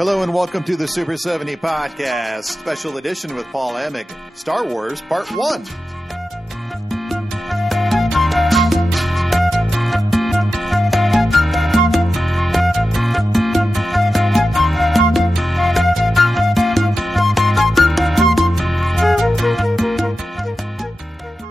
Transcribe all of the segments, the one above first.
Hello and welcome to the Super 70 Podcast, special edition with Paul Emig, Star Wars Part 1.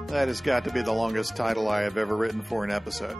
That has got to be the longest title I have ever written for an episode.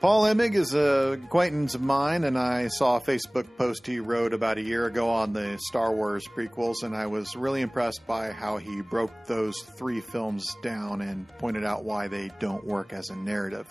Paul Emig is a acquaintance of mine, and I saw a Facebook post he wrote about a year ago on the Star Wars prequels, and I was really impressed by how he broke those three films down and pointed out why they don't work as a narrative.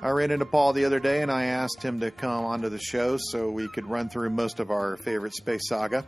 I ran into Paul the other day, and I asked him to come onto the show so we could run through most of our favorite space saga.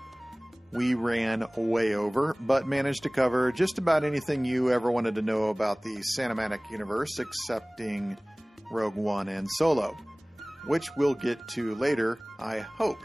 We ran way over, but managed to cover just about anything you ever wanted to know about the cinematic universe, excepting Rogue One and Solo, which we'll get to later, I hope.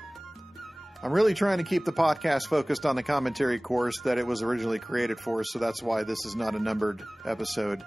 I'm really trying to keep the podcast focused on the commentary course that it was originally created for, so that's why this is not a numbered episode.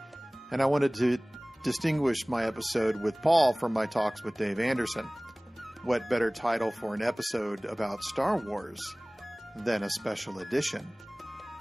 And I wanted to distinguish my episode with Paul from my talks with Dave Anderson. What better title for an episode about Star Wars than a special edition?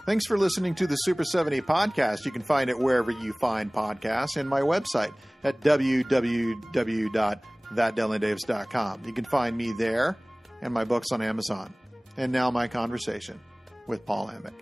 Thanks for listening to the Super 70 podcast. You can find it wherever you find podcasts and my website at www.thatdylandavis.com. You can find me there and my books on Amazon. And now my conversation with Paul Emig.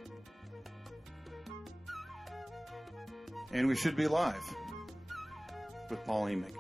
And we should be live with Paul Emick.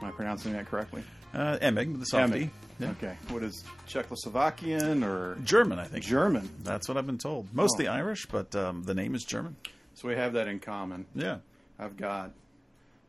Am I pronouncing that correctly? Uh, Emig, the softy. Yeah. Okay. What is Czechoslovakian or German, I think. German? That's what I've been told. Mostly Oh. Irish, but um, the name is German. So we have that in common. Yeah. I've got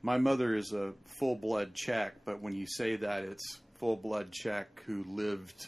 my mother is a full blood Czech, but when you say that, it's full blood Czech who lived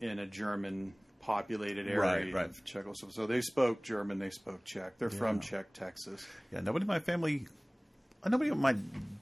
in a German populated area Right, right. of Czechoslovakia. So they spoke German, they spoke Czech. They're from Czech, Texas. Yeah, nobody in my family, nobody on my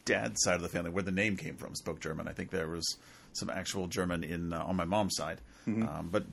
dad's side of the family, where the name came from, spoke German. I think there was some actual German in uh, on my mom's side, Mm-hmm. um, but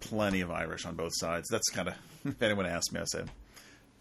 plenty of Irish on both sides. That's kind of, if anyone asks me, I say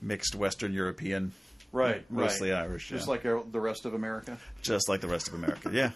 mixed Western European, Right, mostly right. Irish, Just yeah. like the rest of America. just like the rest of America. Yeah.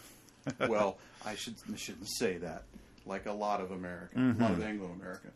well, I should I shouldn't say that. Like a lot of America, a Mm-hmm. lot of Anglo America.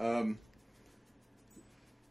Um,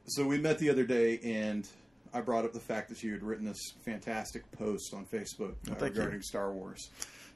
so we met the other day, and I brought up the fact that you had written this fantastic post on Facebook uh, thank you. regarding Star Wars,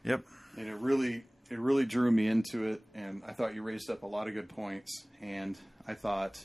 Yep. And it really it really drew me into it. And I thought you raised up a lot of good points, and I thought.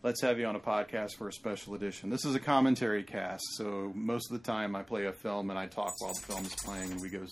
Let's have you on a podcast for a special edition. This is a commentary cast, so most of the time I play a film and I talk while the film is playing, and we go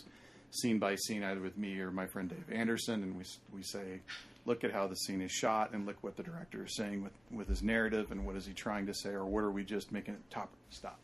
scene by scene, either with me or my friend Dave Anderson, and we we say, look at how the scene is shot, and look what the director is saying with with his narrative, and what is he trying to say, or what are we just making it top stop,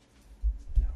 no.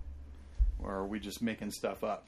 or are we just making stuff up?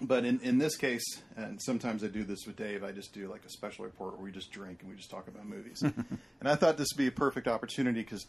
But in, in this case, and sometimes I do this with Dave, I just do like a special report where we just drink and we just talk about movies. and I thought this would be a perfect opportunity because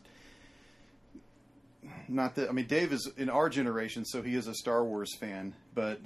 not that I mean Dave is in our generation, so he is a Star Wars fan, but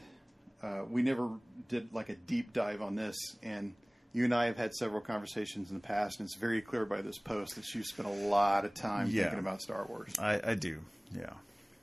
uh, we never did like a deep dive on this. And you and I have had several conversations in the past, and it's very clear by this post that you spent a lot of time Yeah. thinking about Star Wars. I, I do. Yeah.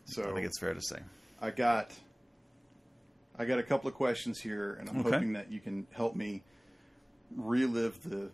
So I think it's fair to say. I got I got a couple of questions here, and I'm Okay. hoping that you can help me relive the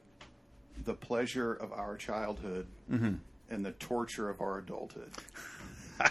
the pleasure of our childhood Mm-hmm. and the torture of our adulthood.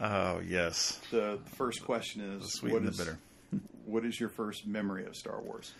Oh, yes. The first question is: sweet what and the is- bitter. What is your first memory of Star Wars?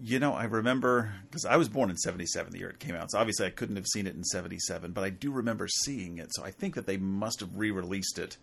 You know, I remember because I was born in '77, the year it came out. So obviously, I couldn't have seen it in '77, but I do remember seeing it. So I think that they must have re-released it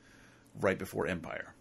right before Empire,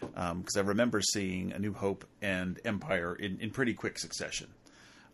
because I remember seeing A New Hope and Empire in, in pretty quick succession,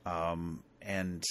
um, and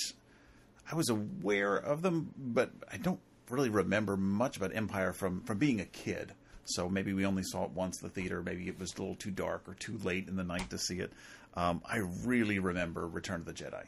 I was aware of them, but I don't really remember much about Empire from from being a kid. So maybe we only saw it once in the theater. Maybe it was a little too dark or too late in the night to see it. Um, I really remember Return of the Jedi.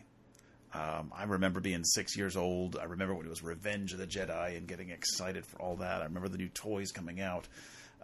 Um, I remember being six years old. I remember when it was Revenge of the Jedi and getting excited for all that. I remember the new toys coming out.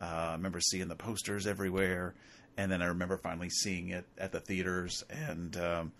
Uh, I remember seeing the posters everywhere, and then I remember finally seeing it at the theaters. And um,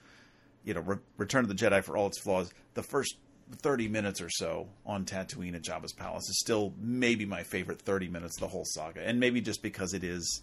you know, Re- Return of the Jedi, for all its flaws, the first 30 minutes or so on Tatooine at Jabba's palace is still maybe my favorite 30 minutes of the whole saga, and maybe just because it is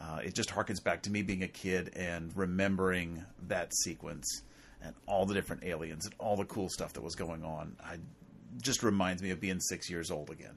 Uh, it just harkens back to me being a kid and remembering that sequence and all the different aliens and all the cool stuff that was going on. I just reminds me of being six years old again.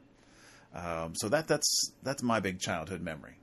Um, so that that's that's my big childhood memory.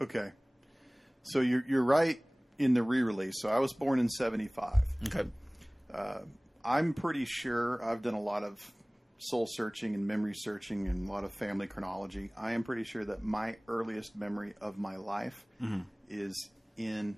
Okay. So you're you're right in the re-release. So I was born in '75. Okay. I'm pretty sure I've done a lot of soul searching and memory searching and a lot of family chronology. I am pretty sure that my earliest memory of my life is in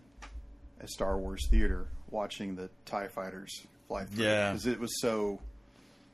a Star Wars theater watching the Tie Fighters fly through. Yeah. because it was so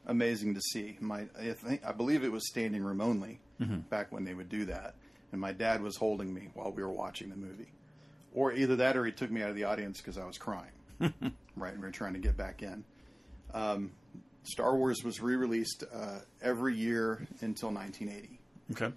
amazing to see. My, I think I believe it was standing room only back when they would do that, and my dad was holding me while we were watching the movie, or either that or he took me out of the audience because I was crying. right, and we were trying to get back in. Um, Star Wars was re-released uh, every year until 1980 Okay.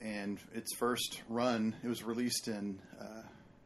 and its first run it was released in uh,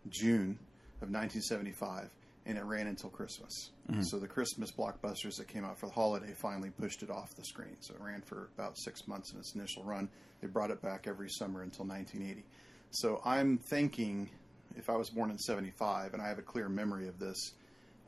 June of 1975 and it ran until Christmas. So the Christmas blockbusters that came out for the holiday finally pushed it off the screen. So it ran for about six months in its initial run. They brought it back every summer until 1980. So I'm thinking, if I was born in 75 and I have a clear memory of this,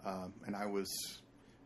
um, and I was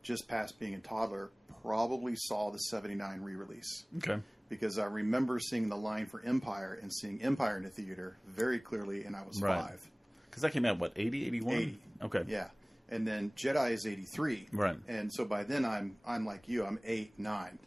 just past being a toddler, probably saw the 79 re-release Okay. because I remember seeing the line for Empire and seeing Empire in the theater very clearly, and I was Right. five. Because that came out what 80, 81? 80. Okay. Yeah, and then Jedi is eighty three. Right. And so by then I'm I'm like you. I'm eight nine.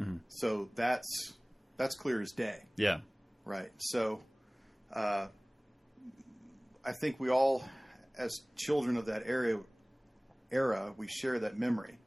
Mm-hmm. So that's that's clear as day. Yeah. Right. So, uh, I think we all, as children of that era, era, we share that memory.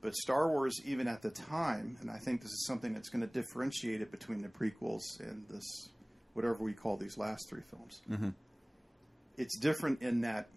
But Star Wars, even at the time, and I think this is something that's going to differentiate it between the prequels and this, whatever we call these last three films. It's different in that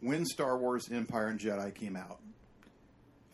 when Star Wars, Empire, and Jedi came out,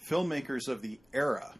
filmmakers of the era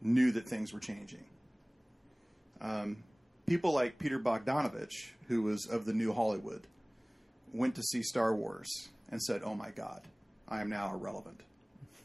knew that things were changing people like Peter Bogdanovich, who was of the New Hollywood, went to see Star Wars and said, "Oh my God, I am now irrelevant."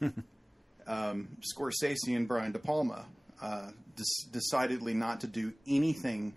um, Scorsese and Brian De Palma uh, des- decidedly not to do anything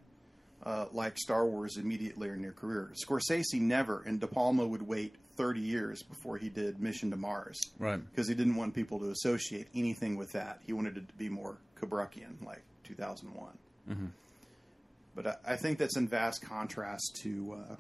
uh, like Star Wars immediately in their career. Scorsese never, and De Palma would wait 30 years before he did Mission to Mars Right. because he didn't want people to associate anything with that. He wanted it to be more Kubrickian, like 2001. But I, I think that's in vast contrast to uh,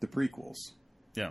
the prequels, Yeah.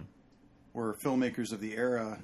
where filmmakers of the era,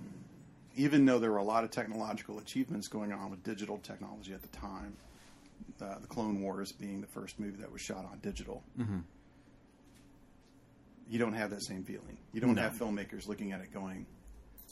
even though there were a lot of technological achievements going on with digital technology at the time, uh, the Clone Wars being the first movie that was shot on digital. You don't have that same feeling. You don't No. have filmmakers looking at it going,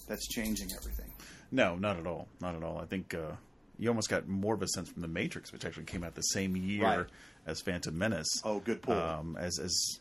"That's changing everything." No, not at all. Not at all. I think uh, you almost got more of a sense from The Matrix, which actually came out the same year Right. as Phantom Menace. Oh, good pull. Um, as as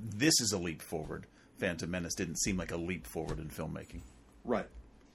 this is a leap forward. Phantom Menace didn't seem like a leap forward in filmmaking. Right.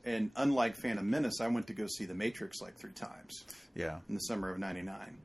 And unlike Phantom Menace, I went to go see The Matrix like three times Yeah. in the summer of '99.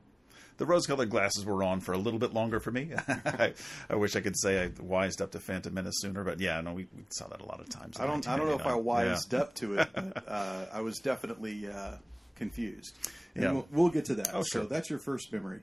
The rose-colored glasses were on for a little bit longer for me. I, I wish I could say I wised up to Phantom Menace sooner, but yeah, no, we, we saw that a lot of times. I don't. I don't know if I 1999. wised up to it. But, uh, I was definitely uh, confused. And Yeah. we'll, we'll get to that. Oh, So that's your first memory.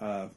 Uh,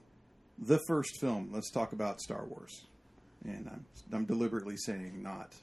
the first film. Let's talk about Star Wars. And I'm, I'm deliberately saying not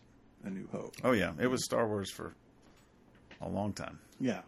A New Hope. Oh yeah, it was Star Wars for a long time. Yeah.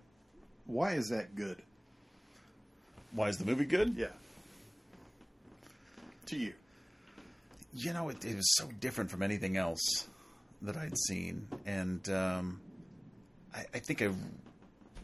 Why is that good? Why is the movie good? Yeah. To you. you know, it, it was so different from anything else that I'd seen, and um, I, I think I,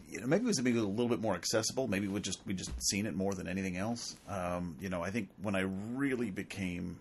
you know, maybe it was maybe a little bit more accessible. Maybe we just we just seen it more than anything else. Um, you know, I think when I really became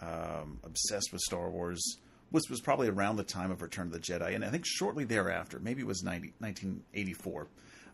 um, obsessed with Star Wars was was probably around the time of Return of the Jedi, and I think shortly thereafter, maybe it was 90, 1984.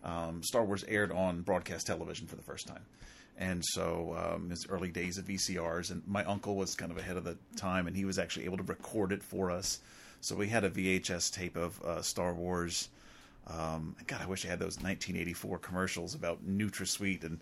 Um, Star Wars aired on broadcast television for the first time, and so um, it's early days of VCRs. And my uncle was kind of ahead of the time, and he was actually able to record it for us. So we had a VHS tape of uh, Star Wars. Um, God, I wish I had those 1984 commercials about NutraSweet and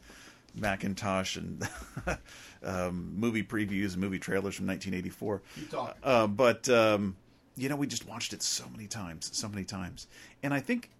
Macintosh and um, movie previews and movie trailers from 1984. Keep talking. Uh, but um, you know, we just watched it so many times, so many times, and I think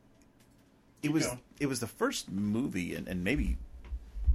it was going. it was the first movie and, and maybe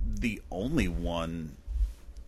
the only one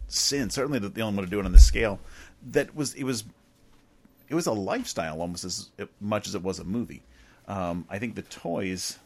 since. Certainly, the, the only one to do it on this scale. That was it was it was a lifestyle almost as much as it was a movie. Um, I think the toys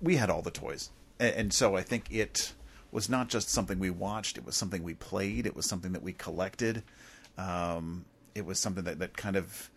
we had all the toys, and, and so I think it was not just something we watched; it was something we played. It was something that we collected. Um, it was something that, that kind of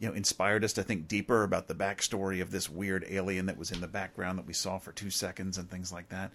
you know inspired us to think deeper about the backstory of this weird alien that was in the background that we saw for two seconds and things like that.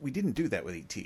We didn't do that with ET.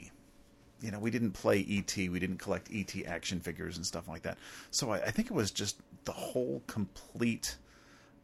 You know, we didn't play ET. We didn't collect ET action figures and stuff like that. So I, I think it was just the whole complete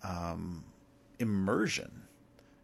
um, immersion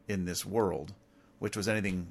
in this world, which was anything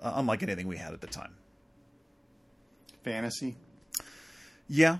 uh, unlike anything we had at the time. Fantasy. Yeah,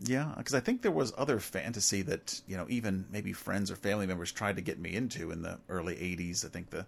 yeah, because I think there was other fantasy that you know even maybe friends or family members tried to get me into in the early '80s. I think the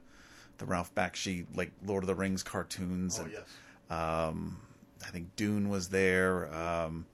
the Ralph Bakshi like Lord of the Rings cartoons. Oh and, yes. um, I think Dune was there. Um,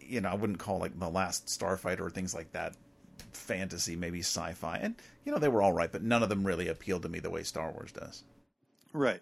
you know, I wouldn't call like the Last Starfighter or things like that fantasy, maybe sci-fi, and you know they were all right, but none of them really appealed to me the way Star Wars does. Right.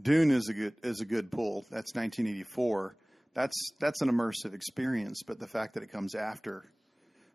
Dune is a good is a good pull. That's 1984. That's that's an immersive experience, but the fact that it comes after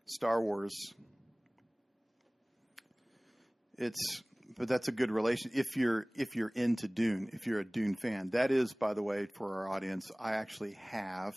Star Wars, it's but that's a good relation if you're if you're into Dune, if you're a Dune fan. That is, by the way, for our audience, I actually have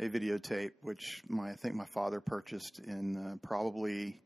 a videotape which my I think my father purchased in uh, probably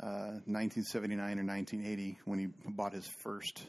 uh, 1979 or 1980 when he bought his first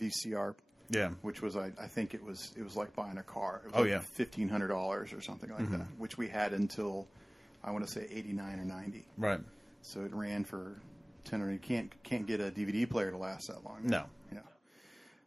VCR Yeah, which was I, I think it was it was like buying a car. It was Oh, like yeah. fifteen hundred dollars or something like that, which we had until I want to say eighty nine or ninety. right. So it ran for ten or you can't can't get a DVD player to last that long. No. yeah.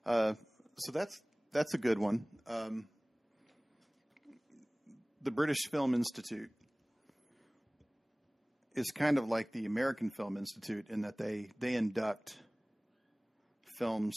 Uh, so that's that's a good one. Um, the British Film Institute is kind of like the American Film Institute in that they they induct films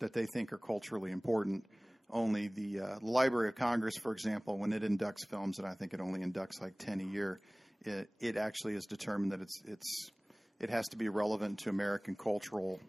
that they think are culturally important. Only the uh, Library of Congress, for example, when it inducts films, and I think it only inducts like ten a year, it, it actually is determined that it's it's it has to be relevant to American cultural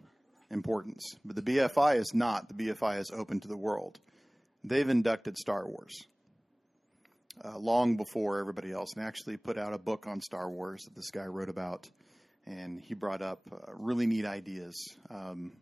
importance. But the BFI is not. The BFI is open to the world. They've inducted Star Wars uh, long before everybody else, and actually put out a book on Star Wars that this guy wrote about, and he brought up uh, really neat ideas. Um,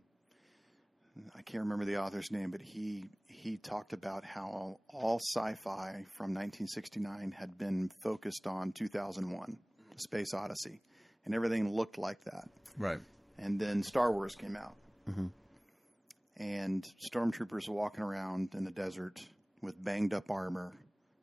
I can't remember the author's name, but he he talked about how all sci-fi from 1969 had been focused on 2001, Space Odyssey, and everything looked like that. Right. And then Star Wars came out, mm-hmm. and stormtroopers walking around in the desert with banged up armor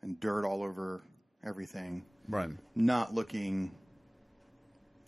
and dirt all over everything, Right. not looking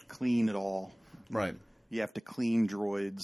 clean at all. Right. You have to clean droids.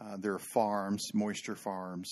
Uh, there are farms, moisture farms.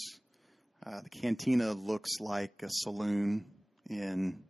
Uh, the cantina looks like a saloon in,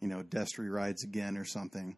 you know, Destry Rides Again or something.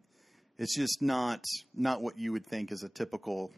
It's just not not what you would think is a typical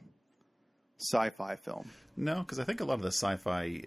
sci-fi film. No, because I think a lot of the sci-fi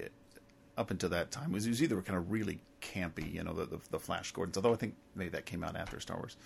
up until that time was, was either kind of really campy, you know, the, the the Flash Gordons. Although I think maybe that came out after Star Wars,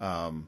um,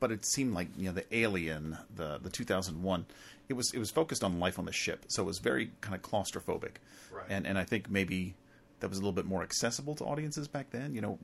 but it seemed like you know the Alien, the the 2001, it was it was focused on life on the ship, so it was very kind of claustrophobic, Right. and and I think maybe that was a little bit more accessible to audiences back then. You know,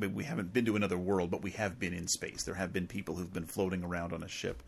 we- haven't been to another world, but we have been in space. There have been people who've been floating around on a ship.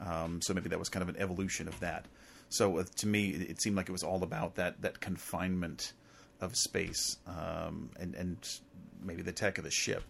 Um, so maybe that was kind of an evolution of that. So uh, to me, it it seemed like it was all about that that confinement of space um, and and maybe the tech of the ship.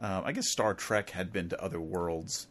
Uh, I guess Star Trek had been to other worlds.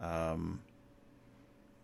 Um,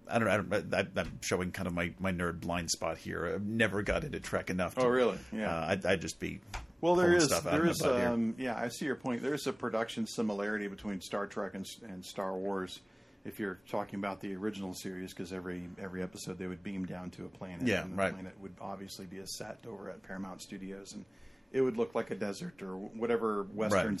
I don't know. I don't, I, I'm showing kind of my, my nerd blind spot here. I never got into Trek enough. To, Oh, really? Yeah. Uh, I'd, I'd just be Well, there pulling is stuff out there of my is butt here. um, yeah, I see your point. There is a production similarity between Star Trek and, and Star Wars. If you're talking about the original series, because every every episode they would beam down to a planet, Yeah, and the right. planet would obviously be a set over at Paramount Studios, and it would look like a desert or whatever Western Right.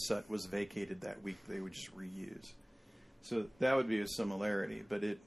set was vacated that week. They would just reuse. So that would be a similarity, but it,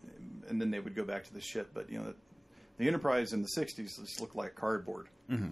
and then they would go back to the ship. But you know, the, the Enterprise in the '60s just looked like cardboard. Mm-hmm.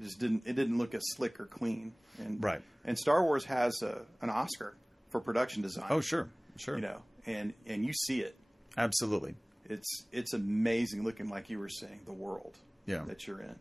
It just didn't. It didn't look as slick or clean. And Right. And Star Wars has a, an Oscar for production design. oh, sure, sure, You know, and and you see it. absolutely. It's it's amazing looking, like you were saying, the world Yeah. that you're in.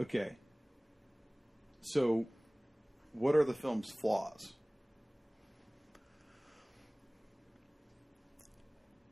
Okay. So, what are the film's flaws?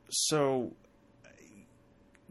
So,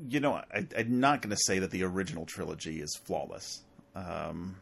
you know, I, I'm not going to say that the original trilogy is flawless. Um,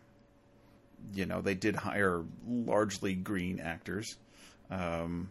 you know, they did hire largely green actors. Um,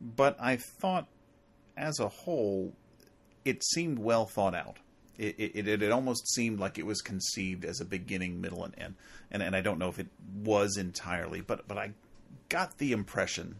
but I thought, as a whole, it seemed well thought out. It, it, it, almost seemed like it was conceived as a beginning, middle, and end. And, and I don't know if it was entirely, but, but I got the impression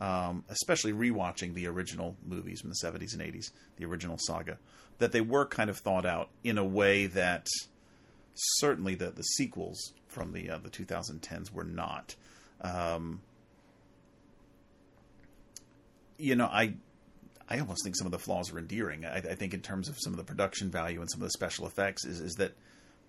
um, especially rewatching the original movies from the 70s and 80s, the original saga, that they were kind of thought out in a way that certainly the, the sequels from the uh, the 2010s were not. Um, you know, I I almost think some of the flaws are endearing. I, I think in terms of some of the production value and some of the special effects is is that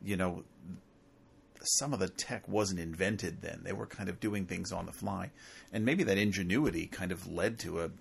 you know some of the tech wasn't invented then. They were kind of doing things on the fly, and maybe that ingenuity kind of led to a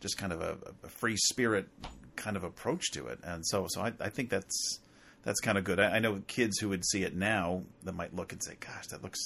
just kind of a, a free spirit kind of approach to it. And so, so I, I think that's that's kind of good. I, I, know kids who would see it now that might look and say, "Gosh, that looks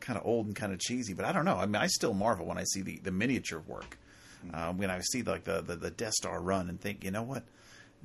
kind of old and kind of cheesy." But I don't know. I mean, I still marvel when I see the, the miniature work. Um, when I see like the, the the Death Star run and think, you know what,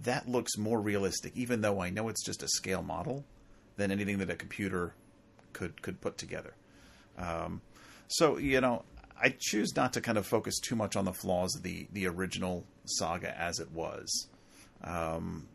that looks more realistic, even though I know it's just a scale model than anything that a computer could could put together. Um, so you know, I choose not to kind of focus too much on the flaws of the the original saga as it was. Um,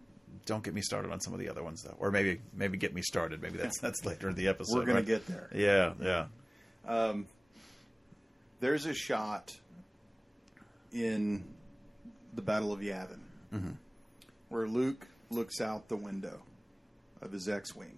don't get me started on some of the other ones though, or maybe maybe get me started. Maybe that's that's later in the episode. We're gonna right? get there. Yeah, yeah. Um, there's a shot in the Battle of Yavin Mm-hmm. where Luke looks out the window of his X-wing,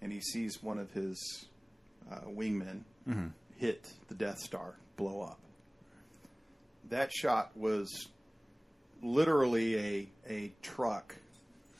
and he sees one of his uh, wingmen Mm-hmm. hit the Death Star, blow up. That shot was literally a a truck,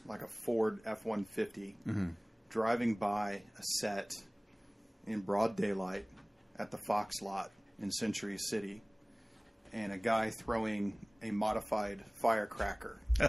like a Ford F one fifty, driving by a set in broad daylight at the Fox lot in Century City, and a guy throwing a modified firecracker uh,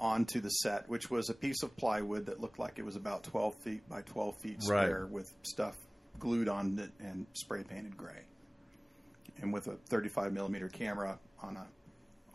onto the set, which was a piece of plywood that looked like it was about 12 feet by 12 feet Right. square with stuff glued on it and spray painted gray. And with a 35 millimeter camera on a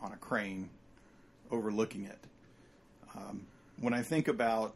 on a crane overlooking it. Um, when I think about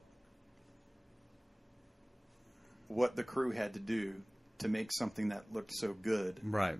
what the crew had to do to make something that looked so good, Right.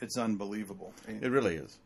It's unbelievable. And It really is.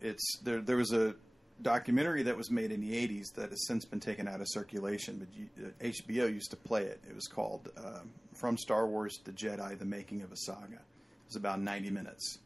it's there. There was a documentary that was made in the '80s that has since been taken out of circulation, but you, uh, HBO used to play it. It was called um, "From Star Wars to Jedi: The Making of a Saga." It was about 90 minutes,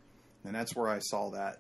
and that's where I saw that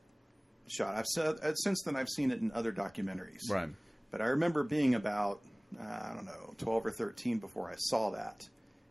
shot. I've said uh, since then I've seen it in other documentaries, Right. but I remember being about uh, I don't know 12 or 13 before I saw that.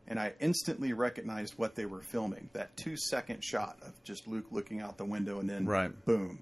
And I instantly recognized what they were filming. That two second shot of just Luke looking out the window and then Right. boom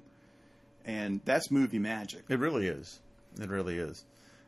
and that's movie magic. It really is. It really is.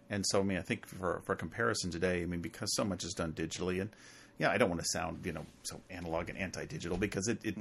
And so, I mean, I think for for comparison today, I mean, because so much is done digitally, and yeah, I don't want to sound you know so analog and anti-digital because it it,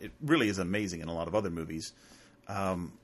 it really is amazing in a lot of other movies. Um,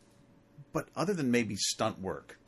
but other than maybe stunt work,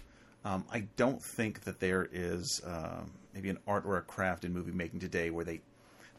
um, I don't think that there is um, maybe an art or a craft in movie making today where they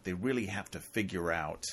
they really have to figure out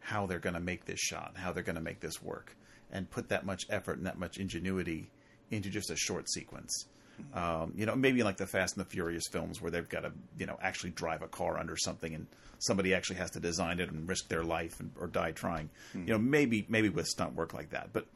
how they're going to make this shot, how they're going to make this work, and put that much effort and that much ingenuity into just a short sequence. Um, you know, maybe like the Fast and the Furious films where they've got to, you know, actually drive a car under something and somebody actually has to design it and risk their life and, or die trying. You know, maybe maybe with stunt work like that, but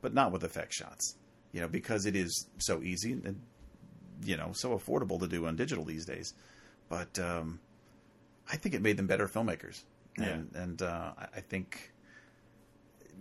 but not with effect shots. You know, because it is so easy and you know so affordable to do on digital these days. But um, I think it made them better filmmakers, and and uh, I- think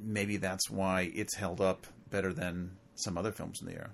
maybe that's why it's held up better than some other films in the era.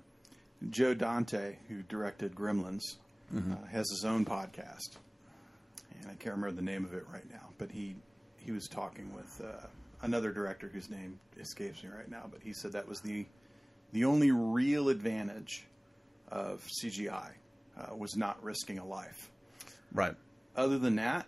Joe Dante, who directed Gremlins, uh, has his own podcast, and I can't remember the name of it right now. But he he was talking with uh, another director whose name escapes me right now. But he said that was the the only real advantage of CGI uh, was not risking a life. Right. Other than that,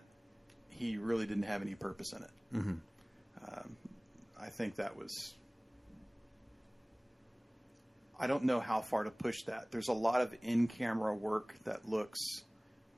he really didn't have any purpose in it. Mm-hmm. Um, I think that was. I don't know how far to push that. There's a lot of in camera work that looks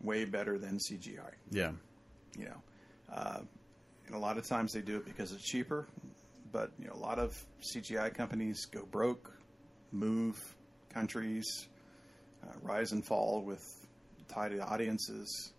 way better than CGI. Yeah. You know, uh, and a lot of times they do it because it's cheaper. But you know, a lot of CGI companies go broke, move countries, uh, rise and fall with tied audiences.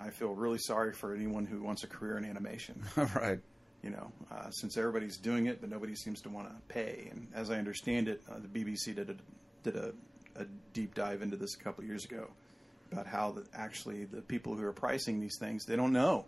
I feel really sorry for anyone who wants a career in animation. right. You know, uh, since everybody's doing it, but nobody seems to want to pay. And as I understand it, uh, the BBC did a did a, a deep dive into this a couple of years ago about how the, actually the people who are pricing these things they don't know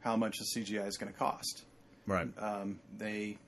how much the CGI is going to cost. Right. Um, they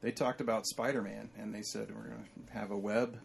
they talked about Spider Man and they said we're going to have a web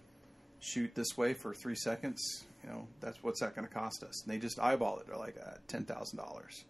shoot this way for three seconds. You know, that's what's that going to cost us? And they just eyeball it. They're like uh, ten thousand dollars.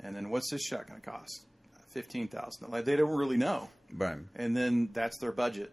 And then what's this shot going to cost? Fifteen thousand. Like they don't really know. right. And then that's their budget.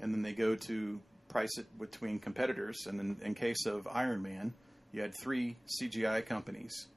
And then they go to price it between competitors. And then in case of Iron Man, you had three CGI companies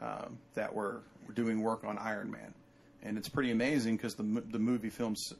um, that were doing work on Iron Man, and it's pretty amazing because the the movie films,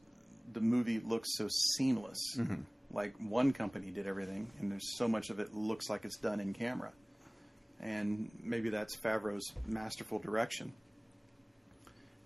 the movie looks so seamless. Like one company did everything, and there's so much of it looks like it's done in camera, and maybe that's Favreau's masterful direction.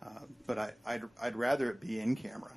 Uh, but I, I'd I'd rather it be in camera,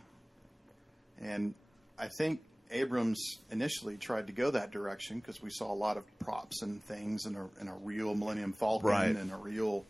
and I think Abrams initially tried to go that direction because we saw a lot of props and things and a, and a real Millennium Falcon Right. and a real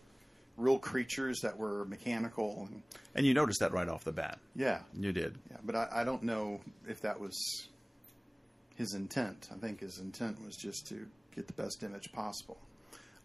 real creatures that were mechanical and And you noticed that right off the bat. yeah You did. yeah but I, I don't know if that was his intent I think his intent was just to get the best image possible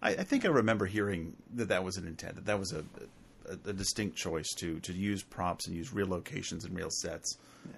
I, I think I remember hearing that that was an intent. That that was a, a, a distinct choice to to use props and use real locations and real sets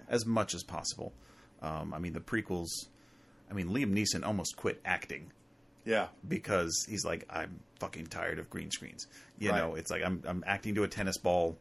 as much as possible. Um, I mean, the prequels. I mean, Liam Neeson almost quit acting yeah because he's like, I'm fucking tired of green screens. You Right. know, it's like I'm I'm acting to a tennis ball,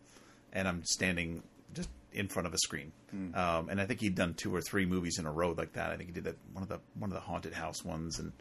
and I'm standing just in front of a screen. Hmm. Um, and I think he'd done two or three movies in a row like that. I think he did that one of the one of the haunted house ones and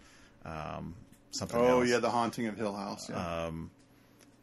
um, something. Else. Oh else. yeah the haunting of Hill House yeah.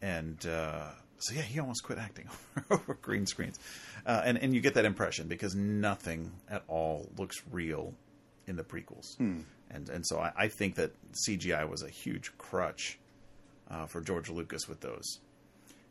and uh, so yeah, he almost quit acting over green screens, uh, and and you get that impression because nothing at all looks real in the prequels, and and so I, I think that CGI was a huge crutch uh, for George Lucas with those.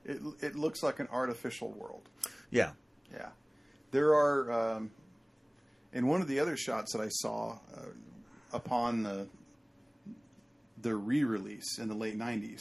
it, it looks like an artificial world Yeah, Yeah, there are. Um, in one of the other shots that I saw uh, upon the the re-release in the late '90s,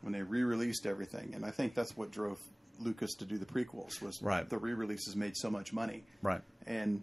when they re-released everything, and I think that's what drove Lucas to do the prequels was Right. the re-releases made so much money, right. and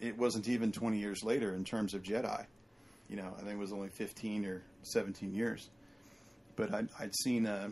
it wasn't even 20 years later in terms of Jedi. You know, I think it was only 15 or 17 years, but I'd, I'd seen a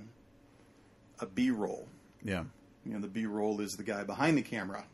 a B-roll Yeah, you know the b-roll is the guy behind the camera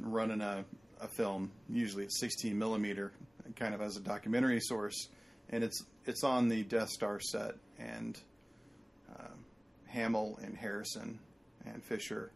running a, a film usually at 16 millimeter kind of as a documentary source and it's it's on the death star set and um, hamill and harrison and fisher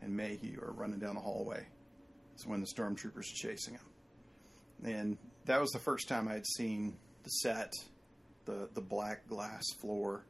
and mayhew are running down the hallway. It's when the stormtroopers are chasing him and that was the first time i'd seen the set the the black glass floor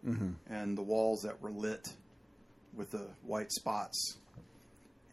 and the walls that were lit with the white spots,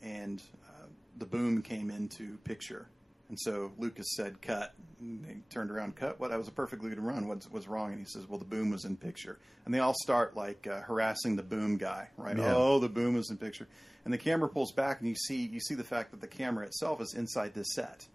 and uh, the boom came into picture. And so Lucas said, "Cut." And they turned around, cut. What? That was a perfectly good run. What's what's wrong? And he says, "Well, the boom was in picture." And they all start like uh, harassing the boom guy, right? Yeah. Oh, the boom is in picture. And the camera pulls back, and you see you see the fact that the camera itself is inside this set,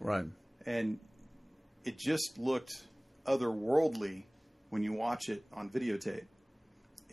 right. and it just looked otherworldly when you watch it on videotape.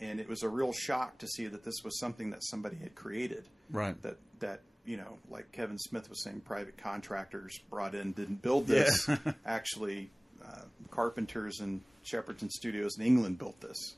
And it was a real shock to see that this was something that somebody had created. Right. That that you know, like Kevin Smith was saying, private contractors brought in didn't build this. Actually, uh, carpenters and Shepperton Studios in England built this.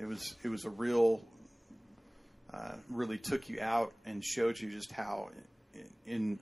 It was it was a real, uh, really took you out and showed you just how, in, in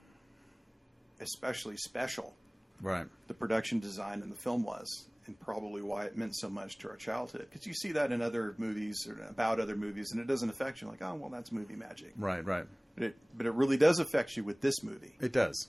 especially special Right. the production design in the film was, and probably why it meant so much to our childhood. Because you see that in other movies or about other movies, and it doesn't affect you. Like, oh, well, that's movie magic. Right. Right. But it, but it really does affect you with this movie. It does.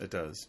It does.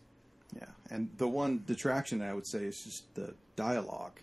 Yeah, and the one detraction I would say is just the dialogue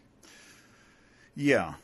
Yeah.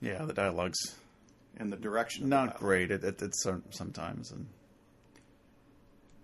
Yeah. The dialogue's and the direction. The not dialogue. great. It, it, it's sometimes, and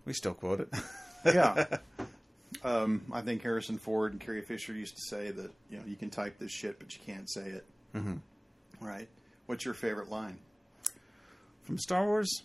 we still quote it. yeah. Um, I think Harrison Ford and Carrie Fisher used to say that you know you can type this shit, but you can't say it. Mm-hmm. Right. What's your favorite line? From Star Wars?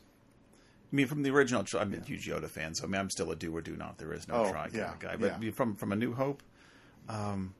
I mean, from the original, I'm a huge Yoda fan, so I mean, I'm still a do or do not. There is no Oh, try kind yeah, of guy. But yeah. from from A New Hope, um,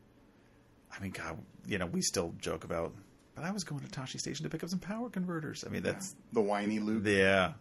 I mean, God, you know, we still joke about. But I was going to Tosche Station to pick up some power converters. I mean, that's The whiny Luke. yeah.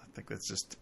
I think that's just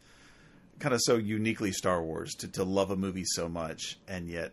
kind of so uniquely Star Wars to to love a movie so much and yet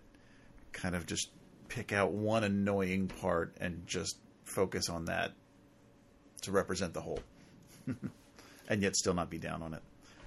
kind of just pick out one annoying part and just focus on that to represent the whole. and yet still not be down on it.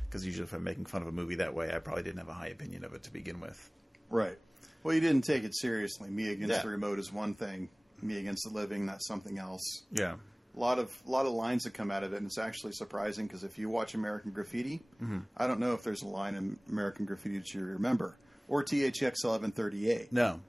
Because usually, if I'm making fun of a movie that way, I probably didn't have a high opinion of it to begin with. Right. Well, you didn't take it seriously. Me against Yeah. the remote is one thing. Me against the living, that's something else. Yeah. A lot of a lot of lines that come out of it, and it's actually surprising because if you watch American Graffiti, mm-hmm. I don't know if there's a line in American Graffiti that you remember, or THX 1138. No.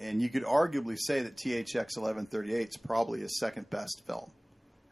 And you could arguably say that THX 1138 is probably his second best film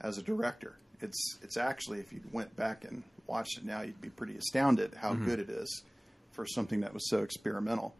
as a director. It's it's actually if you went back and watched it now, you'd be pretty astounded how mm-hmm. good it is for something that was so experimental.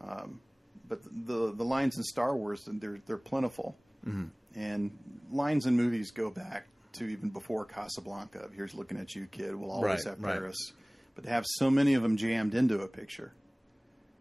Um, but the the lines in Star Wars they're they're plentiful, mm-hmm. And lines in movies go back to even before Casablanca. Here's looking at you, kid. We'll always Right, have right. Paris. But to have so many of them jammed into a picture,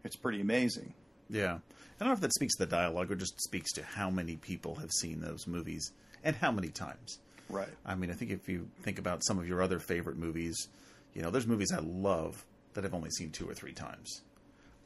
it's pretty amazing. Yeah. I don't know if that speaks to the dialogue or just speaks to how many people have seen those movies and how many times. Right. I mean, I think if you think about some of your other favorite movies, you know, there's movies I love that I've only seen two or three times.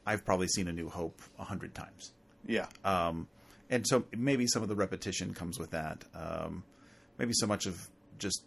I've probably seen A New Hope a hundred times. Yeah. Um, and so maybe some of the repetition comes with that. Um, maybe so much of just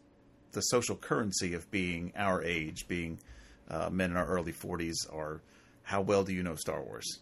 the social currency of being our age, being uh, men in our early 40s, are how well do you know Star Wars?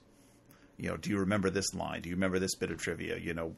You know, do you remember this line? Do you remember this bit of trivia? You know,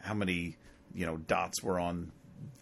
how many you know dots were on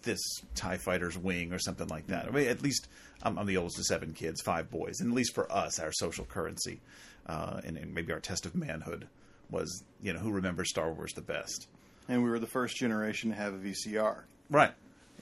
this Tie Fighter's wing or something like that? I mean, at least I'm, I'm the oldest of seven kids, five boys, and at least for us, our social currency uh, and, and maybe our test of manhood was you know who remembers Star Wars the best. and we were the first generation to have a VCR Right.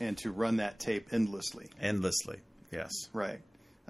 and to run that tape endlessly. Endlessly. Yes. Right.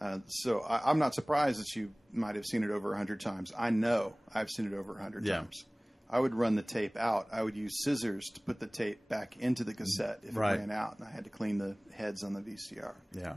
Uh, so I, I'm not surprised that you might have seen it over a hundred times. I know I've seen it over a hundred Yeah. times. I would run the tape out. I would use scissors to put the tape back into the cassette if Right. it ran out, and I had to clean the heads on the VCR. Yeah.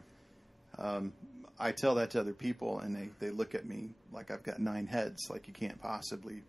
I tell that to other people, and they, they look at me like I've got nine heads, like you can't possibly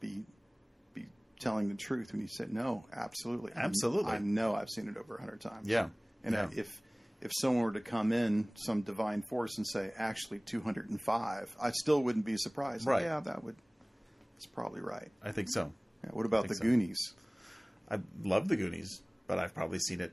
be be telling the truth. When you said no, absolutely, I- Absolutely. I, know I've seen it over a hundred times. Yeah. and Yeah. if if someone were to come in, some divine force, and say actually two hundred and five, I still wouldn't be surprised. Right. Yeah, that would. That's probably right. I think so. Yeah, what about the so. Goonies? I love the Goonies, but I've probably seen it.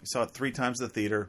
We saw it three times at the theater.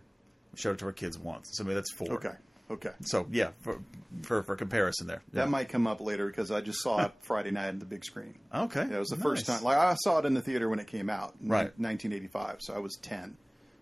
We showed it to our kids once. So maybe that's four. Okay, okay. So yeah, for for, for comparison there. Yeah. That might come up later because I just saw it Friday night on the big screen. okay. Yeah, it was the Nice. first time. Like I saw it in the theater when it came out, in Right. 1985. So I was 10.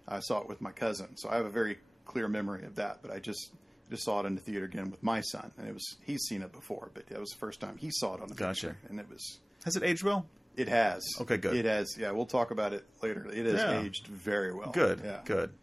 I saw it with my cousin, so I have a very clear memory of that. But I just just saw it in the theater again with my son, and it was he's seen it before, but it was the first time he saw it on the big Gotcha. screen, and it was Has it aged well? it has Okay, good. It has, yeah. We'll talk about it later. It has Yeah. aged very well. Good. yeah. Good.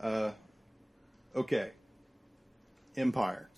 Uh, Okay. Empire.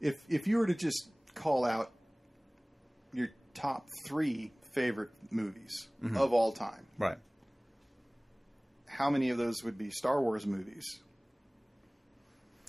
If if you were to just call out your top three favorite movies Mm-hmm. of all time, Right. how many of those would be Star Wars movies?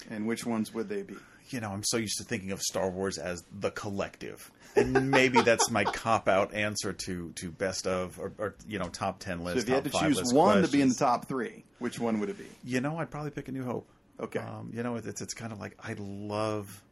And which ones would they be? you know, I'm so used to thinking of Star Wars as the collective, and maybe that's my cop out answer to to best of or, or you know top ten So list. if you had to choose one to be in the top three, which one would it be? you know, I'd probably pick A New Hope. Okay. Um, you know, it's it's kind of like I love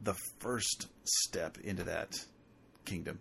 the first step into that kingdom.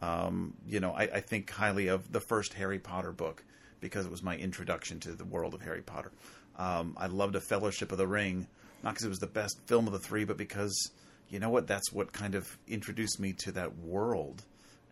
Um, you know, I, I think highly of the first Harry Potter book because it was my introduction to the world of Harry Potter. Um, I loved A Fellowship of the Ring, not because it was the best film of the three, but because you know what? That's what kind of introduced me to that world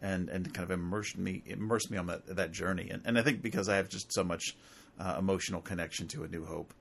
and and kind of immersed me immersed me on that that journey. And and I think because I have just so much uh, emotional connection to A New Hope.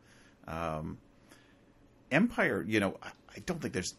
Um, Empire, you know, I, I don't think there's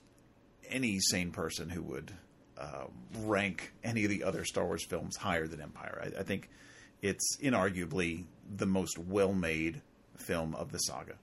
any sane person who would uh, rank any of the other Star Wars films higher than Empire. I, I think it's inarguably the most well-made film of the saga,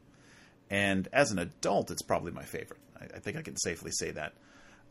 And as an adult, it's probably my favorite. I, I think I can safely say that.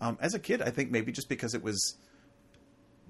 Um, as a kid, I think maybe just because it was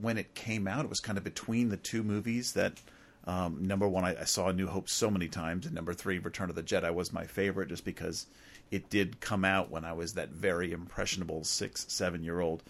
when it came out, it was kind of between the two movies that um, number one, I, I, saw New Hope so many times, and number three, Return of the Jedi was my favorite just because it did come out when I was that very impressionable six, seven year old.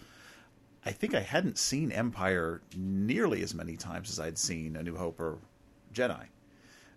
I think I hadn't seen Empire nearly as many times as I'd seen A New Hope or Jedi.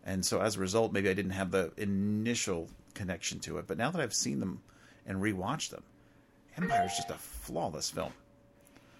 And so as a result, maybe I didn't have the initial connection to it. But now that I've seen them and rewatched them, Empire is just a flawless film.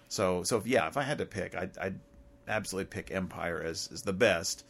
So, so if, yeah, if I had to pick, I'd, I'd absolutely pick Empire as, as the best.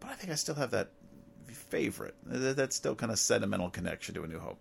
But I think I still have that favorite. That still kind of sentimental connection to A New Hope.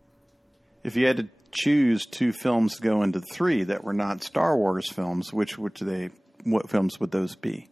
If you had to choose two films to go into three that were not Star Wars films, which would they? What films would those be?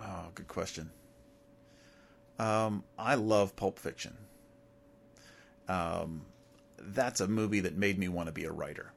Oh, good question. Um, I love Pulp Fiction. Um, that's a movie that made me want to be a writer.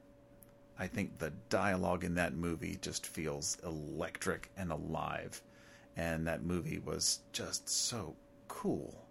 I think the dialogue in that movie just feels electric and alive. And that movie was just so cool.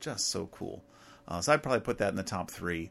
Just so cool. Uh, so I'd probably put that in the top three.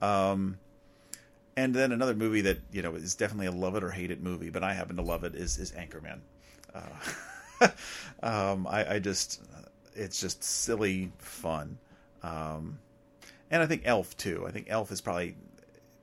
Um, and then another movie that, you know, is definitely a love it or hate it movie, but I happen to love it is, is Anchorman. Uh, um, I, I, just, it's just silly fun. Um, and I think Elf too. I think Elf is probably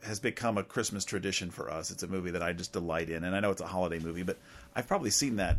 has become a Christmas tradition for us. It's a movie that I just delight in, and I know it's a holiday movie, but I've probably seen that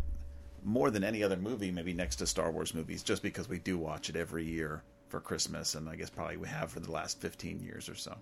more than any other movie, maybe next to Star Wars movies, just because we do watch it every year for Christmas, and I guess probably we have for the last fifteen years or so.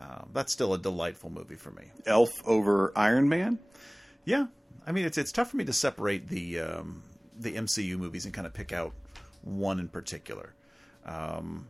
Uh, that's still a delightful movie for me. Elf over Iron Man. Yeah, I mean it's it's tough for me to separate the um, the MCU movies and kind of pick out one in particular. Um,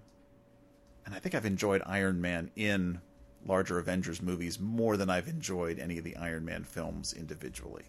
and I think I've enjoyed Iron Man in larger Avengers movies more than I've enjoyed any of the Iron Man films individually.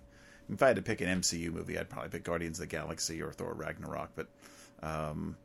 If I had to pick an MCU movie, I'd probably pick Guardians of the Galaxy or Thor Ragnarok. But um,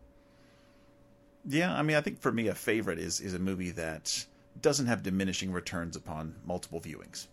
yeah, I mean, I think for me, a favorite is is a movie that doesn't have diminishing returns upon multiple viewings.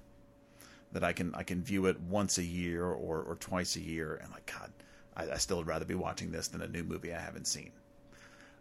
That I can I can view it once a year or or twice a year, and like God, I, I still would rather be watching this than a new movie I haven't seen.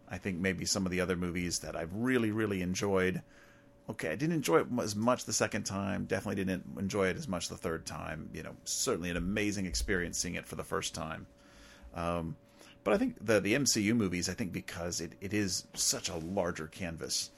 I think maybe some of the other movies that I've really really enjoyed okay, I didn't enjoy it as much the second time. Definitely didn't enjoy it as much the third time. You know, certainly an amazing experience seeing it for the first time. Um, but I think the the MCU movies, I think because it, it is such a larger canvas,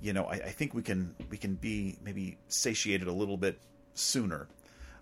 you know, I, I think we can we can be maybe satiated a little bit sooner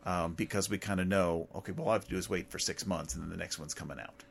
um, because we kind of know, okay, well, all I have to do is wait for six months and then the next one's coming out.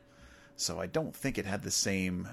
So I don't think it had the same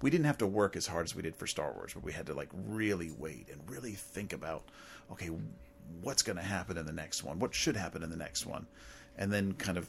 we didn't have to work as hard as we did for Star Wars, but we had to like really wait and really think about, okay, what's going to happen in the next one? What should happen in the next one? And then kind of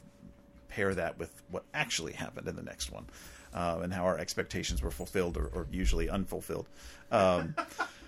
pair that with what actually happened in the next one, uh, and how our expectations were fulfilled or, or usually unfulfilled. Um,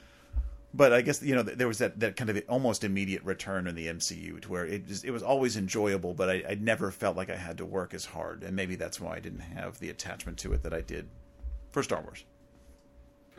but I guess you know there was that, that kind of almost immediate return in the MCU to where it just, it was always enjoyable, but I, I never felt like I had to work as hard, and maybe that's why I didn't have the attachment to it that I did for Star Wars.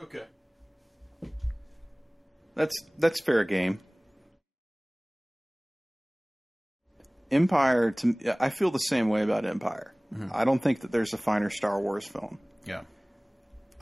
Okay. That's that's fair game. Empire to I feel the same way about Empire. Mm-hmm. I don't think that there's a finer Star Wars film. Yeah.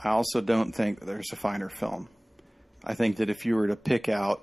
I also don't think that there's a finer film. I think that if you were to pick out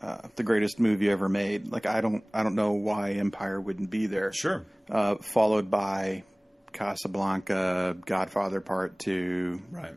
uh, the greatest movie ever made, like I don't I don't know why Empire wouldn't be there. Sure. Uh, followed by Casablanca, Godfather Part Two. Right.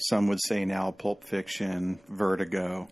Some would say now Pulp Fiction, Vertigo.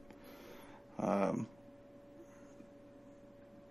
Um,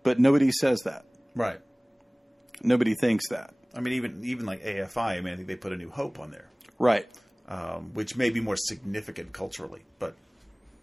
but nobody says that. Right. Nobody thinks that. I mean, even even like AFI. I mean, I think they put a New Hope on there. Right. Um, which may be more significant culturally, but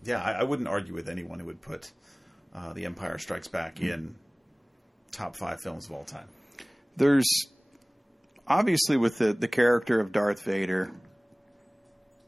yeah, I, I wouldn't argue with anyone who would put uh, The Empire Strikes Back mm-hmm. in top five films of all time. There's obviously with the, the character of Darth Vader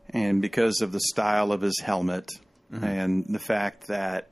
and because of the style of his helmet mm-hmm. and the fact that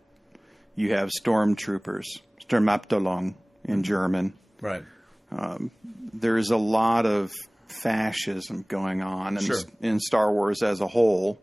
you have stormtroopers, Sturmabteilung in mm-hmm. German. Right. Um, there is a lot of fascism going on in, sure. in Star Wars as a whole,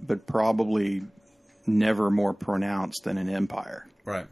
but probably never more pronounced than in Empire. Right.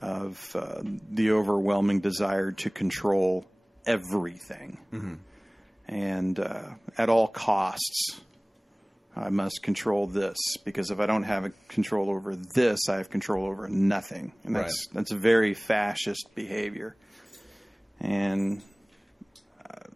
Of uh, the overwhelming desire to control everything. Mm-hmm. and uh, at all costs, I must control this because if I don't have a control over this, I have control over nothing, and that's Right. that's very fascist behavior. And uh,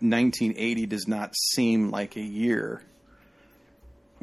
1980 does not seem like a year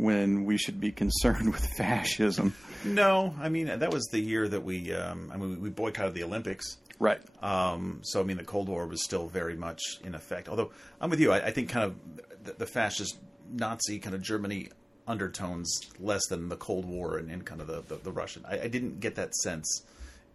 when we should be concerned with fascism. No, I mean that was the year that we. Um, I mean, we boycotted the Olympics. Right. Um, so I mean, the Cold War was still very much in effect. Although I'm with you, I, I think kind of the, the fascist Nazi kind of Germany undertones less than the Cold War and, and kind of the, the, the Russian. I, I didn't get that sense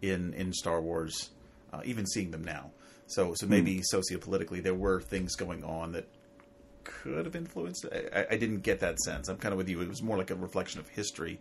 in in Star Wars, uh, even seeing them now. So so maybe sociopolitically there were things going on that could have influenced. it. I, I- didn't get that sense. I'm kind of with you. It was more like a reflection of history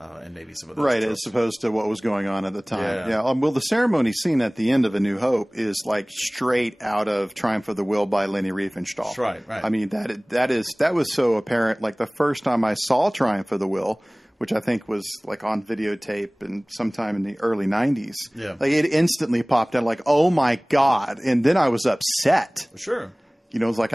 uh, and maybe some of those right, tropes. as opposed to what was going on at the time. Yeah. Yeah. Um, well, the ceremony scene at the end of A New Hope is like straight out of Triumph of the Will by Leni Riefenstahl. That's right, right. I mean that that is that was so apparent. Like the first time I saw Triumph of the Will, which I think was like on videotape and sometime in the early '90s. Yeah. like it instantly popped out. Like, oh my god! And then I was upset. Sure. You know, it's like,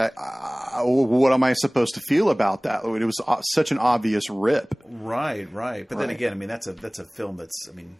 I, I, what am I supposed to feel about that? It was uh, such an obvious rip. Right, right. But then again, I mean, that's a that's a film that's, I mean,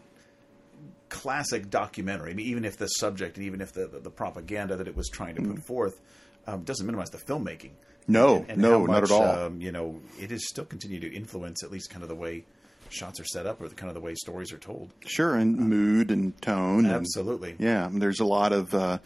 classic documentary. I mean, even if the subject and even if the the, propaganda that it was trying to put forth um, doesn't minimize the filmmaking. No, And- and no, how not at all. Um, you know, it is still continue to influence at least kind of the way shots are set up or the kind of the way stories are told. Sure, and mood and tone. and- Absolutely. yeah, there's a lot of. Uh,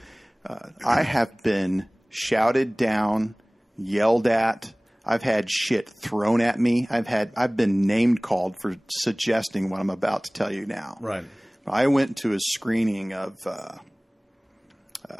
uh, I have been shouted down, yelled at. I've had shit thrown at me. I've had. I've been named called for suggesting what I'm about to tell you now. Right. I went to a screening of uh, uh,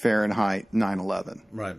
Fahrenheit 9/11 Right.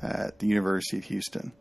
at the University of Houston.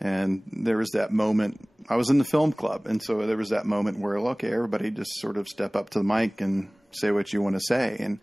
And there was that moment. I was in the film club, and so there was that moment where, okay, everybody just sort of step up to the mic and say what you want to say. And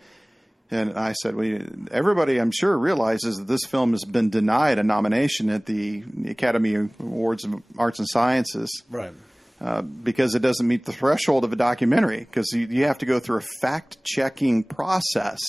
and I said, well, everybody, I'm sure, realizes that this film has been denied a nomination at the Academy Awards of Arts and Sciences Right. uh, because it doesn't meet the threshold of a documentary. Because you, you have to go through a fact checking process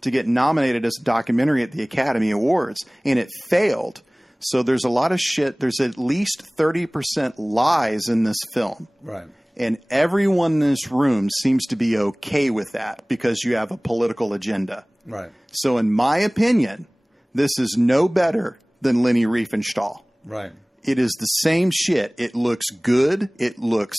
to get nominated as a documentary at the Academy Awards, and it failed. So there's a lot of shit. There's at least 30% lies in this film. Right. And everyone in this room seems to be okay with that because you have a political agenda. Right. So, in my opinion, this is no better than Leni Riefenstahl. Right. It is the same shit. It looks good, it looks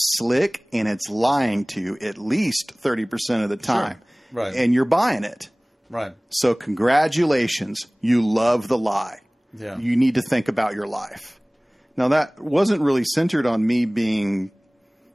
slick, and it's lying to you at least 30% of the time. Right. And you're buying it. Right. So, congratulations. You love the lie. Yeah. You need to think about your life. Now, that wasn't really centered on me being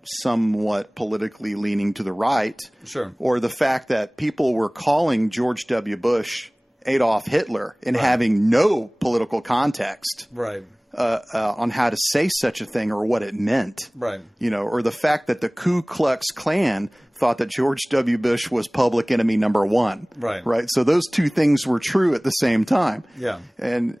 somewhat politically leaning to the right. Sure. Or the fact that people were calling George W. Bush Adolf Hitler and having no political context Right. uh, uh, on how to say such a thing or what it meant. Right. You know, or the fact that the Ku Klux Klan thought that George W. Bush was public enemy number one. Right. Right. So those two things were true at the same time. Yeah. And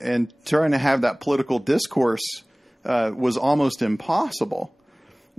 and trying to have that political discourse uh, was almost impossible.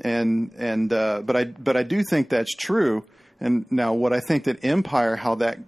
And and uh, but I but I do think that's true. And now what I think that Empire how that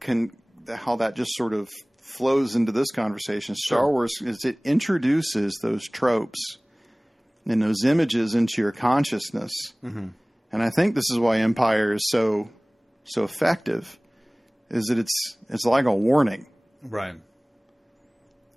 can how that just sort of flows into this conversation. Star Wars is it introduces those tropes and those images into your consciousness, and I think this is why Empire is so so effective. Is that it's it's like a warning. Right.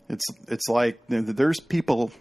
It's it's like you know, there's people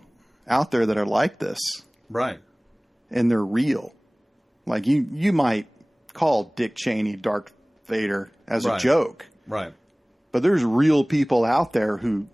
out there that are like this, Right. And they're real. Like you you might call Dick Cheney Darth Vader as a joke. Right. but there's real people out there who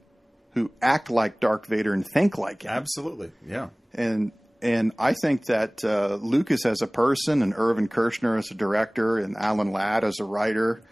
who act like Darth Vader and think like him. Absolutely. Yeah. And and I think that uh, Lucas as a person and Irvin Kershner as a director and Alan Ladd as a writer,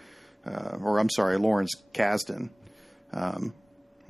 uh, or I'm sorry, Lawrence Kasdan, um,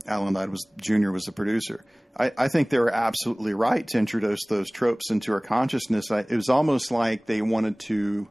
Alan Ladd was Jr. was the producer. I, I think they were absolutely right to introduce those tropes into our consciousness. I, it was almost like they wanted to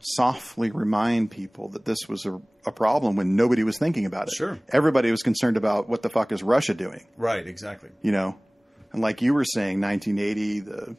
softly remind people that this was a, a problem when nobody was thinking about it. Sure. Everybody was concerned about what the fuck is Russia doing, Right. Exactly. you know? And like you were saying, 1980, the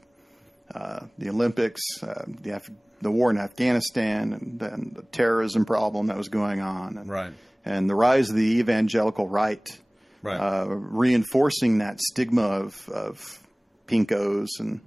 uh, the Olympics, uh, the Af- the war in Afghanistan, and then the terrorism problem that was going on, and Right. and the rise of the evangelical right, Right. uh, reinforcing that stigma of, of pinkos and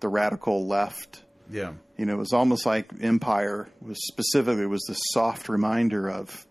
the radical left. yeah. You know, it was almost like Empire was specifically was this soft reminder of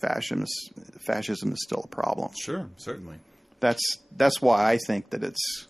fascism. is- Fascism is still a problem. Sure. Certainly. That's that's why I think that it's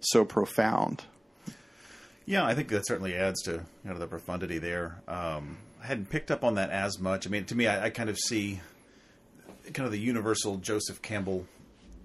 so profound. Yeah, I think that certainly adds to you know, the profundity there. Um, I hadn't picked up on that as much. I mean, to me, I, I kind of see kind of the universal Joseph Campbell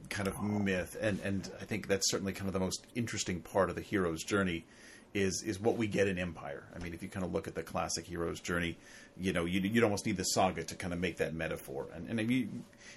kind of myth, and and I think that's certainly kind of the most interesting part of the hero's journey is is what we get in Empire. I mean, if you kind of look at the classic hero's journey, you know, you you'd almost need the saga to kind of make that metaphor, and and you,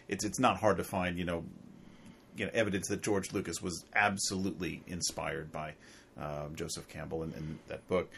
it's it's not hard to find, you know, you know evidence that George Lucas was absolutely inspired by um, Joseph Campbell in, in that book.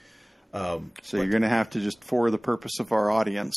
Um, So you're going to have to just, for the purpose of our audience,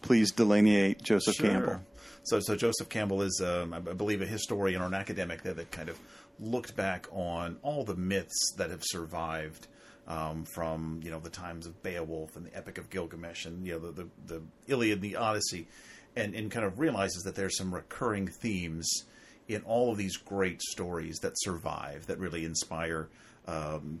please delineate Joseph Sure. Campbell. So, so Joseph Campbell is, um, I believe, a historian or an academic that, that kind of looked back on all the myths that have survived um, from you know the times of Beowulf and the Epic of Gilgamesh and you know the the, the Iliad, and the Odyssey, and and kind of realizes that there's some recurring themes in all of these great stories that survive that really inspire um,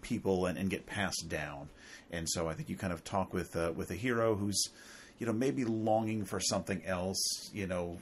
people and, and get passed down. And so I think you kind of talk with uh, with a hero who's you know maybe longing for something else, you know,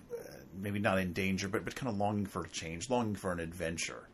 maybe not in danger, but but kind of longing for a change, longing for an adventure.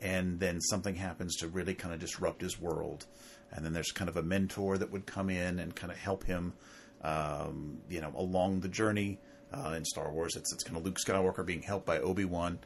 And then something happens to really kind of disrupt his world. And then there's kind of a mentor that would come in and kind of help him, um, you know, along the journey. Uh, in Star Wars, it's it's kind of Luke Skywalker being helped by Obi Wan,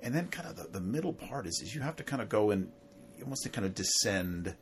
and then kind of the, the middle part is is you have to kind of go and you almost to kind of descend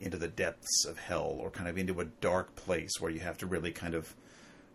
into the depths of hell or kind of into a dark place where you have to really kind of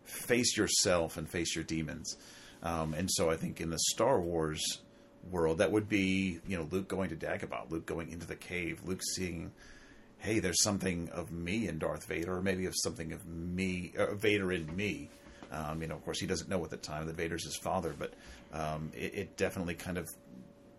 face yourself and face your demons. Um, and so I think in the Star Wars world, that would be you know Luke going to Dagobah, Luke going into the cave, Luke seeing, hey, there's something of me in Darth Vader, or maybe of something of me, uh, Vader in me. Um, you know, of course, he doesn't know at the time that Vader's his father, but um, it, it definitely kind of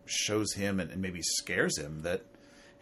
shows him and, and maybe scares him that,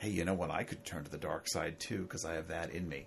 hey, you know what, I could turn to the dark side too because I have that in me.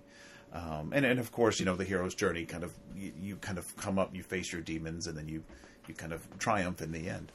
Um, and and of course, you know, the hero's journey kind of you, you kind of come up, you face your demons, and then you you kind of triumph in the end.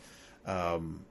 Um,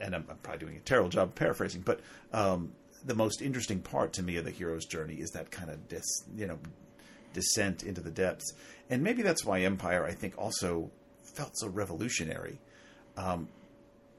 and I'm, I'm probably doing a terrible job of paraphrasing, but um, the most interesting part to me of the hero's journey is that kind of dis, you know descent into the depths, and maybe that's why Empire, I think, also felt so revolutionary, um,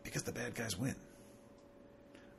because the bad guys win.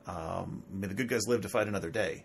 Um, I mean, the good guys live to fight another day,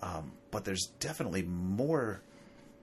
um, but there's definitely more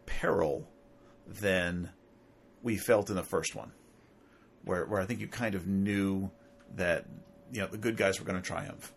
peril than we felt in the first one, where where I think you kind of knew that you know the good guys were going to triumph,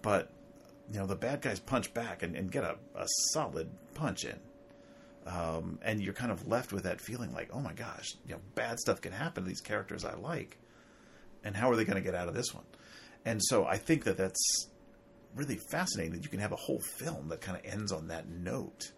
but you know the bad guys punch back and, and get a, a solid punch in, um, and you're kind of left with that feeling like, oh my gosh, you know, bad stuff can happen to these characters I like, and how are they going to get out of this one? And so I think that that's really fascinating that you can have a whole film that kind of ends on that note.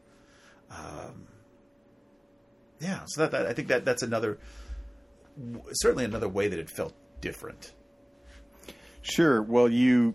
Um, yeah, so that, that I think that that's another certainly another way that it felt different. Sure. Well, you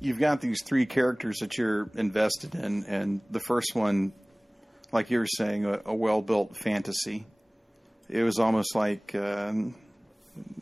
you've got these three characters that you're invested in, and the first one, like you were saying, a, a well-built fantasy. It was almost like um,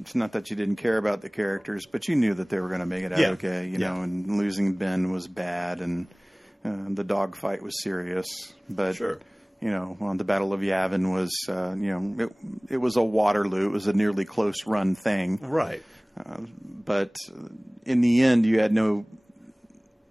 it's not that you didn't care about the characters, but you knew that they were going to make it out Yeah. okay. You Yeah. know, and losing Ben was bad, and uh, the dogfight was serious. But Sure. you know, well, the Battle of Yavin was, uh, you know, it, it was a Waterloo. It was a nearly close run thing Right. Uh, but in the end, you had no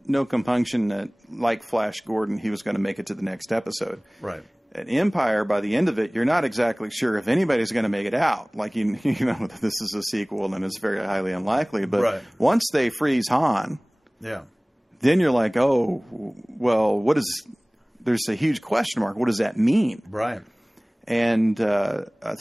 no compunction that, like Flash Gordon, he was going to make it to the next episode. Right. At Empire, by the end of it, you're not exactly sure if anybody's going to make it out. Like you, you know, this is a sequel and it's very highly unlikely. But Right. once they freeze Han, Yeah. then you're like, oh, well, what is? There's a huge question mark. What does that mean? Right. And uh, uh,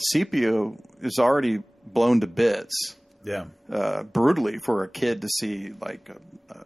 is already blown to bits Yeah. uh, brutally for a kid to see like uh, uh,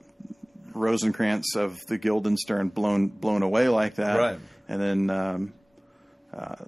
Rosencrantz of the Guildenstern blown blown away like that, Right. And then um, uh,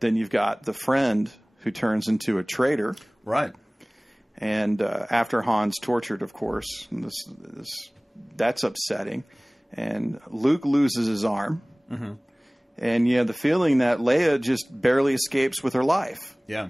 then you've got the friend who turns into a traitor, Right. and uh, after Han's tortured, of course, this, this that's upsetting. And Luke loses his arm, and you have the feeling that Leia just barely escapes with her life. Yeah.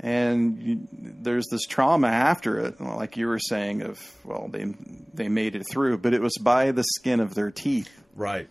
And you, there's this trauma after it, like you were saying, of well, they they made it through, but it was by the skin of their teeth, Right.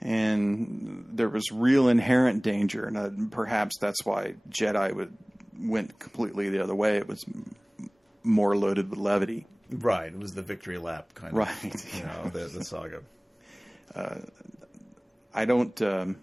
And there was real inherent danger, and uh, perhaps that's why Jedi would went completely the other way. It was more loaded with levity. Right. It was the victory lap kind of. Right. You know, the, the saga. I don't. Um,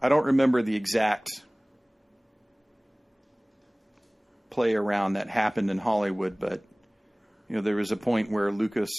I don't remember the exact play around that happened in Hollywood, but you know there was a point where Lucas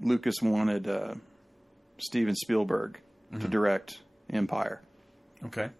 Lucas wanted uh, Steven Spielberg to mm-hmm. direct Empire. Okay.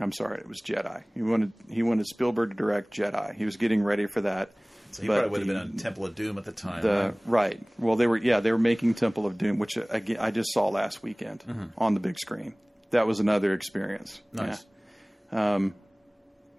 I'm sorry, it was Jedi. He wanted he wanted Spielberg to direct Jedi. He was getting ready for that. So he probably would have the- been on Temple of Doom at the time. the right? right. Well, they were yeah they were making Temple of Doom, which again I just saw last weekend mm-hmm. on the big screen. That was another experience. Nice. Yeah,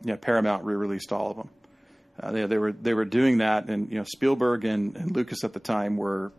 yeah Paramount re-released all of them. Uh, they, they were they were doing that, and you know Spielberg and, and Lucas at the time were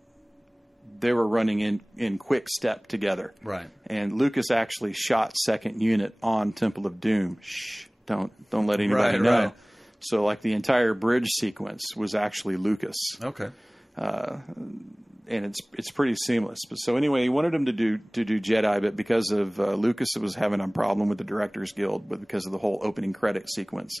they were running in in quick step together. Right. And Lucas actually shot second unit on Temple of Doom. Shh, don't don't let anybody Right, know. right. So like the entire bridge sequence was actually Lucas Okay. and it's it's pretty seamless. But so anyway, he wanted him to do to do Jedi, but because of uh, Lucas, it was having a problem with the Directors Guild, but because of the whole opening credit sequence,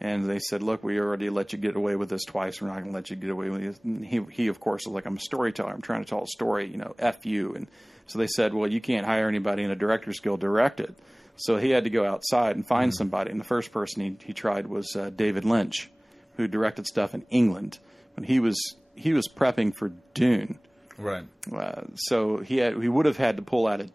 and they said, "Look, we already let you get away with this twice. We're not going to let you get away with it." And he he of course was like, "I'm a storyteller. I'm trying to tell a story. You know, f you." And so they said, "Well, you can't hire anybody in the Directors Guild to direct it." So he had to go outside and find somebody. And the first person he he tried was uh, David Lynch, who directed stuff in England when he was he was prepping for Dune. Right. Uh, so he had he would have had to pull out of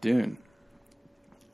Dune,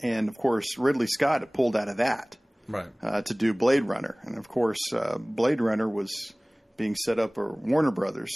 and of course Ridley Scott had pulled out of that Right. uh, to do Blade Runner, and of course uh, Blade Runner was being set up for Warner Brothers.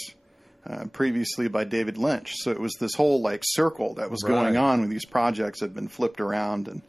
Uh, previously by David Lynch, so it was this whole like circle that was going on when these projects had been flipped around, and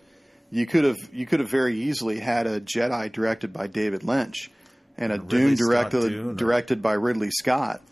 you could have you could have very easily had a Jedi directed by David Lynch, and a Dune directed Dune, directed by Ridley Scott,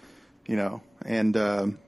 you know, and um,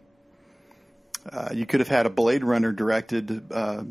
uh, you could have had a Blade Runner directed, uh,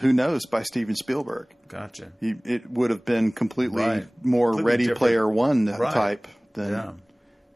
who knows, by Steven Spielberg. Gotcha. He, it would have been completely Right. more Completely Ready different. Player One Right. type than Yeah.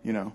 you know,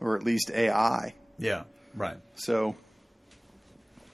or at least AI. Yeah. Right. So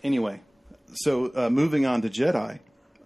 anyway, so uh, moving on to Jedi.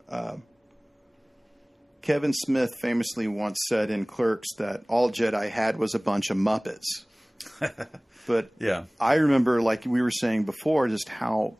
Uh, Kevin Smith famously once said in Clerks that all Jedi had was a bunch of Muppets. but Yeah. I remember, like we were saying before, just how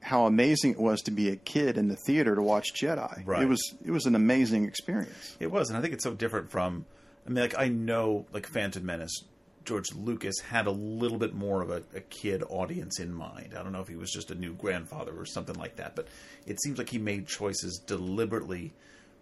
how amazing it was to be a kid in the theater to watch Jedi. Right. It was it was an amazing experience. It was, and I think it's so different from. I mean, like I know, like Phantom Menace, George Lucas had a little bit more of a, a kid audience in mind. I don't know if he was just a new grandfather or something like that, but it seems like he made choices deliberately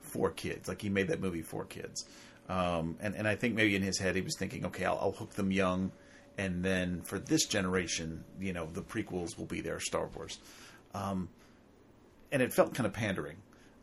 for kids. Like he made that movie for kids, um, and and I think maybe in his head he was thinking, okay, I'll, I'll hook them young, and then for this generation, you know, the prequels will be their Star Wars. Um, and it felt kind of pandering.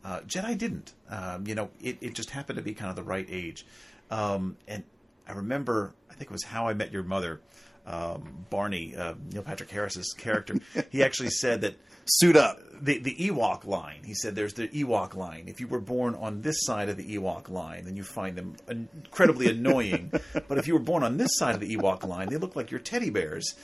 Uh, Jedi didn't. Um, you know, it, it just happened to be kind of the right age. Um, and I remember, I think it was How I Met Your Mother. Um, Barney, uh, Neil Patrick Harris's character, he actually said that Suit up. the the Ewok line. He said there's the Ewok line. If you were born on this side of the Ewok line, then you find them incredibly annoying. But if you were born on this side of the Ewok line, they look like your teddy bears,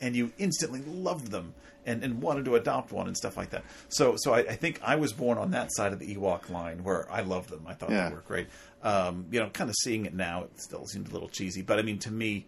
and you instantly loved them and, and wanted to adopt one and stuff like that. So so I, I think I was born on that side of the Ewok line where I loved them. I thought Yeah. they were great. Um, you know, kind of seeing it now, it still seems a little cheesy. But I mean, to me,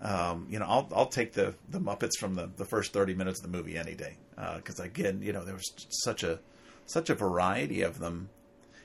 um, you know, I'll I'll take the the Muppets from the, the first thirty minutes of the movie any day because again, you know, there was such a such a variety of them,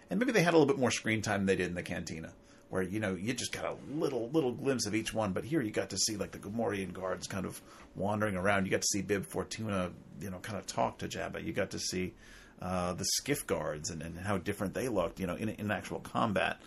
and maybe they had a little bit more screen time than they did in the Cantina, where you know you just got a little little glimpse of each one. But here you got to see like the Gamorrean guards kind of wandering around. You got to see Bib Fortuna, you know, kind of talk to Jabba. You got to see uh, the skiff guards and, and how different they looked, you know, in in actual combat.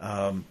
Um,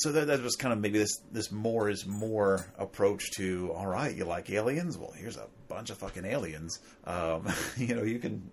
so that, that was kind of maybe this this more is more approach to all right you like aliens well here's a bunch of fucking aliens um, you know you can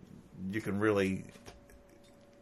you can really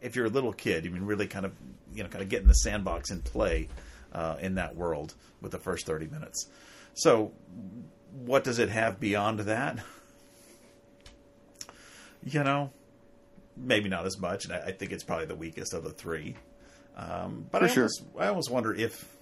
if you're a little kid you can really kind of you know kind of get in the sandbox and play uh, in that world with the first 30 minutes so what does it have beyond that you know, maybe not as much, and I, I think it's probably the weakest of the three. Um, but For I, sure. almost, I almost wonder if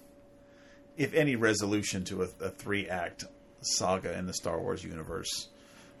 if any resolution to a, a three act saga in the Star Wars universe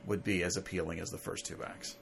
would be as appealing as the first two acts.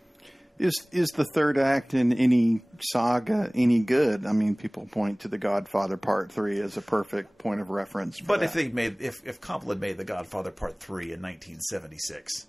Is is the third act in any saga any good? I mean, people point to The Godfather Part Three as a perfect point of reference. But that. if they made if if Coppola made The Godfather Part Three in 1976,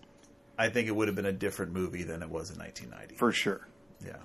I think it would have been a different movie than it was in 1990. for sure, yeah,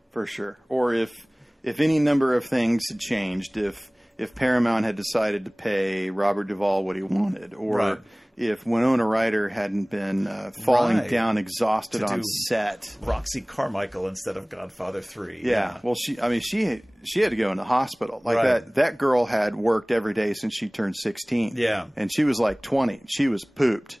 for sure, or if if any number of things had changed, if if Paramount had decided to pay Robert Duvall what he wanted, or Right. If Winona Ryder hadn't been uh, falling Right. down exhausted To on set. Roxy Carmichael instead of Godfather Three. Yeah. Well, she. I mean, she she had to go in the hospital. Like Right. that. That girl had worked every day since she turned sixteen. Yeah. And she was like twenty. She was pooped.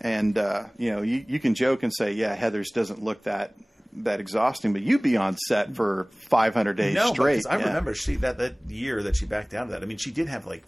And uh, you know, you, you can joke and say, "Yeah, Heather's doesn't look that that exhausting," but you'd be on set for five hundred days no, straight. I Yeah. remember she that that year that she backed down to that. I mean, she did have like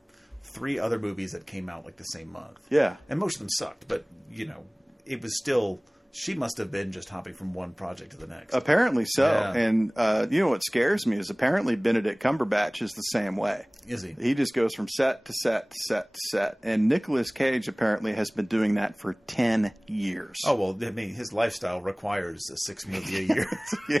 three other movies that came out like the same month. Yeah. and most of them sucked, but you know, it was still. She must have been just hopping from one project to the next. Apparently so. Yeah. And uh, you know what scares me is apparently Benedict Cumberbatch is the same way. Is he? He just goes from set to set to set to set. And Nicolas Cage apparently has been doing that for ten years. Oh well, I mean, his lifestyle requires a six movie a year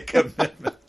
commitment.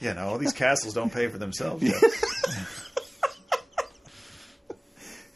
You know, all these castles don't pay for themselves.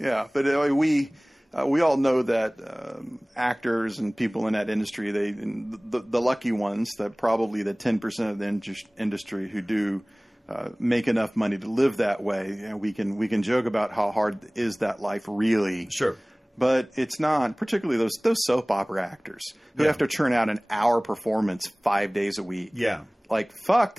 Yeah, but uh, we uh, we all know that um, actors and people in that industry, they the, the lucky ones, that probably the ten percent of the indus- industry who do uh, make enough money to live that way. And we can we can joke about how hard is that life really. Sure. But it's not, particularly those those soap opera actors who Yeah. have to churn out an hour performance five days a week. Yeah. Like fuck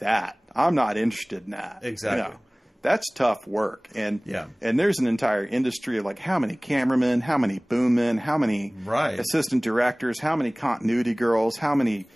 that. I'm not interested in that. Exactly. That's tough work. And Yeah. and there's an entire industry of like how many cameramen, how many boommen, how many Right. assistant directors, how many continuity girls, how many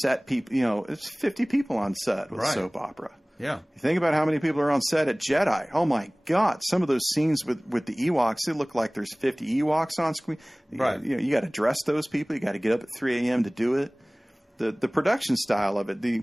set people. You know, it's 50 people on set with Right. soap opera. Yeah. You think about how many people are on set at Jedi. Oh my God! Some of those scenes with, with the Ewoks, they look like there's 50 Ewoks on screen. Right. You know, you got to dress those people. You got to get up at 3 a.m. to do it. The the production style of it. The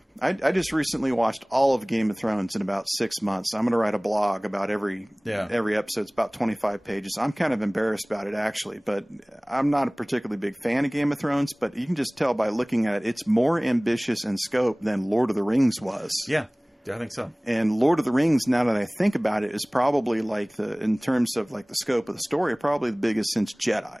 I, I just recently watched all of Game of Thrones in about six months. I'm going to write a blog about every Yeah. every episode. It's about 25 pages. I'm kind of embarrassed about it actually, but I'm not a particularly big fan of Game of Thrones. But you can just tell by looking at it, it's more ambitious in scope than Lord of the Rings was. Yeah. Yeah, I think so. And Lord of the Rings, now that I think about it, is probably like the in terms of like the scope of the story, probably the biggest since Jedi.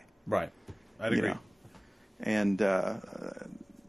Right. I'd You agree. know, and uh,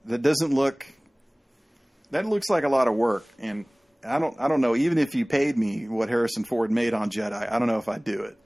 that doesn't look. That looks like a lot of work, and I don't. I don't know. Even if you paid me what Harrison Ford made on Jedi, I don't know if I'd do it.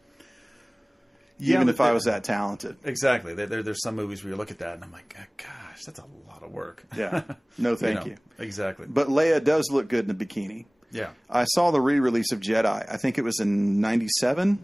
Yeah, even if I was that talented. Exactly. There, there, there's some movies where you look at that and I'm like, gosh, that's a lot of work. Yeah. No, thank know, you. Exactly. But Leia does look good in a bikini. yeah. I saw the re-release of Jedi. I think it was in '97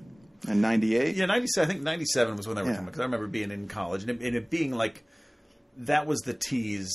and '98. Yeah, 97, I think 97 was when they were Yeah. coming. Because I remember being in college and it, and it being like, that was the tease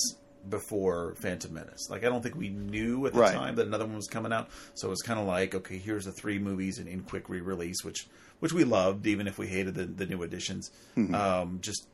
before Phantom Menace. Like, I don't think we knew at the Right. time that another one was coming out. So it was kind of like, okay, here's the three movies in, in quick re release, which which we loved, even if we hated the, the new editions. Mm-hmm. Um, just,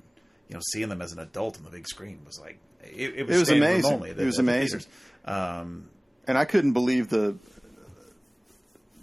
you know, seeing them as an adult on the big screen was like, it, it was, It was amazing. Only, It was amazing. Um, and I couldn't believe the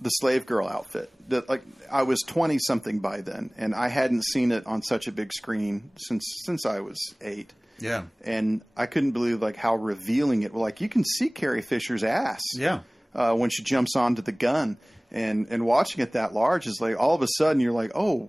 the slave girl outfit. That like I was twenty something by then, and I hadn't seen it on such a big screen since since I was eight. Yeah. And I couldn't believe like how revealing it. Like you can see Carrie Fisher's ass, Yeah. uh, when she jumps onto the gun, and and watching it that large is like all of a sudden you're like, oh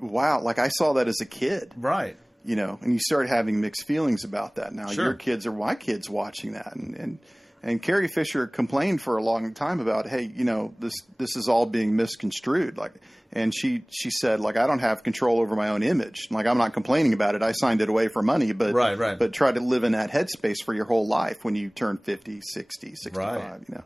wow, like I saw that as a kid Right. you know, and you start having mixed feelings about that. Now Sure. your kids or my kids watching that, and and and Carrie Fisher complained for a long time about, hey, you know, this this is all being misconstrued, like, and she she said like I don't have control over my own image, like I'm not complaining about it. I signed it away for money, but Right, right. but try to live in that headspace for your whole life when you turn 50, 60, 65, Right. you know.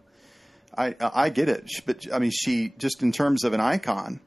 I I get it, but I mean, she just in terms of an icon,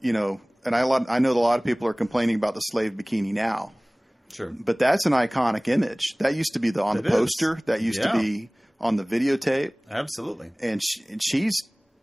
you know, and I lot, I know a lot of people are complaining about the slave bikini now, Sure. but that's an iconic image. That used to be the on It the is. poster. That used Yeah. to be on the videotape, Absolutely. and, she, and she's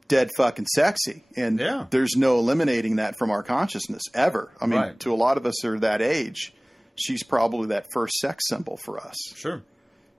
dead fucking sexy. And Yeah. there's no eliminating that from our consciousness ever. I mean, Right. to a lot of us are that age, she's probably that first sex symbol for us. Sure.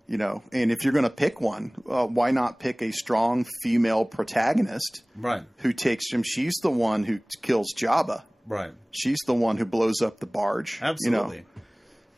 You know, and if you're going to pick one, uh, why not pick a strong female protagonist Right. who takes him? She's the one who kills Jabba. Right. She's the one who blows up the barge. Absolutely. You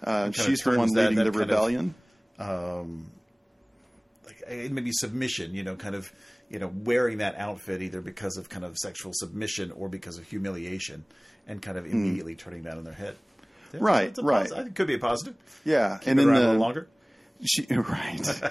know, uh, she's the one leading that the kind of- rebellion. like uh, maybe submission, you know, kind of, you know, wearing that outfit either because of kind of sexual submission or because of humiliation, and kind of immediately turning that on their head. Yeah, Hmm. Right, right. posi- I think it could be a positive. yeah, Keep and in the longer. She right,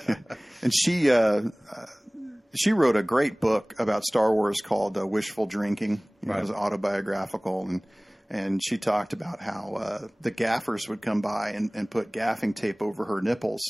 and she uh, uh, she wrote a great book about Star Wars called uh, Wishful Drinking. You know, Right. It was autobiographical, and and she talked about how uh, the gaffers would come by and, and put gaffing tape over her nipples.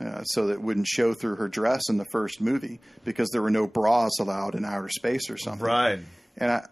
Uh, so that it wouldn't show through her dress in the first movie because there were no bras allowed in outer space or something. Right. And I,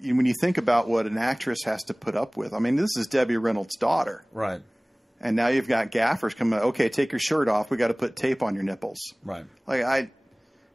when you think about what an actress has to put up with, I mean, this is Debbie Reynolds' daughter. Right. And now you've got gaffers coming. Okay, take your shirt off. We got to put tape on your nipples. Right. Like I,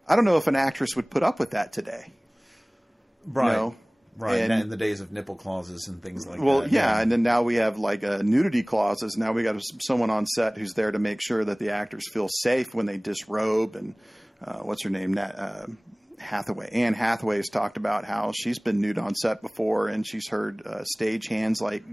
I don't know if an actress would put up with that today. Right. know, right. and- in the days of nipple clauses and things like Well, that. Well, yeah, and then now we have like uh, nudity clauses. Now we got someone on set who's there to make sure that the actors feel safe when they disrobe. And uh, what's her name? Uh, Hathaway. Anne Hathaway has talked about how she's been nude on set before, and she's heard uh, stage hands like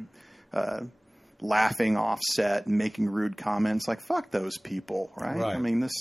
uh, laughing off set and making rude comments. Like fuck those people, right? Right. I mean this.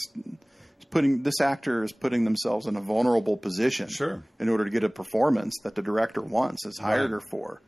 Putting this actor is putting themselves in a vulnerable position, Sure. in order to get a performance that the director wants, has hired Right. her for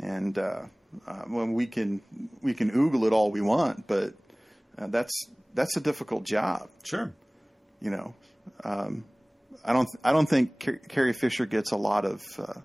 and uh, uh, when we can we can oogle it all we want, but uh, that's that's a difficult job. Sure. You know, um, I don't I don't think Car- Carrie Fisher gets a lot of uh,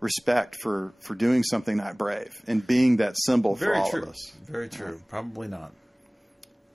respect for for doing something that brave and being that symbol for Very all true. of us. Very true. Probably not.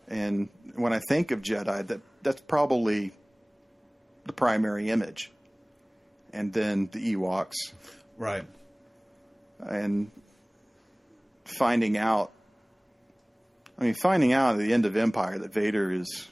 And when I think of Jedi, that that's probably the primary image, and then the Ewoks. Right. and finding out I mean finding out at the end of Empire that Vader is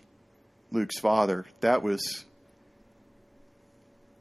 Luke's father, that was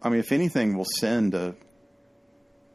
I mean if anything will send a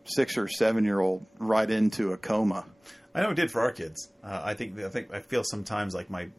6 or 7 year old right into a coma. I know it did for our kids. Uh, I think I think I feel sometimes like my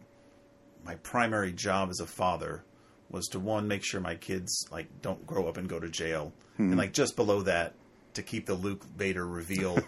my primary job as a father was to one make sure my kids like don't grow up and go to jail, and like just below that to keep the Luke Vader reveal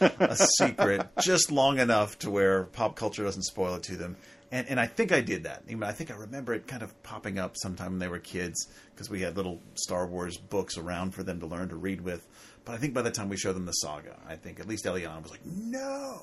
a secret just long enough to where pop culture doesn't spoil it to them. And and I think I did that. I, mean, I think I remember it kind of popping up sometime when they were kids because we had little Star Wars books around for them to learn to read with. But I think by the time we showed them the saga, I think at least Eliana was like, "No."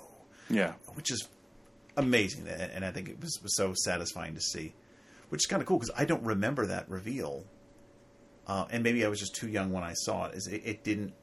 Yeah. which is amazing, and I think it was, was so satisfying to see, which is kind of cool because I don't remember that reveal, uh, and maybe I was just too young when I saw it. Is it, it didn't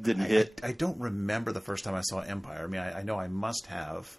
Didn't I, hit. I, I don't remember the first time I saw Empire. I mean, I, I know I must have,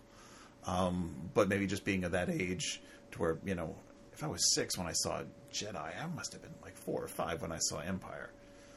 um, but maybe just being of that age to where you know, if I was six when I saw Jedi, I must have been like four or five when I saw Empire.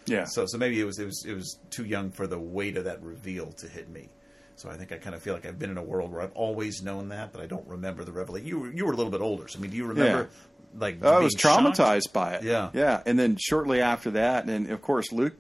yeah. So so maybe it was it was it was too young for the weight of that reveal to hit me. So I think I kind of feel like I've been in a world where I've always known that, but I don't remember the revelation. You were, you were a little bit older, so I mean, do you remember like? I was being shocked? traumatized by it. Yeah. Yeah. And then shortly after that, and of course, Luke,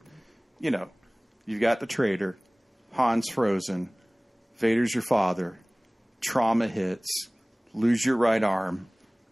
you know, you've got the traitor, Han's frozen, Vader's your father, trauma hits, lose your right arm,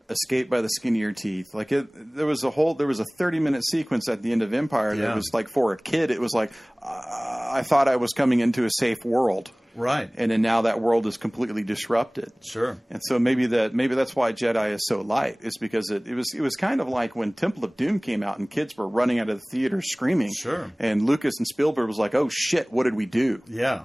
escape by the skin of your teeth. Like it, there was a whole, there was a 30 minute sequence at the end of Empire Yeah. that was like for a kid, it was like, uh, I thought I was coming into a safe world. Right. And then now that world is completely disrupted. Sure. And so maybe that maybe that's why Jedi is so light. Is because it, it was it was kind of like when Temple of Doom came out and kids were running out of the theater screaming. Sure. And Lucas and Spielberg was like, "Oh shit, what did we do?" Yeah.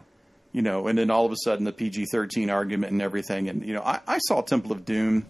You know. And then all of a sudden the PG thirteen argument and everything. And you know, I, I saw Temple of Doom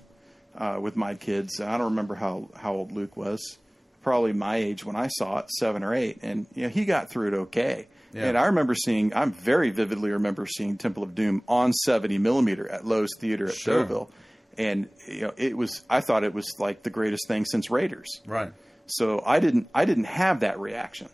uh, with my kids. I don't remember how how old Luke was. Probably my age when I saw it, seven or eight. And you know, he got through it okay. Yeah. And I remember seeing, I very vividly remember seeing Temple of Doom on 70 millimeter at Loews Theater at Sure. Deauville. And you know, it was, I thought it was like the greatest thing since Raiders. Right. So I didn't, I didn't have that reaction.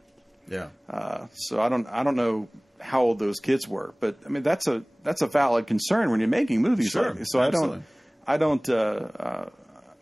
Yeah. Uh, so I don't, I don't know how old those kids were, but I mean, that's a, that's a valid concern when you're making movies. Sure, like. So absolutely. I don't, I don't, uh, uh,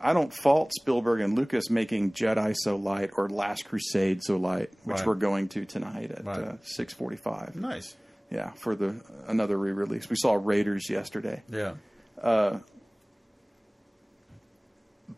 I don't fault Spielberg and Lucas making Jedi so light or Last Crusade so light, which Right. we're going to tonight at Right. uh, six forty-five. Nice. Yeah, for the another re-release. We saw Raiders yesterday. Yeah.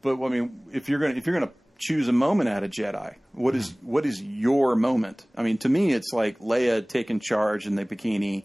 But I mean, if you're gonna if you're gonna choose a moment out of Jedi, what is what is your moment? I mean, to me, it's like Leia taking charge in the bikini,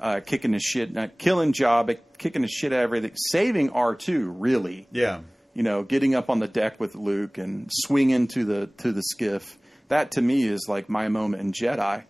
uh, kicking the shit, not killing Jabba, kicking the shit out of everything, saving R two. Really, Yeah. You know, getting up on the deck with Luke and swinging to the to the skiff. That to me is like my moment in Jedi.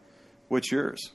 What's yours?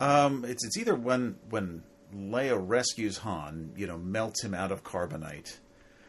Um, it's it's either when when Leia rescues Han, you know, melts him out of carbonite,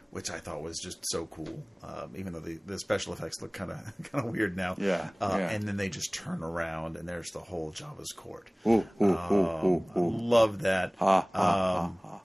which I thought was just so cool. Um, even though the, the special effects look kind of kind of weird now. Yeah, Uh, yeah. And then they just turn around and there's the whole Jabba's court. Ooh, ooh, ooh, Um, ooh, I ooh. love that. Ha, ha, Um,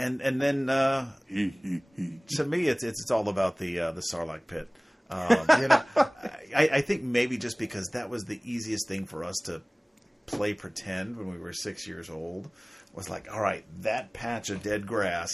and and then uh, to me, it's it's it's all about the uh, the Sarlacc pit. Um, you know, I, I think maybe just because that was the easiest thing for us to play pretend when we were six years old was like, all right, that patch of dead grass,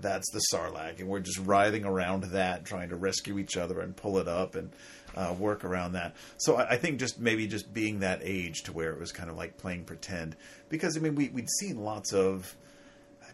that's the Sarlacc, and we're just writhing around that, trying to rescue each other and pull it up and uh, work around that. So I, I think just maybe just being that age to where it was kind of like playing pretend, because I mean we we'd seen lots of.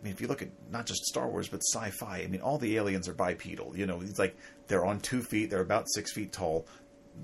I mean, if you look at not just Star Wars but sci-fi, I mean, all the aliens are bipedal. You know, it's like they're on two feet, they're about six feet tall.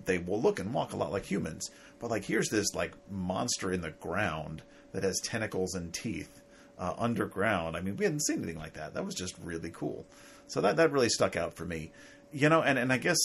They will look and walk a lot like humans, but like here's this like monster in the ground that has tentacles and teeth uh, underground. I mean, we hadn't seen anything like that. That was just really cool. So that that really stuck out for me. You know, and and I guess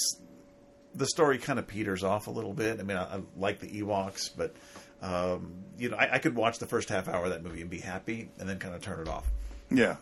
the story kind of peters off a little bit. I mean, I, I like the Ewoks, but um, you know, I, I could watch the first half hour of that movie and be happy, and then kind of turn it off. Yeah.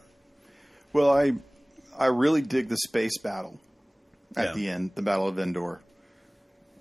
Well, I I really dig the space battle at Yeah. the end, the Battle of Endor,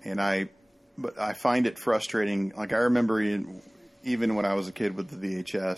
and I but I find it frustrating. Like I remember in, even when I was a kid with the VHS,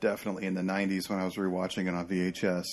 definitely in the '90s when I was rewatching it on VHS,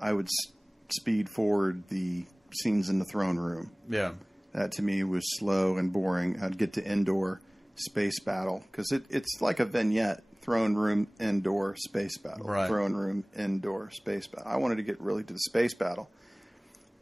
I would s- speed forward the scenes in the throne room. Yeah, That to me was slow and boring. I'd get to Endor space battle because it, it's like a vignette: throne room, Endor space battle, Right. throne room, Endor space battle. I wanted to get really to the space battle,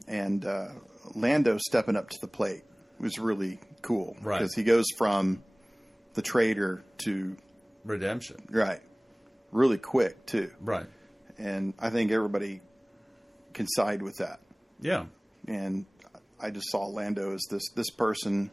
and uh, Lando stepping up to the plate was really cool Right. because he goes from the traitor to redemption. right, really quick too, Right. and I think everybody can side with that Yeah. and I just saw Lando as this this person.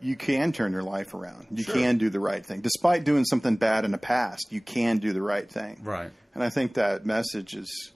You can turn your life around. You Sure. can do the right thing, despite doing something bad in the past. You can do the right thing, Right. and I think that message is.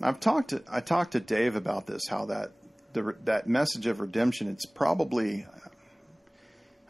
I've talked to I talked to Dave about this. How that the that message of redemption. It's probably.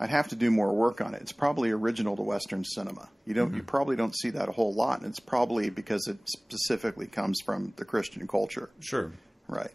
I'd have to do more work on it. It's probably original to Western cinema. You don't. You mm-hmm. probably don't see that a whole lot, and it's probably because it specifically comes from the Christian culture, Sure. right?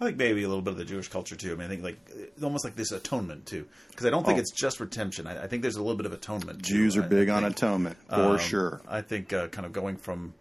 I think maybe a little bit of the Jewish culture too. I mean, I think like almost like this atonement too, because I don't think Oh. it's just redemption. I, I think there's a little bit of atonement. too. Jews are I- big on atonement for Um, sure. I think uh, kind of going from,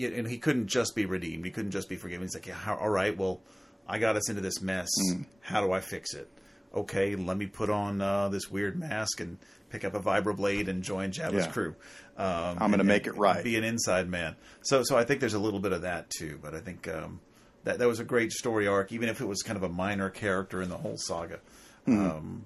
and he couldn't just be redeemed. He couldn't just be forgiven. He's like, yeah, how, all right, well, I got us into this mess. Mm. How do I fix it? Okay, let me put on uh, this weird mask and pick up a vibroblade and join Jabba's Yeah. crew. Um, I'm gonna make it right. Be an inside man. So, so I think there's a little bit of that too. But I think um, that that was a great story arc, even if it was kind of a minor character in the whole saga. Mm-hmm. Um,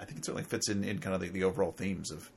I think it certainly fits in, in kind of the, the overall themes of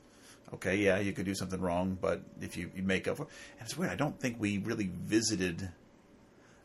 okay, yeah, you could do something wrong, but if you, you make up for and it's weird, I don't think we really visited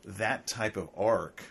that type of arc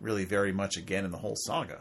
really very much again in the whole saga.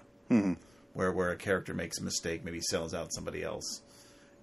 Where where a character makes a mistake, maybe sells out somebody else,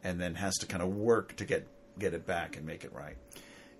and then has to kind of work to get get it back and make it right.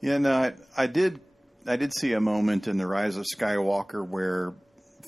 Yeah, no, I, I did. I did see a moment in the Rise of Skywalker where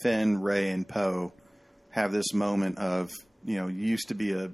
Finn, Ray, and Poe have this moment of you know you used to be a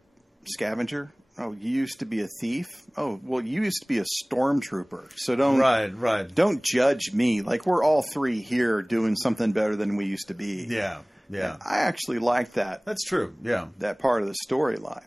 scavenger. Oh, you used to be a thief. Oh, well, you used to be a stormtrooper. So don't Right, right. don't judge me. Like we're all three here doing something better than we used to be. Yeah, yeah. I actually like that That's true. Yeah. that part of the storyline.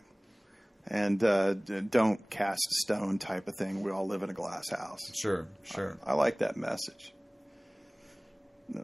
And uh, don't cast a stone type of thing. We all live in a glass house. Sure, sure. I like that message.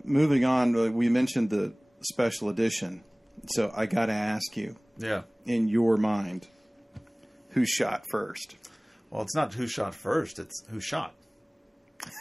Moving on, uh, we mentioned the special edition. So I got to ask you, Yeah. in your mind, who shot first? Well, it's not who shot first; it's who shot.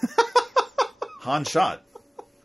Han shot.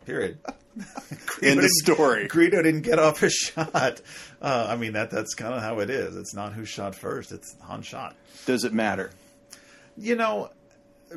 Period. in the story. Greedo didn't get off his shot. Uh, I mean that that's kind of how it is. It's not who shot first; it's Han shot. Does it matter? You know,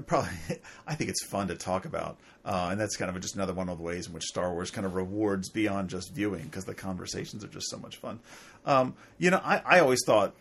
probably. I think it's fun to talk about, uh, and that's kind of just another one of the ways in which Star Wars kind of rewards beyond just viewing because the conversations are just so much fun. Um, you know, I, I always thought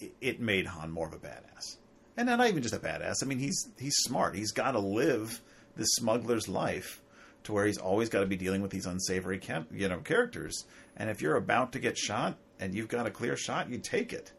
it- it made Han more of a badass, and not even just a badass. I mean, he's he's smart. He's got to live this smuggler's life to where he's always got to be dealing with these unsavory cam- you know characters. And if you're about to get shot and you've got a clear shot, you take it.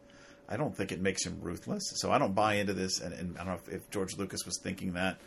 I don't think it makes him ruthless. So I don't buy into this. And, and I don't know if, if George Lucas was thinking that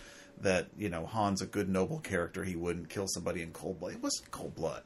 that you know Han's a good noble character. He wouldn't kill somebody in cold blood. It wasn't cold blood.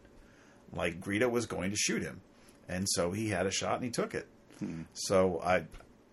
Like Greedo was going to shoot him, and so he had a shot and he took it. Hmm. So I,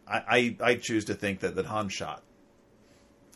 I I choose to think that that Han shot.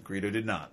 Greedo did not.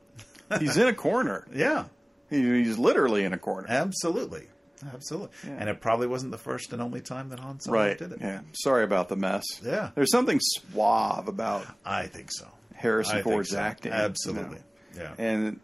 He's in a corner. Yeah, He's literally in a corner. absolutely, absolutely. Yeah. And it probably wasn't the first and only time that Han Solo Right. did it. Yeah. Sorry about the mess. Yeah. There's something suave about I think so. Harrison I Ford's so. acting. Absolutely. you know. Yeah. And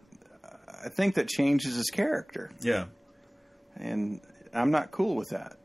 I think that changes his character. yeah. And I'm not cool with that.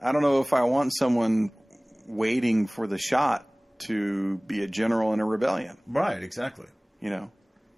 I don't know if I want someone waiting for the shot to be a general in a rebellion, Right. Exactly. you know.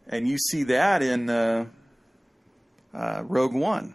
And you see that in uh, uh, Rogue One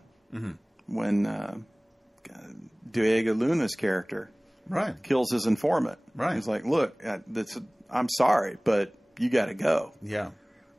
when uh, Diego Luna's character Right. kills his informant. Right. He's like, "Look, uh, that's I'm sorry, but you got to go." Yeah.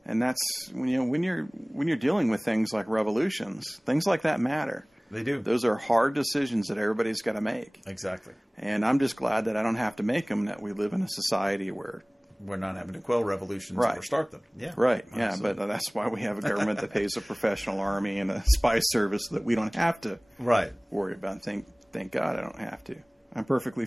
And that's when you know when you're when you're dealing with things like revolutions, things like that matter. They do. Those are hard decisions that everybody's got to make. exactly. And I'm just glad that I don't have to make them. That we live in a society where, We're not having to quell revolutions Right. or start them. Yeah. right? Yeah, but that's why we have a government that pays a professional army and a spy service that we don't have to Right. worry about. Thank thank God I don't have to. I'm perfectly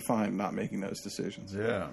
fine not making those decisions. Yeah.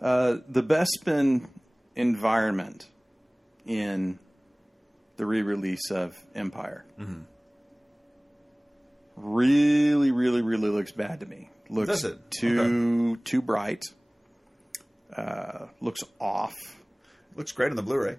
Uh, the Bespin environment in the re-release of Empire Mm-hmm. really, really, really looks bad to me. Looks Does it? too too bright. Uh, looks off. Looks great on the Blu-ray.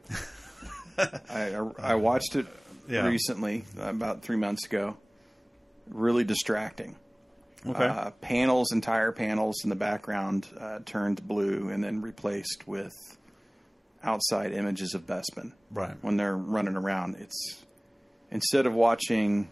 I, I, I watched it Yeah. recently, about three months ago. Really distracting. Okay. Uh, panels, entire panels in the background uh, turned blue and then replaced with outside images of Bespin right. when they're running around. It's instead of watching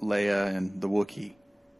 Leia and the Wookiee,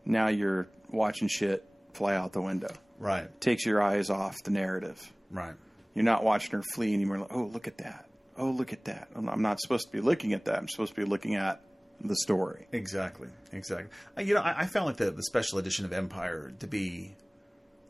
now you're watching shit fly out the window. Right. Takes your eyes off the narrative. Right. You're not watching her flee anymore. Like, oh, look at that. Oh, look at that. I'm not supposed to be looking at that. I'm supposed to be looking at the story. Exactly. Exactly. You know, I, I found like the, the special edition of Empire to be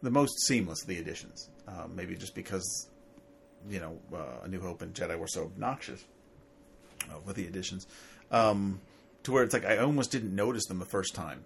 the most seamless of the editions. Uh, maybe just because, you know, uh, A New Hope and Jedi were so obnoxious uh, with the editions, um, to where it's like I almost didn't notice them the first time.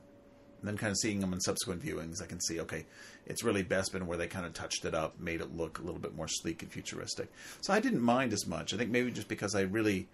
And then kind of seeing them in subsequent viewings, I can see, okay, it's really Bespin where they kind of touched it up, made it look a little bit more sleek and futuristic. So I didn't mind as much. I think maybe just because I really,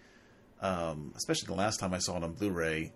um, especially the last time I saw it on Blu-ray,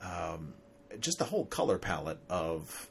um, just the whole color palette of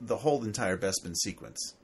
the whole entire Bespin sequence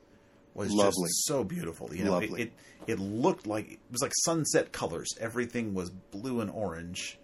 was Lovely. just so beautiful. You know, it, it it looked like it was like sunset colors. Everything was blue and orange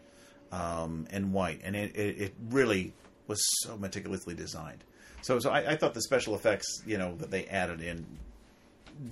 um, and white, and it, it, it really was so meticulously designed. So, so I, I thought the special effects, you know, that they added in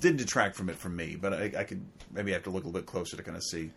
didn't detract from it from me, but I, I could maybe have to look a little bit closer to kind of see.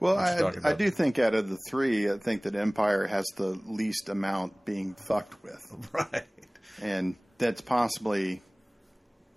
Well, I, I do think out of the three, I think that Empire has the least amount being fucked with. Right. And that's possibly,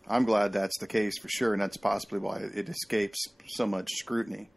I'm glad that's the case for sure. And that's possibly why it escapes so much scrutiny.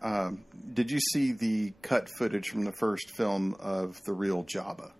Um, did you see the cut footage from the first film of the real Jabba?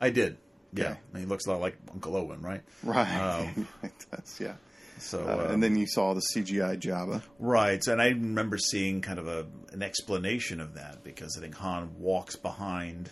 I did. Yeah, Okay. He looks a lot like Uncle Owen, right? Right. Um, that's, yeah. So, Uh, uh, and then you saw the CGI Jabba. right. And I remember seeing kind of a an explanation of that because I think Han walks behind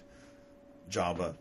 Jabba,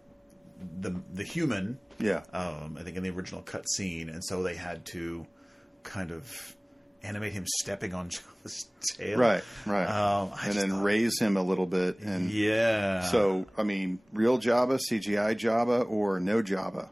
the the human. Yeah. Um, I think in the original cut scene, and so they had to kind of animate him stepping on Jabba's tail. Right, right. Um, and then thought- raise him a little bit. And Yeah. so, I mean, real Jabba, CGI Jabba, or no Jabba?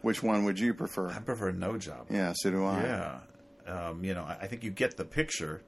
Which one would you prefer? I prefer no Jabba. Yeah, so do I. Yeah, um, you know, I, think you get the picture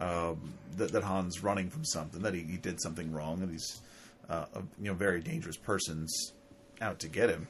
um, that, that Han's running from something, that he, he did something wrong, that he's uh, of you know very dangerous persons out to get him,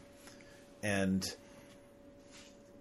and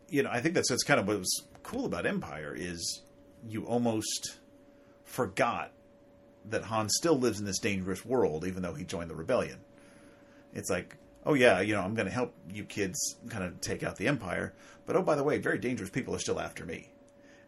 you know I think that's that's kind of what was cool about Empire is you almost forgot that Han still lives in this dangerous world, even though he joined the rebellion. It's like, oh yeah, you know, I'm going to help you kids kind of take out the Empire, but oh by the way, very dangerous people are still after me,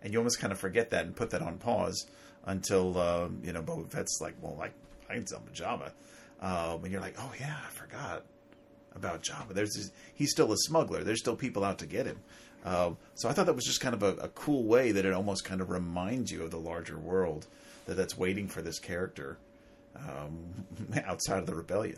and you almost kind of forget that and put that on pause until um, you know Boba Fett's like, well, like I can sell Jabba, um, and you're like, oh yeah, I forgot about Jabba. There's this, he's still a smuggler. There's still people out to get him. Um, so I thought that was just kind of a, a, cool way that it almost kind of reminds you of the larger world that that's waiting for this character um, outside of the rebellion.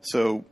So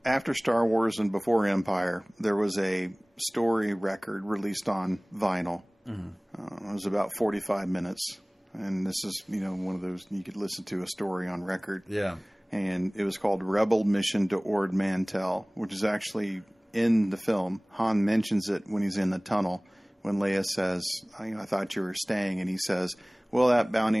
after Star Wars and before Empire, there was a story record released on vinyl. Mm-hmm. Uh, it was about 45 minutes. And this is, you know, one of those you could listen to a story on record. Yeah. And it was called Rebel Mission to Ord Mantell, which is actually in the film. Han mentions it when he's in the tunnel when Leia says, I, I thought you were staying, and he says, well, that bounty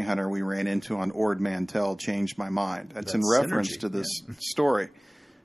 hunter we ran into on Ord Mantell changed my mind. That's, That's in reference synergy, to this yeah. story,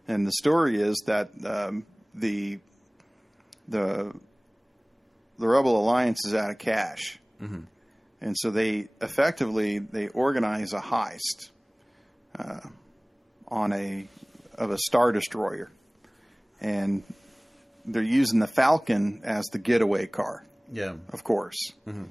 and the story is that um, the the the Rebel Alliance is out of cash, mm-hmm. and so they effectively they organize a heist uh, on a of a star destroyer, and they're using the Falcon as the getaway car. Yeah, of course. Mm-hmm.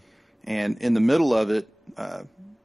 And in the middle of it, uh,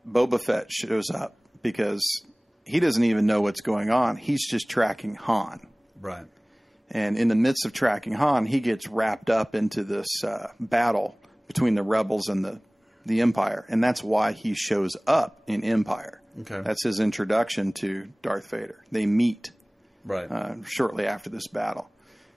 Boba Fett shows up because he doesn't even know what's going on. He's just tracking Han. Right. And in the midst of tracking Han, he gets wrapped up into this uh, battle between the rebels and the the Empire, and that's why he shows up in Empire. Okay. That's his introduction to Darth Vader. They meet right uh, shortly after this battle.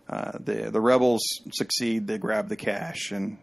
Uh, the the rebels succeed. They grab the cash and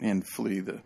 and flee the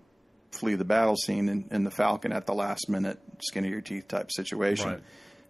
flee the battle scene in, in the Falcon at the last minute, skin of your teeth type situation. Right.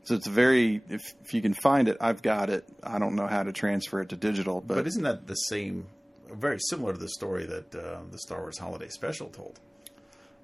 So it's very if if you can find it, I've got it. I don't know how to transfer it to digital, but, but isn't that the same? Very similar to the story that uh, the Star Wars Holiday Special told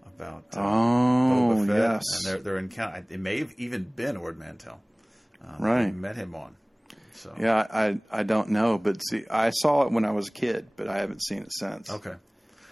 about. Uh, oh yes, and their their encounter. It may have even been Ord Mantell. Um, right, met him on. So yeah, I I don't know, but see, I saw it when I was a kid, but I haven't seen it since. Okay.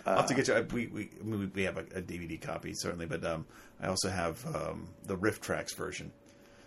I'll have to get you. We we we have a, a DVD copy certainly, but um, I also have um, the RiffTrax version,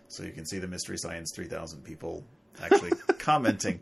so you can see the Mystery Science 3000 people actually commenting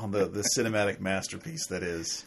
on the the cinematic masterpiece that is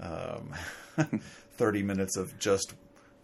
um, 30 minutes of just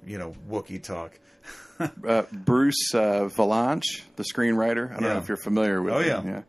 you know Wookiee talk. uh, Bruce uh, Vilanch, the screenwriter. I don't yeah. know if you're familiar with. Oh him. yeah, yeah.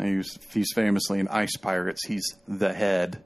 He's he's famously in Ice Pirates. He's the head.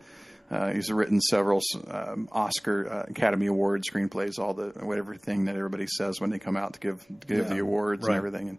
Uh, he's written several um, Oscar uh, Academy Award screenplays, all the whatever thing that everybody says when they come out to give give yeah, the awards right. and everything. And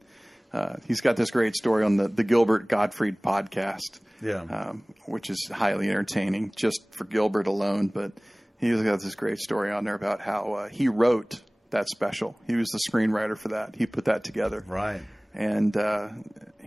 uh, he's got this great story on the the Gilbert Gottfried podcast, yeah, um, which is highly entertaining just for Gilbert alone. But he's got this great story on there about how uh, he wrote that special. He was the screenwriter for that. He put that together, right? And uh,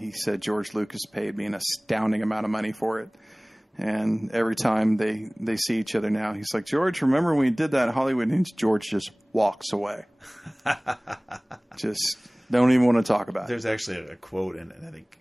he said George Lucas paid me an astounding amount of money for it and every time they they see each other now, he's like, George, remember when we did that in Hollywood? And George just walks away. just don't even want to talk about There's it. There's actually a quote, and, and I think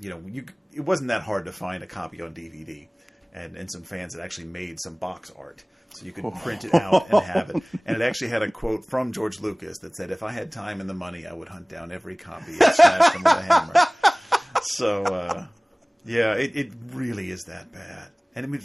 you know, you it wasn't that hard to find a copy on DVD, and and some fans had actually made some box art. So you could oh. print it out and have it. And it actually had a quote from George Lucas that said, "If I had time and the money, I would hunt down every copy and smash them with a hammer." So uh, yeah, it, it really is that bad. And I mean,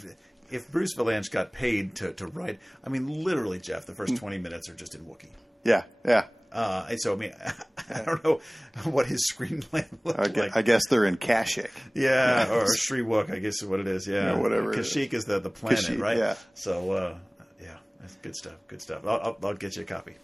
if Bruce Vilanch got paid to, to write, I mean, literally, Jeff, the first. 20 minutes are just in Wookiee. Yeah, yeah. Uh, and so, I mean, I don't know what his screenplay looked I guess, like. I guess they're in Kashik. Yeah, or Shyriiwook, I guess is what it is. Yeah, yeah whatever. Kashik is. is the, the planet, Kashyyyk, right? Yeah. So, uh, yeah, that's good stuff. Good stuff. I'll, I'll, I'll get you a copy.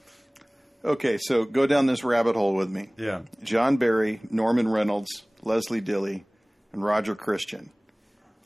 Okay, so go down this rabbit hole with me. Yeah. John Barry, Norman Reynolds, Leslie Dilley, and Roger Christian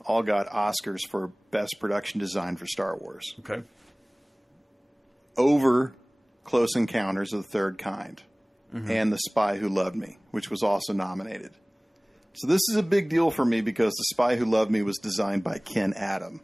all got Oscars for Best Production Design for Star Wars. Okay. Over Close Encounters of the Third Kind mm-hmm. and The Spy Who Loved Me, which was also nominated. So this is a big deal for me because The Spy Who Loved Me was designed by Ken Adam,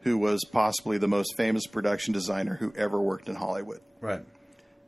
who was possibly the most famous production designer who ever worked in Hollywood. Right.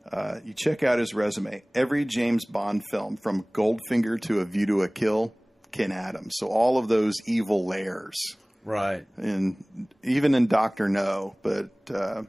Uh, you check out his resume. Every James Bond film, from Goldfinger to A View to a Kill, Ken Adams. So all of those evil layers, Right. and even in Doctor No, but uh,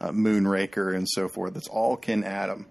uh, Moonraker and so forth. That's all Ken Adam.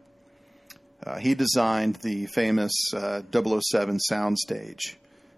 Uh, he designed the famous uh, 007 soundstage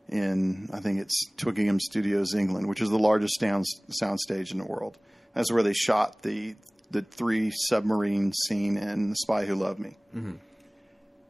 in, I think it's Twickenham Studios, England, which is the largest sound soundstage in the world. That's where they shot the the three submarine scene in The Spy Who Loved Me.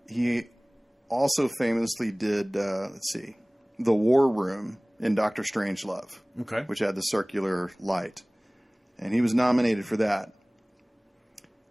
He also famously did, uh, let's see, The War Room in Doctor Strangelove Okay. which had the circular light. And he was nominated for that.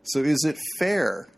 So is it fair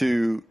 to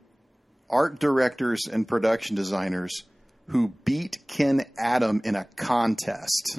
art directors and production designers who beat Ken Adam in a contest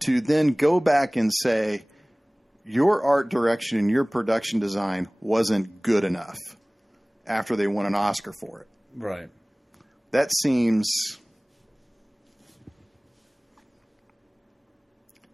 to then go back and say, your art direction and your production design wasn't good enough after they won an Oscar for it? Right. That seems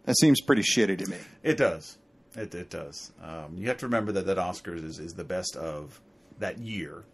that seems pretty shitty to me. It does. It, it does. Um, you have to remember that that Oscars is, is the best of that year,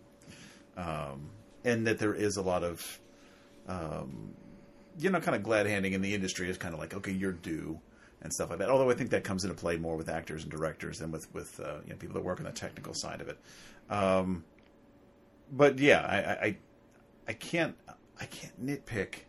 um, and that there is a lot of, um, you know, kind of glad handing in the industry is kind of like, okay, you're due and stuff like that. Although I think that comes into play more with actors and directors than with with uh, you know people that work on the technical side of it. Um, but yeah, I, I I- can't I can't nitpick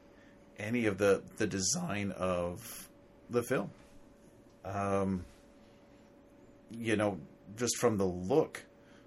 any of the the design of the film um, you know, just from the look,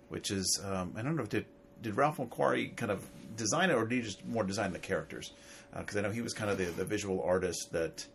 which is um, I don't know, did did Ralph McQuarrie kind of design it, or did he just more design the characters? Because I know he was kind of the, the visual artist that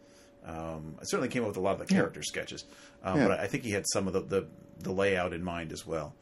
um, certainly came up with a lot of the character sketches, um, Yeah. but I think he had some of the, the the layout in mind as well.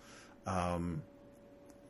Um,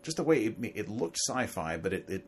just the way it, it looked sci-fi, but it, it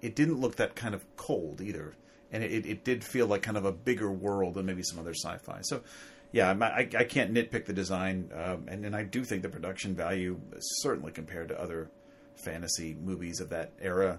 it didn't look that kind of cold either, and it, it did feel like kind of a bigger world than maybe some other sci-fi. So, yeah, I, I can't nitpick the design, um, and and I do think the production value, certainly compared to other fantasy movies of that era,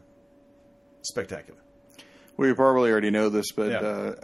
spectacular. Well, you probably already know this, but Yeah. uh,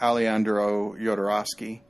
Alejandro Jodorowsky,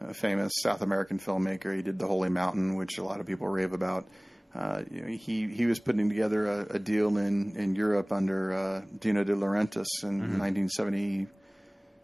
a famous South American filmmaker, he did The Holy Mountain, which a lot of people rave about. Uh, you know, he he was putting together a, a deal in, in Europe under uh, Dino De Laurentiis in 1970,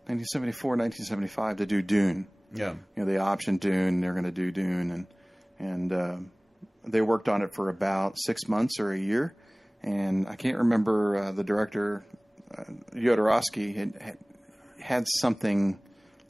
1974, 1975 to do Dune. Yeah, You know, they optioned Dune. They're going to do Dune, and and um they worked on it for about six months or a year. And I can't remember uh, the director, uh, Jodorowsky, had, had had something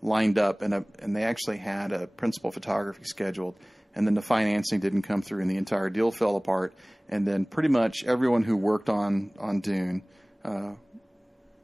lined up, and a, and they actually had a principal photography scheduled, and then the financing didn't come through, and the entire deal fell apart. And then pretty much everyone who worked on on Dune uh,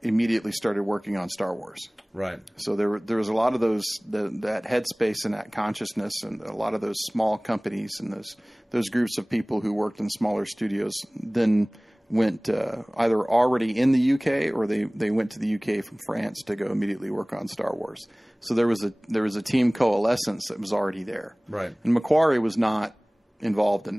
immediately started working on Star Wars. right. So there, were- there was a lot of those the, that headspace and that consciousness, and a lot of those small companies and those those groups of people who worked in smaller studios then went uh, either already in the UK or they, they went to the UK from France to go immediately work on Star Wars. So there was a there was a team coalescence that was already there, Right. and McQuarrie was not involved in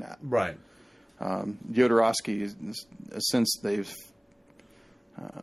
that. Right. Jodorowsky, is- since they've uh,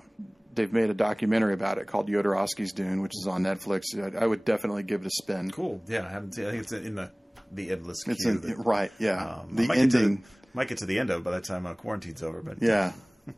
they've made a documentary about it called Jodorowsky's Dune, which is on Netflix. I, I would definitely give it a spin. Cool. Yeah, I haven't seen. It I think it's in the the endless queue. It's in, that- right, yeah. um, the ending, might get to the end of it by the time uh, quarantine's over. But yeah,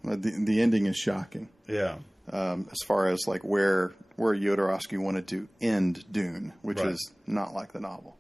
the the ending is shocking. yeah, Um, as far as like where where Jodorowsky wanted to end Dune, which Right. is not like the novel.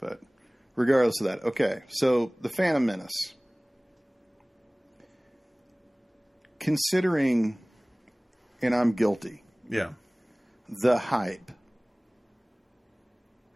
But regardless of that, okay. So the Phantom Menace. Considering, and I'm guilty, yeah, the hype.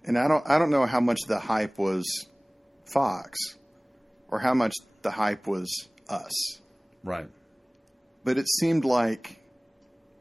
And I don't I don't know how much the hype was Fox or how much the hype was us. right. But it seemed like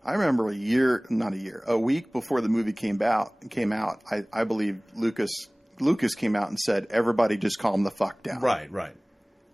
I remember a year not a year, a week before the movie came out came out, I, I believe Lucas Lucas came out and said, Everybody just calm the fuck down. Right, right.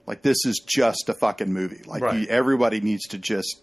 Like this is just a fucking movie. Like Right. you, everybody needs to just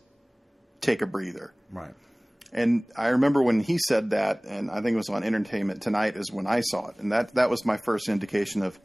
take a breather. Right. And I remember when he said that, and I think it was on Entertainment Tonight, is when I saw it, and that that was my first indication of,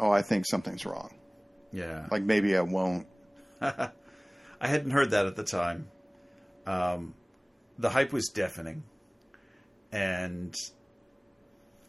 oh, I think something's wrong. Yeah. Like maybe I won't. I hadn't heard that at the time. Um, the hype was deafening, and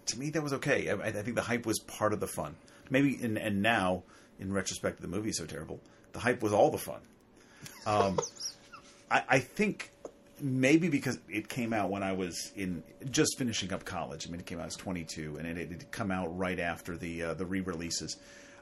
to me that was okay. I, I think the hype was part of the fun. Maybe in, and now in retrospect, the movie is so terrible. The hype was all the fun. Um, I, I think maybe because it came out when I was in just finishing up college. I mean, it came out as 22, and it it had come out right after the uh, the re-releases.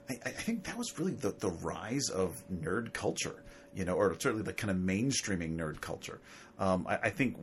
I, I think that was really the the rise of nerd culture, you know, or certainly the kind of mainstreaming nerd culture. Um, I, I think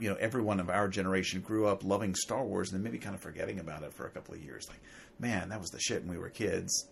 you know everyone of our generation grew up loving Star Wars and then maybe kind of forgetting about it for a couple of years. Like, man, that was the shit when we were kids,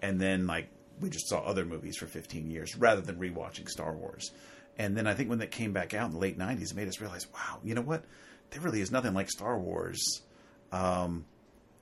and then like we just saw other movies for 15 years rather than rewatching Star Wars. And then I think when that came back out in the late 90s, it made us realize, wow, you know what? There really is nothing like Star Wars. Um,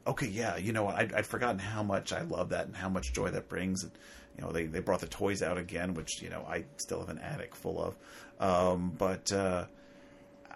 okay, yeah, you know? I'd, I'd forgotten how much I love that and how much joy that brings. And, you know, they, they brought the toys out again, which, you know, I still have an attic full of. Um, but uh,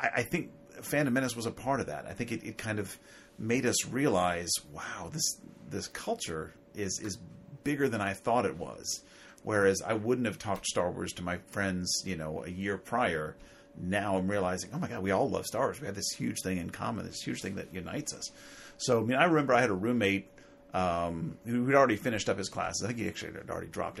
I, I think Phantom Menace was a part of that. I think it, it kind of made us realize, wow, this this culture is is bigger than I thought it was. Whereas I wouldn't have talked Star Wars to my friends, you know, a year prior. Now I'm realizing, oh my god, we all love Star Wars. We have this huge thing in common, this huge thing that unites us. So I mean, I remember I had a roommate um, who had already finished up his classes. I think he actually had already dropped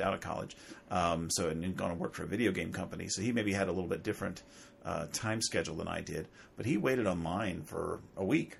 out of college, um, so and gone to work for a video game company. So he maybe had a little bit different uh, time schedule than I did. But he waited online for a week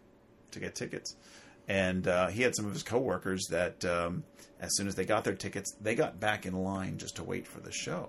to get tickets, and uh, he had some of his coworkers that um, as soon as they got their tickets, they got back in line just to wait for the show.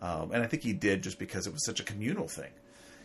Um, and I think he did just because it was such a communal thing.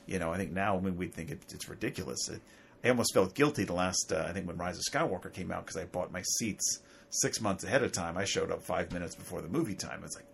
You know, I think now I mean, we'd think it, it's ridiculous. It, I almost felt guilty the last, uh, I think, when Rise of Skywalker came out because I bought my seats six months ahead of time. I showed up five minutes before the movie time. It's like,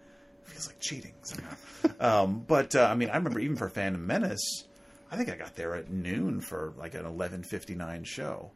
it feels like cheating. Somehow. um, but uh, I mean, I remember even for Phantom Menace, I think I got there at noon for like an eleven fifty nine show,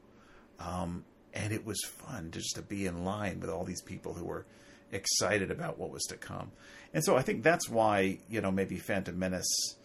um, and it was fun just to be in line with all these people who were excited about what was to come. And so I think that's why you know maybe Phantom Menace,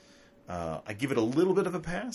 uh, I give it a little bit of a pass,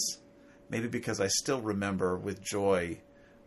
maybe because I still remember with joy.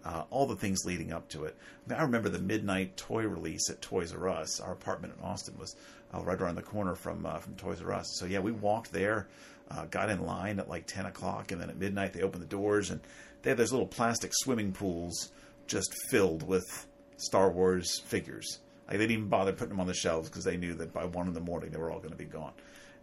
Uh, all the things leading up to it. I, mean, I remember the midnight toy release at Toys R Us. Our apartment in Austin was uh, right around the corner from uh, from Toys R Us. So yeah, we walked there, uh, got in line at like ten o'clock, and then at midnight they opened the doors and they had those little plastic swimming pools just filled with Star Wars figures. Like they didn't even bother putting them on the shelves because they knew that by one in the morning they were all going to be gone.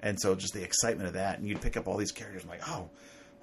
And so just the excitement of that, and you'd pick up all these characters, I'm like, oh,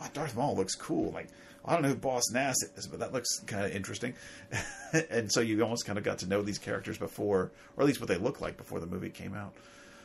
wow, Darth Maul looks cool. Like I don't know who Boss Nass is, but that looks kind of interesting. and so you almost kind of got to know these characters before, or at least what they looked like before the movie came out.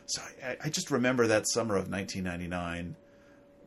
So I, I just remember that summer of 1999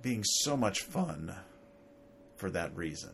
being so much fun for that reason.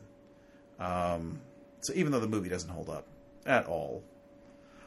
Um, so even though the movie doesn't hold up at all,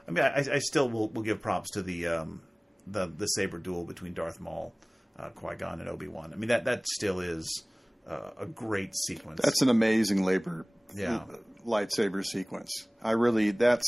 I mean, I, I still will, will give props to the um, the the saber duel between Darth Maul, uh, Qui Gon, and Obi Wan. I mean, that that still is uh, a great sequence. That's an amazing labor Yeah. lightsaber sequence. I really that's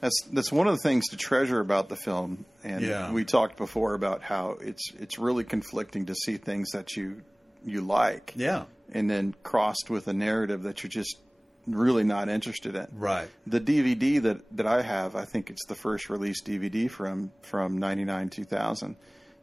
that's that's one of the things to treasure about the film. And Yeah. we talked before about how it's it's really conflicting to see things that you you like yeah, and then crossed with a narrative that you're just really not interested in. right. The DVD that, that I have, I think it's the first release DVD from from '99 2000.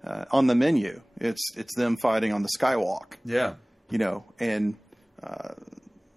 Uh, on the menu, it's it's them fighting on the skywalk Yeah, you know, and uh,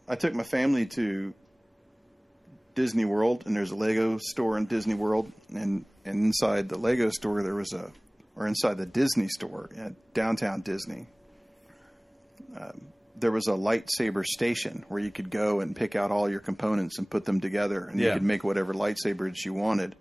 I took my family to Disney World, and there's a Lego store in Disney World, and and inside the Lego store there was a, or inside the Disney store at downtown Disney, um, there was a lightsaber station where you could go and pick out all your components and put them together, and you could make whatever lightsabers you wanted.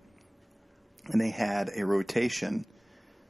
And they had a rotation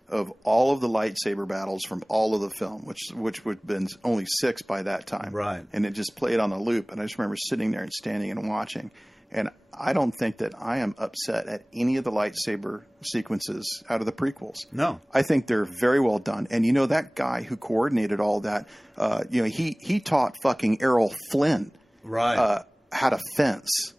of all of the lightsaber battles from all of the film, which which would have been only six by that time. Right. And it just played on a loop. And I just remember sitting there and standing and watching. And I don't think that I am upset at any of the lightsaber sequences out of the prequels. No. I think they're very well done. And you know that guy who coordinated all that, uh, you know, he he taught fucking Errol Flynn right. uh, how to fence,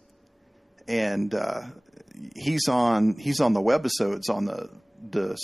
and uh, he's on he's on the webisodes on the the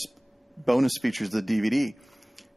bonus features of the DVD,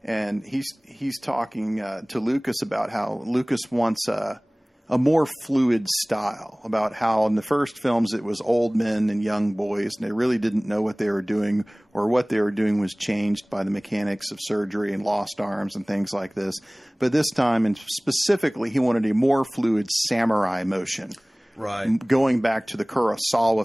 and he's he's talking uh, to Lucas about how Lucas wants a a more fluid style about how in the first films it was old men and young boys and they really didn't know what they were doing or what they were doing was changed by the mechanics of surgery and lost arms and things like this but this time and specifically he wanted a more fluid samurai motion Right. going back to the Kurosawa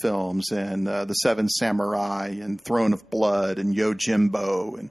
films and uh, the Seven Samurai and Throne of Blood and Yojimbo and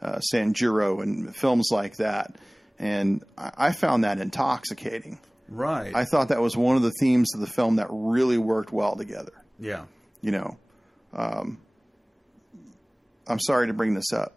uh, Sanjuro and films like that. And I, I found that intoxicating. Right. I thought that was one of the themes of the film that really worked well together. yeah. You know, um, I'm sorry to bring this up.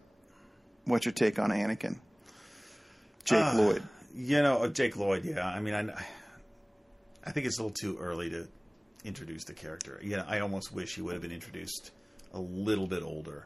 What's your take on Anakin? Jake Uh, Lloyd. You know, uh, Jake Lloyd. Yeah. I mean, I, I think it's a little too early to introduce the character. You know, I almost wish he would have been introduced a little bit older.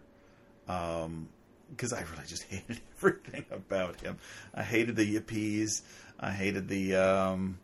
Um, because I really just hated everything about him. I hated the yippies. I hated the um,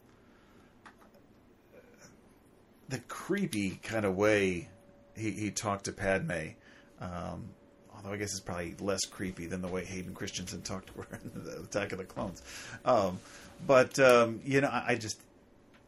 the creepy kind of way he, he talked to Padme. Um, although I guess it's probably less creepy than the way Hayden Christensen talked to her in the Attack of the Clones. Um, but um, you know, I, I just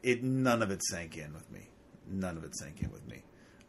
it none of it sank in with me. None of it sank in with me.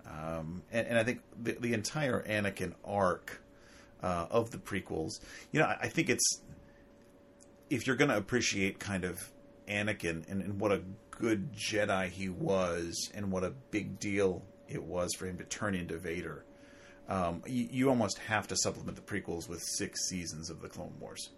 Um, and, and I think the, the entire Anakin arc uh, of the prequels, you know, I, I think it's if you're going to appreciate kind of Anakin and, and what a good Jedi he was, and what a big deal it was for him to turn into Vader, um, you, you almost have to supplement the prequels with six seasons of the Clone Wars.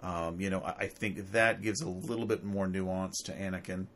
Um, you know, I, I think that gives a little bit more nuance to Anakin.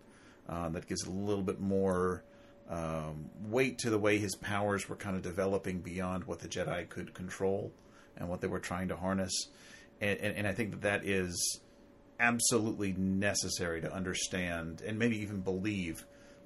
Uh, that gives a little bit more um, weight to the way his powers were kind of developing beyond what the Jedi could control and what they were trying to harness. And, and, and I think that that is absolutely necessary to understand and maybe even believe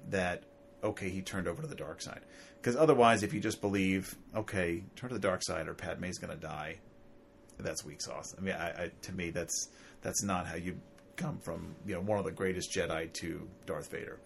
that okay he turned over to the dark side. Because otherwise if you just believe okay turn to the dark side or Padme's going to die that's weak sauce. I mean I, I, to me that's that's not how you come from you know one of the greatest Jedi to Darth Vader.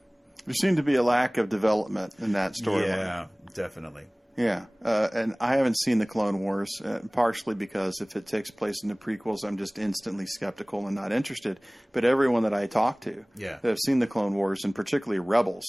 There seemed to be a lack of development in that storyline. yeah definitely Yeah, uh, and I haven't seen the Clone Wars, uh, partially because if it takes place in the prequels, I'm just instantly skeptical and not interested. But everyone that I talk to Yeah. that have seen the Clone Wars, and particularly Rebels,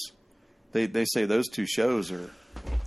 they they say those two shows are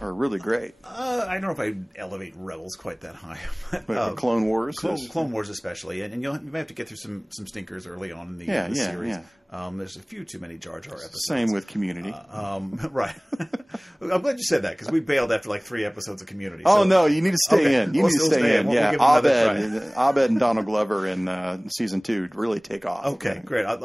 are really great. uh, I don't know if I elevate Rebels quite that high but, But uh, Clone Wars, Clone, is- Clone Wars especially, and, and you'll, you may have to get through some some stinkers early on in the, Yeah, the yeah, series. yeah. Um, there's a few too many Jar Jar episodes. same with Community. Um, right. I'm glad you said that because we bailed after like three episodes of Community. oh no, you need to stay Okay, in. You we'll need to stay, stay in. in. Yeah, it another Abed, Abed, and Donald Glover in uh, season two really take off. Okay, great. I'll,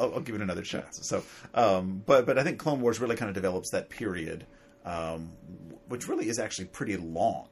I'll give it another shot. So, um, but but I think Clone Wars really kind of develops that period, um, which really is actually pretty long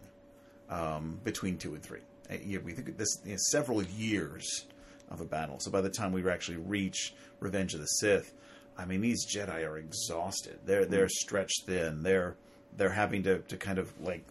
um, between two and three. Uh, we think this you know, several years of a battle. So by the time we actually reach Revenge of the Sith, I mean these Jedi are exhausted. They're they're stretched thin. They're they're having to, to kind of like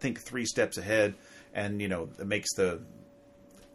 think three steps ahead, and you know it makes the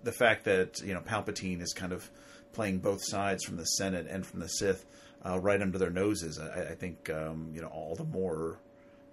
the fact that you know Palpatine is kind of playing both sides from the Senate and from the Sith uh, right under their noses, I, I think um, you know all the more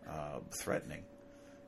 uh, threatening.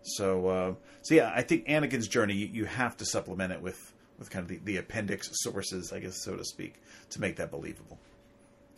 So, uh, so yeah, I think Anakin's journey you, you have to supplement it with with kind of the, the appendix sources, I guess, so to speak, to make that believable.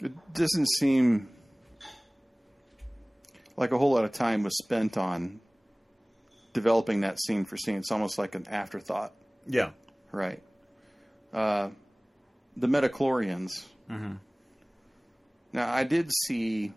It doesn't seem like a whole lot of time was spent on developing that scene for scene. It's almost like an afterthought, Yeah, right? Uh, the Midi-chlorians. Mm-hmm. Now, I did see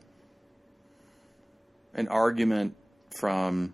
an argument from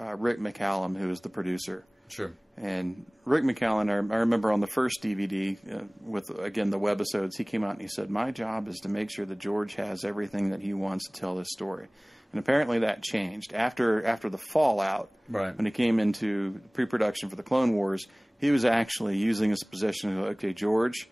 uh, Rick McCallum, who is the producer. sure. And Rick McCallum, I, I remember on the first DVD uh, with again the webisodes, he came out and he said, "My job is to make sure that George has everything that he wants to tell this story." And apparently that changed after after the fallout. Right. When he came into pre-production for the Clone Wars, he was actually using his position of, "Okay, George,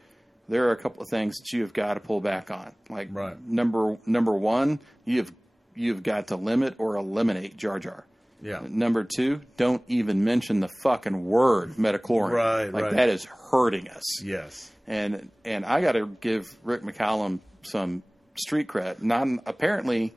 there are a couple of things that you have got to pull back on. Like Right. number number one, you have you've got to limit or eliminate Jar Jar." Yeah. Number two, don't even mention the fucking word midi-chlorian. Right, like right. that is hurting us. Yes. And and I got to give Rick McCallum some street cred. Not apparently,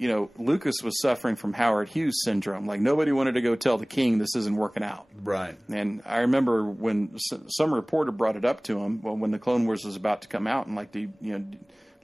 you know, Lucas was suffering from Howard Hughes syndrome. Like nobody wanted to go tell the king this isn't working out. Right. And I remember when some reporter brought it up to him well, when the Clone Wars was about to come out, and like, the, you know,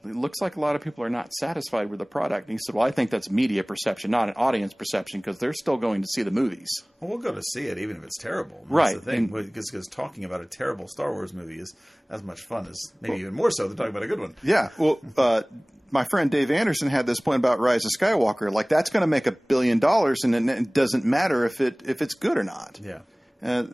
it looks like a lot of people are not satisfied with the product. And he said, "Well, I think that's media perception, not an audience perception, because they're still going to see the movies." Well, we'll go to see it even if it's terrible. That's Right, The thing, because because talking about a terrible Star Wars movie is as much fun as maybe even more so than talking about a good one. Yeah. Well, uh, my friend Dave Anderson had this point about Rise of Skywalker. Like that's going to make a billion dollars, and it- doesn't matter if it if it's good or not. Yeah. Uh,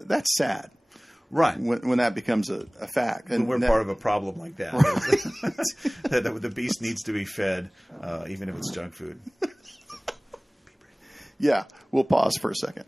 that's sad Right. when, when that becomes a, a fact. And we're that- part of a problem like that. that, that the beast needs to be fed, uh, even if it's junk food. Yeah, we'll pause for a second.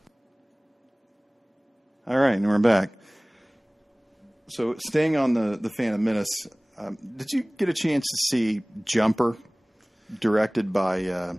All right, and we're back. So, staying on the the Phantom Menace, um, did you get a chance to see Jumper, directed by? Uh,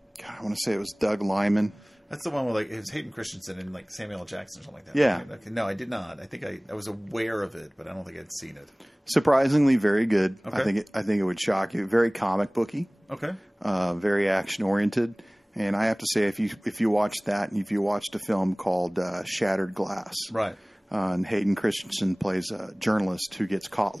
God, I want to say it was Doug Liman. That's the one with like it was Hayden Christensen and like Samuel L. Jackson or something like that. Yeah. Right? Okay, no, I did not. I think I, I was aware of it, but I don't think I'd seen it. Surprisingly, very good. I think it, I think it would shock you. Very comic booky, Okay. uh, very action oriented. And I have to say, if you if you watch that, and if you watched a film called uh, Shattered Glass, Right. Uh, and Hayden Christensen plays a journalist who gets caught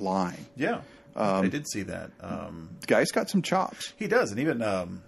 lying. Yeah. I did see that. Um, The guy's got some chops. he does, and even um,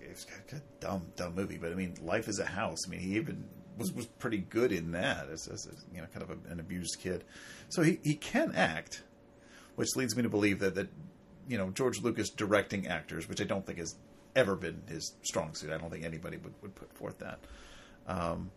it's a dumb, dumb movie, but I mean, Life is a House. I mean, he even was was pretty good in that as, as a, you know, kind of a, an abused kid. So he he can act, which leads me to believe that that you know George Lucas directing actors, which I don't think has ever been his strong suit. I don't think anybody would, would put forth that. Um,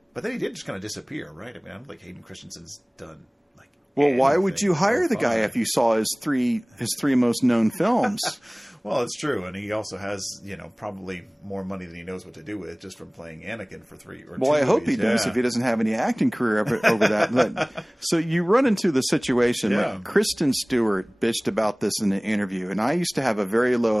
but then he did just kind of disappear, right? I mean, I don't think Hayden Christensen's done like. Well, why would you hire the guy if you saw his three his three most known films? Well, it's true, and he also has you know probably more money than he knows what to do with just from playing Anakin for three or. well, I hope he movies. does Yeah. if he doesn't have any acting career over, over that. But, so you run into the situation. Yeah. Like Kristen Stewart bitched about this in an interview, and I used to have a very low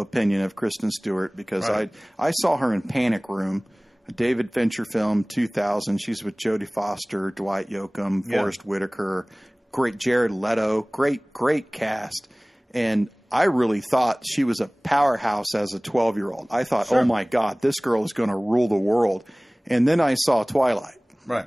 opinion of Kristen Stewart because Right. I I saw her in Panic Room. A David Fincher film, 2000. She's with Jodie Foster, Dwight Yoakam, Yeah. Forest Whitaker, great Jared Leto, great, great cast. And I really thought she was a powerhouse as a 12 year old. I thought, Sure. oh my God, this girl is going to rule the world. And then I saw Twilight, Right,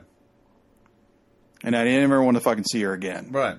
and I didn't ever want to fucking see her again. right,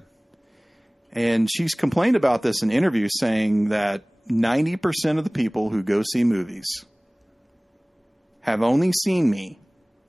And she's complained about this in interviews, saying that 90% of the people who go see movies have only seen me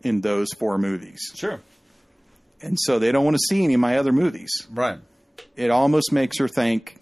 in those four movies. sure, And so they don't want to see any of my other movies. right. It almost makes her think,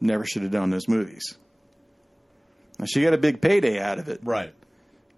never should have done those movies. Now, she got a big payday out of it, Right.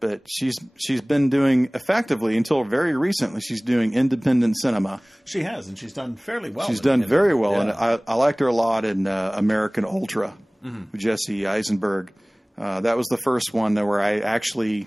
but she's she's been doing effectively until very recently. She's doing independent cinema. She has, and she's done fairly well. She's done very well, and. I, I liked her a lot in uh, American Ultra Mm-hmm. with Jesse Eisenberg. Uh, that was the first one where I actually,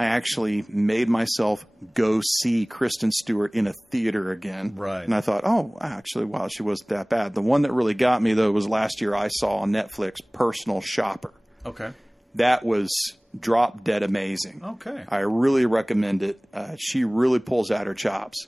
I actually made myself go see Kristen Stewart in a theater again. Right. and I thought, oh, actually, wow, she wasn't that bad. The one that really got me though was last year. I saw on Netflix Personal Shopper. okay, That was drop dead amazing. okay, I really recommend it. Uh, she really pulls out her chops,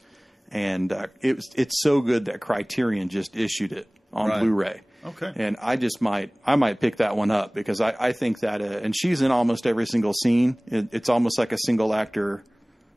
and uh, it was, it's so good that Criterion just issued it on Right. Blu-ray. Okay. and I just might I might pick that one up because I, I think that uh, and she's in almost every single scene. It, it's almost like a single actor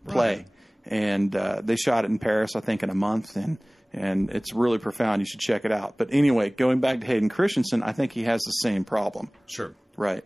play, Right. and uh, they shot it in Paris, I think, in a month, and and it's really profound. You should check it out. But anyway, going back to Hayden Christensen, I think he has the same problem. sure. Right.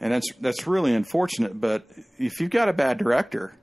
And that's that's really unfortunate, but if you've got a bad director,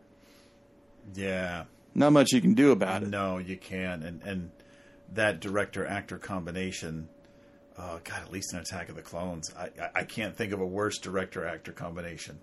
Yeah. not much you can do about it. No, you can't. and and that director actor combination. Uh, God, at least in Attack of the Clones, I, I, I can't think of a worse director actor combination.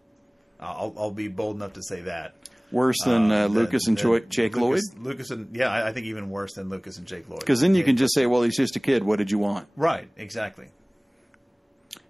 I'll, I'll be bold enough to say that. Worse than uh, than- Lucas and than Choi- Jake Lloyd? Lucas, Lucas and yeah, I, I think even worse than Lucas and Jake Lloyd. Because then you can just say, well, he's just a kid. What did you want? right, exactly.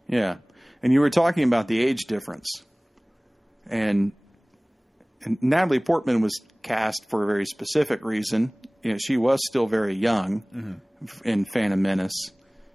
Yeah. And you were talking about the age difference. And, and Natalie Portman was cast for a very specific reason. You know, she was still very young Mm-hmm. in Phantom Menace.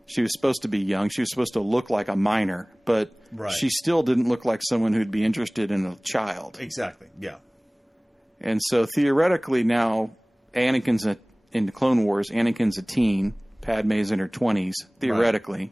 She was supposed to be young. She was supposed to look like a minor, but Right. she still didn't look like someone who'd be interested in a child. Exactly. Yeah. And so theoretically now, Anakin's a, in the Clone Wars, Anakin's a teen, Padme's in her twenties, theoretically.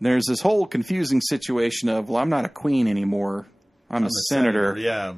there's this whole confusing situation of, well, I'm not a queen anymore. I'm, a The senator. Yeah.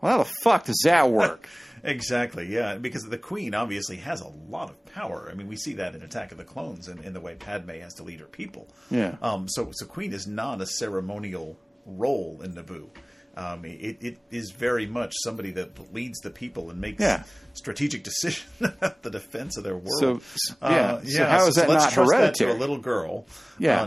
Well, how the fuck does that work? Exactly, yeah, because the Queen obviously has a lot of power. I mean, we see that in Attack of the Clones and in the way Padme has to lead her people. Yeah. Um, so, so Queen is not a ceremonial role in Naboo. Um, it, it is very much somebody that leads the people and makes Yeah. strategic decisions about the defense of their world. So, s- yeah. So how is that let's not trust hereditary? That to a little girl, Yeah. uh,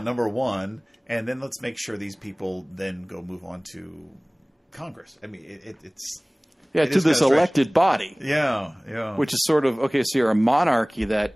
number one, and then let's make sure these people then go move on to Congress. I mean, it, it, it's Yeah, to this elected body, yeah, yeah, which is sort of okay. So you're a monarchy that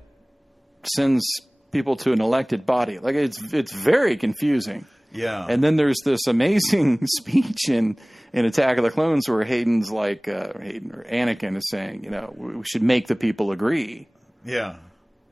sends people to an elected body. Like it's it's very confusing. yeah, And then there's this amazing speech in in Attack of the Clones where Hayden's like uh, Hayden or Anakin is saying, you know, we should make the people agree, yeah.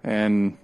and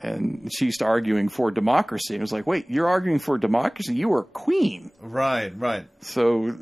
and she's arguing for democracy. It was like, wait, you're arguing for democracy? You are queen. Right, right. So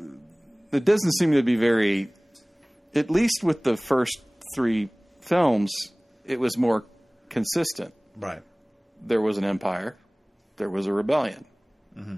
it doesn't seem to be very, at least with the first three films, it was more consistent. Right. There was an empire, there was a rebellion. Mm-hmm.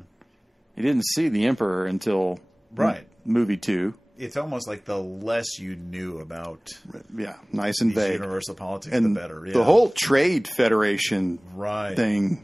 You didn't see the emperor until Right. movie two. It's almost like the less you knew about Yeah, nice and vague. universal politics, And the better. Yeah. the whole trade federation right thing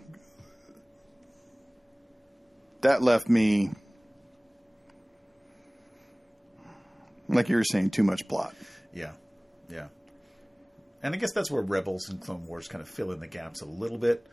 that left me like you were saying too much plot Yeah, yeah. And I guess that's where Rebels and Clone Wars kind of fill in the gaps a little bit,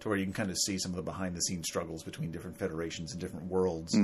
to where you can kind of see some of the behind the scenes struggles between different federations and different worlds.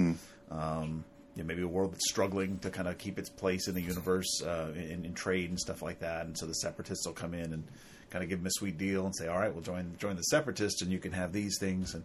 Um, you know, maybe a world that's struggling to kind of keep its place in the universe uh, in, in trade and stuff like that, and so the Separatists will come in and kind of give them a sweet deal and say, "All right, we'll join join the Separatists, and you can have these things." And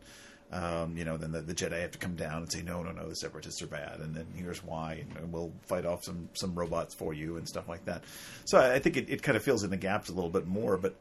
um, you know, then the, the Jedi have to come down and say, "No, no, no, the Separatists are bad," and then here's why, and we'll fight off some some robots for you and stuff like that. So I I think it, it kind of fills in the gaps a little bit more, but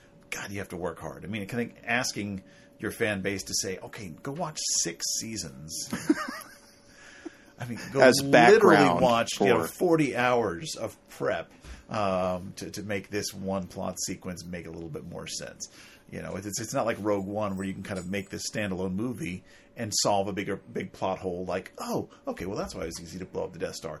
God, you have to work hard. I mean, kind of asking your fan base to say, "Okay, go watch six seasons." I mean, go As literally watch you know, 40 hours of prep um, to, to make this one plot sequence make a little bit more sense. You know, it's, it's not like Rogue One where you can kind of make this standalone movie and solve a bigger big plot hole like, oh, okay, well, that's why it was easy to blow up the Death Star.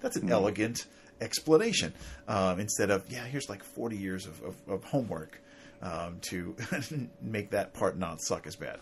That's an elegant explanation um, instead of, yeah, here's like 40 years of, of, of homework um, to make that part not suck as bad.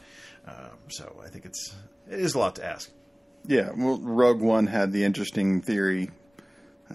Um, so I think it's it is a lot to ask. yeah well rogue one had the interesting theory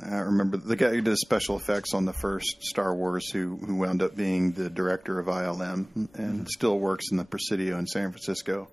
i remember the guy who did special effects on the first star wars who who wound up being the director of ilm and still works in the presidio in san francisco.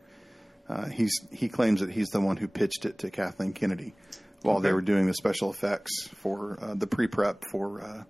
Uh, he's he claims that he's the one who pitched it to kathleen kennedy while they were doing the special effects for uh, the pre-prep for uh,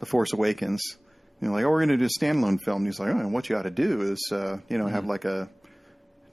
the force awakens. You know like oh we're going to do a standalone film. And he's like oh and what you ought to do is uh, you know have like a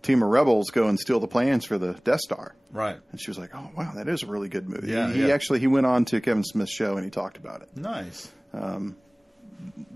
team of rebels go and steal the plans for the death star Right. and she was like, "Oh wow, that is a really good movie." Yeah, he, he yeah. actually he went on to Kevin Smith's show and he talked about it. Nice.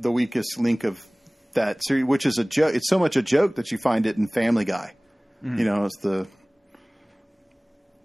The weakest link of that series, which is a joke. It's so much a joke that you find it in Family Guy. Mm-hmm. You know, it's the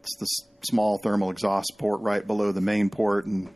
it's the s- small thermal exhaust port right below the main port, and,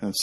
and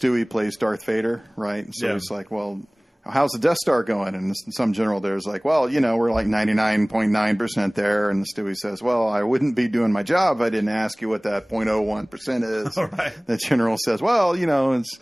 Stewie plays Darth Vader, right? And so Yeah. he's like, "Well." How's the Death Star going? And some general there's like, well, you know, we're like 99.9% there. And Stewie says, well, I wouldn't be doing my job if I didn't ask you what that 0.01% is. All right. The general says, well, you know, it's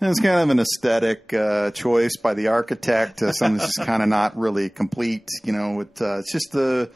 it's kind of an aesthetic uh, choice by the architect. Uh, something that's kind of not really complete. You know, it, uh, it's just the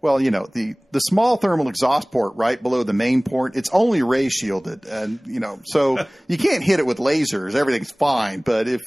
well, you know, the the small thermal exhaust port right below the main port. It's only ray shielded, and you know, so you can't hit it with lasers. Everything's fine, but if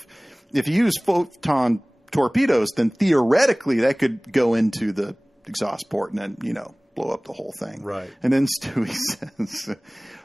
if you use photon torpedoes, then theoretically that could go into the exhaust port and then you know blow up the whole thing. Right. And then Stewie says,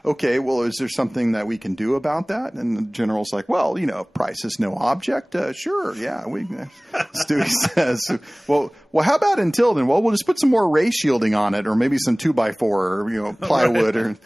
okay, well, is there something that we can do about that? And the general's like, well, you know, price is no object. Uh, sure, yeah. We. Stewie says, well, well, how about until then? Well, we'll just put some more ray shielding on it, or maybe some two by four, or you know, plywood, or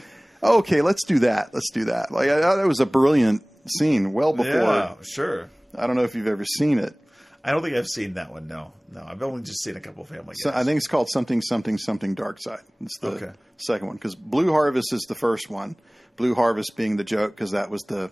okay, let's do that. Let's do that. Like I, that was a brilliant scene, well before. Yeah, sure. I don't know if you've ever seen it. I don't think I've seen that one. No, no. I've only just seen a couple of Family So I think it's called something, something, something Dark Side. It's the Okay. second one because Blue Harvest is the first one. Blue Harvest being the joke because that was the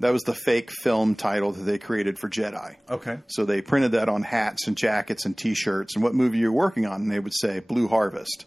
That was the fake film title that they created for Jedi. Okay. So they printed that on hats and jackets and T-shirts. And what movie you're working on? And they would say Blue Harvest,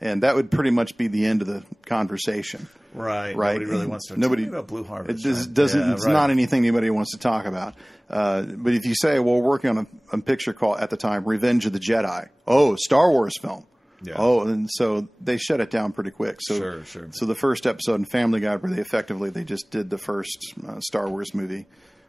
and that would pretty much be the end of the conversation. Right. Right. Nobody really wants to Nobody talk about Blue Harvest. It does, right? doesn't. Yeah, it's right. not anything anybody wants to talk about. Uh, but if you say, "Well, we're working on a, a picture called at the time Revenge of the Jedi," oh, Star Wars film. Yeah. Oh, and so they shut it down pretty quick. So, Sure, sure. So the first episode in Family Guy, where they effectively they just did the first uh, Star Wars movie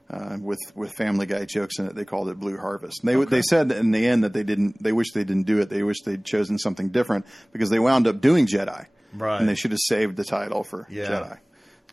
uh, with with Family Guy jokes in it. They called it Blue Harvest. And they they said in the end that they didn't. They wish they didn't do it. They wish they'd chosen something different because they wound up doing Jedi. Right. And they should have saved the title for Yeah. Jedi.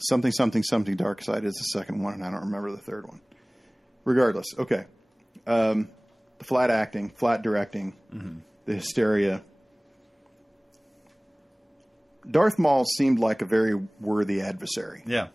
Something something something Dark Side is the second one, and I don't remember the third one. Regardless, okay. Um, the flat acting, flat directing, Mm-hmm. the hysteria. Darth Maul seemed like a very worthy adversary. Yeah.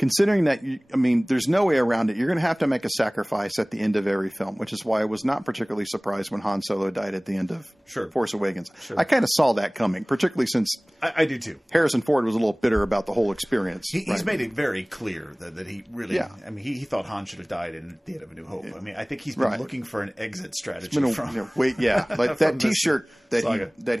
Considering that, you, I mean, there's no way around it. You're going to have to make a sacrifice at the end of every film, which is why I was not particularly surprised when Han Solo died at the end of Sure. Force Awakens. Sure. I kind of saw that coming, particularly since I, I do too. Harrison Ford was a little bitter about the whole experience. He, he's right? made it very clear that, that he really. Yeah. I mean, he, he thought Han should have died in the end of A New Hope. I mean, I think he's been Right. looking for an exit strategy been from. you know, wait, yeah, like that T-shirt that saga. he that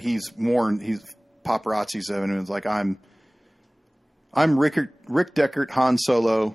he's worn. He's paparazzi's of and it's like I'm, I'm Rick Rick Deckard, Han Solo,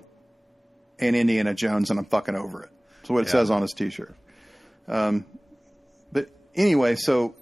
and Indiana Jones, and I'm fucking over it. That's what it Yeah. says on his T-shirt. Um, but anyway, so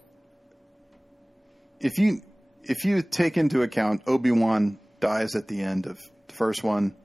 if you if you take into account Obi Wan dies at the end of the first one,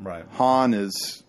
Right. Han is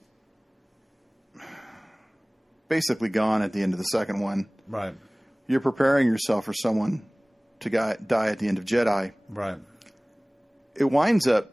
basically gone at the end of the second one Right. you're preparing yourself for someone to die at the end of Jedi. Right. It winds up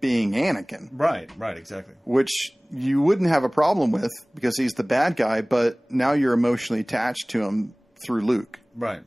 being Anakin, Right. Right. Exactly. which you wouldn't have a problem with because he's the bad guy, but now you're emotionally attached to him through Luke. Right.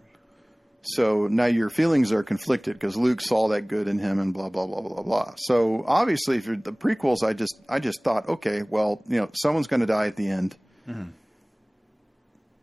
So now your feelings are conflicted because Luke saw that good in him and blah blah blah blah blah. So obviously, for the prequels, I just I just thought, okay, well, you know, someone's going to die at the end. Mm-hmm.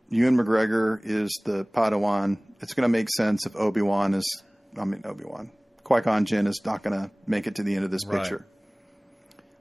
Ewan McGregor is the Padawan. It's going to make sense if Obi Wan is, I mean Obi Wan, Qui Gon Jinn is not going to make it to the end of this Right. picture.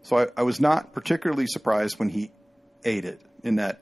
So I, I was not particularly surprised when he ate it in that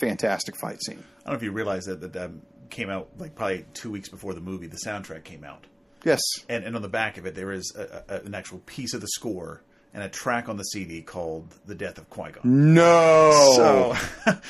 fantastic fight scene. I don't know if you realize that that, that came out like probably two weeks before the movie. The soundtrack came out, Yes, and and on the back of it there is a, a, an actual piece of the score and a track on the CD called "The Death of Qui Gon." no. So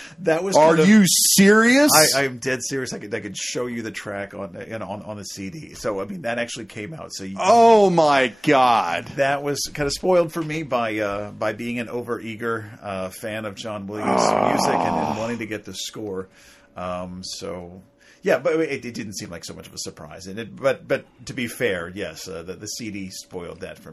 that was. Are of- you serious? I, I'm dead serious. I could I could show you the track on on on the CD. So I mean that actually came out. So you, oh my god! that was kind of spoiled for me by uh, by being an overeager uh, fan of John Williams' music and, and wanting to get the score. Um, so yeah, but it, it didn't seem like so much of a surprise. And it, but but to be fair, yes, uh, the, the CD spoiled that for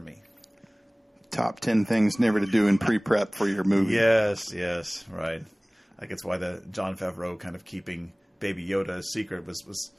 me. Top ten things never to do in pre-prep for your movie. Yes, yes, right. I guess why the Jon Favreau kind of keeping Baby Yoda a secret was was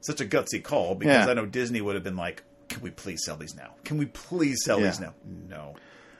such a gutsy call because Yeah. I know Disney would have been like, "Can we please sell these now? Can we please sell these now?" No,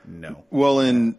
no. Well, in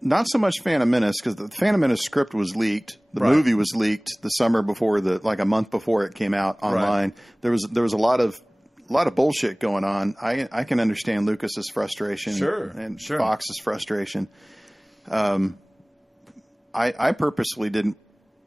not so much Phantom Menace because the Phantom Menace script was leaked. The Right. movie was leaked the summer before the like a month before it came out online. There was there was a lot of a lot of bullshit going on. I I can understand Lucas's frustration, Sure, and sure. Fox's frustration. Um, I I purposely didn't.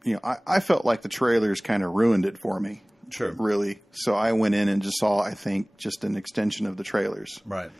You know, I, I felt like the trailers kind of ruined it for me. Sure. really. So I went in and just saw, I think, just an extension of the trailers. Right.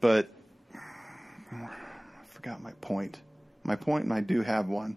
But I forgot my point. My point, and I do have one.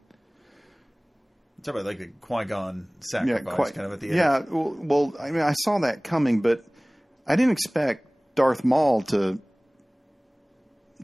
Talk about like the Qui Gon sacrifice, quite- kind of at the end. Yeah, well, well, I mean, I saw that coming, but I didn't expect Darth Maul to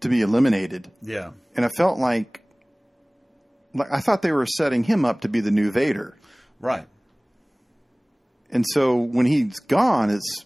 to be eliminated, yeah, and I felt like, like I thought they were setting him up to be the new Vader. right. And so when he's gone, it's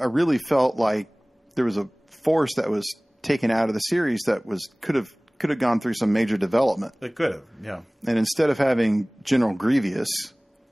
I really felt like there was a force that was taken out of the series that was could have could have gone through some major development. It could have. Yeah. And instead of having General Grievous,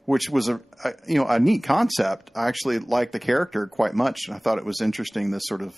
which was a, a you know a neat concept, I actually liked the character quite much, I thought it was interesting. This sort of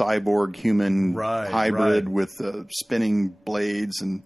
cyborg human Right, hybrid right. with uh, spinning blades and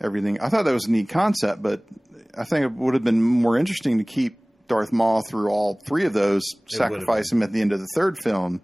everything. I thought that was a neat concept, but I think it would have been more interesting to keep Darth Maul through all three of those, sacrifice him at the end of the third film,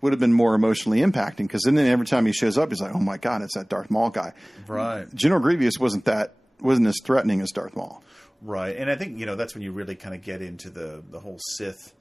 would have been more emotionally impacting. Because then every time he shows up, he's like, "Oh my god, it's that Darth Maul guy." Right. General Grievous wasn't that wasn't as threatening as Darth Maul. Right, and I think you know that's when you really kind of get into the the whole Sith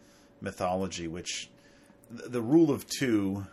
mythology, which the, the rule of two.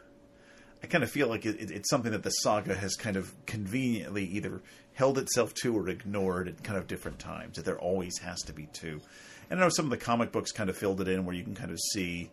I kind of feel like it, it, it's something that the saga has kind of conveniently either held itself to or ignored at kind of different times. That there always has to be two. And I know some of the comic books kind of filled it in where you can kind of see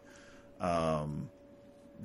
um,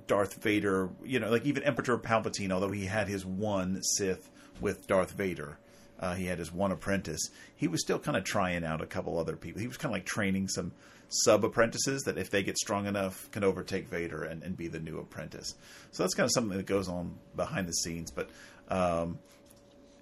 Darth Vader, you know, like even Emperor Palpatine, although he had his one Sith with Darth Vader, uh, he had his one apprentice. He was still kind of trying out a couple other people. He was kind of like training some sub apprentices that, if they get strong enough, can overtake Vader and, and be the new apprentice. So that's kind of something that goes on behind the scenes. But um,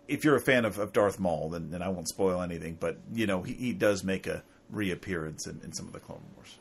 if you're a fan of, of Darth Maul, then, then I won't spoil anything. But you know, he, he does make a reappearance in, in some of the Clone Wars.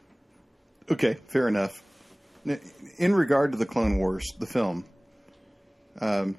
Okay, fair enough. In regard to the Clone Wars, the film, um,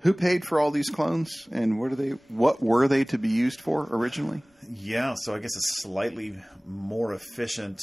who paid for all these clones, and what are they? What were they to be used for originally? Yeah, so I guess a slightly more efficient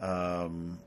um,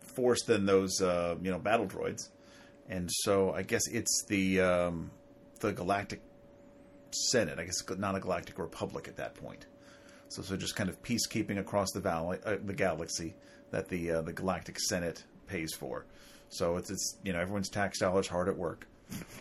force than those uh, you know battle droids, and so I guess it's the um, the Galactic Senate. I guess not a Galactic Republic at that point. So, so just kind of peacekeeping across the valley, uh, the galaxy that the uh, the Galactic Senate pays for. So it's it's you know everyone's tax dollars hard at work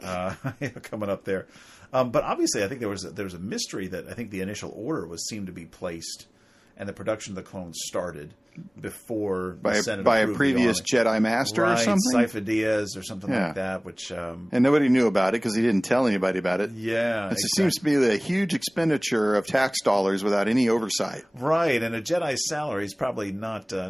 uh, coming up there. Um, but obviously, I think there was a, there was a mystery that I think the initial order was seemed to be placed, and the production of the clones started before by the a, by a previous. Jedi Master right, or something. Sifo-Dyas or something Yeah. like that. Which um, and nobody knew about it because he didn't tell anybody about it. yeah, It seems to be a huge expenditure of tax dollars without any oversight. Right, and a Jedi's salary is probably not uh,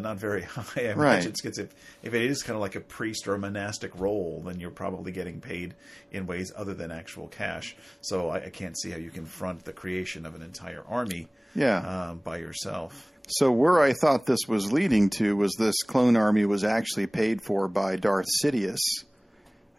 not very high. I Right. imagine because if if it is kind of like a priest or a monastic role, then you're probably getting paid in ways other than actual cash. So I, I can't see how you can front the creation of an entire army Yeah. um, by yourself. So where I thought this was leading to was this clone army was actually paid for by Darth Sidious,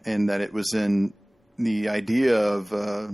and that it was in the idea of uh,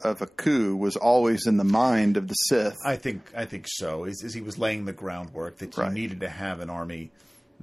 of a coup was always in the mind of the Sith. I think I think so. Is, is he was laying the groundwork that you Right. needed to have an army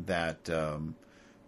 that um,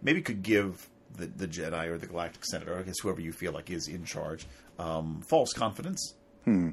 maybe could give the, the Jedi or the Galactic Senate, or I guess whoever you feel like is in charge, um, false confidence.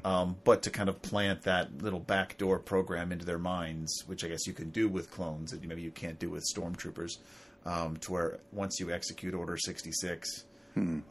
Um, but to kind of plant that little backdoor program into their minds, which I guess you can do with clones that maybe you can't do with stormtroopers, um, to where once you execute Order sixty six,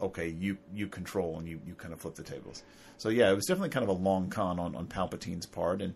okay, you you control and you you kind of flip the tables. So yeah, it was definitely kind of a long con on on Palpatine's part, and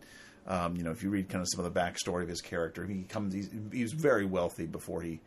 um, you know if you read kind of some of the backstory of his character, he comes he's, he was very wealthy before he.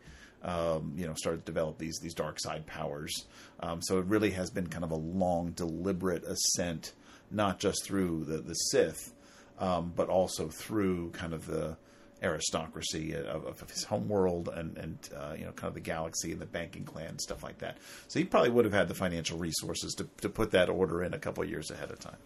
Um, you know, started to develop these these dark side powers. Um, so it really has been kind of a long, deliberate ascent, not just through the the Sith, um, but also through kind of the aristocracy of, of his home world and and uh, you know kind of the galaxy and the banking clan and stuff like that. So he probably would have had the financial resources to to put that order in a couple of years ahead of time.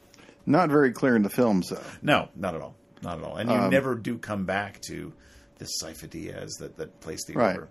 Not very clear in the films, though. No, not at all, not at all. And you never do come back to this Sifo-Dyas that that placed the Right. order.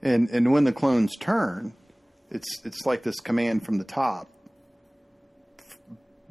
And and when the clones turn, it's it's like this command from the top.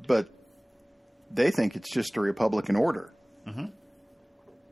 But they think it's just a Republican order. Mm-hmm.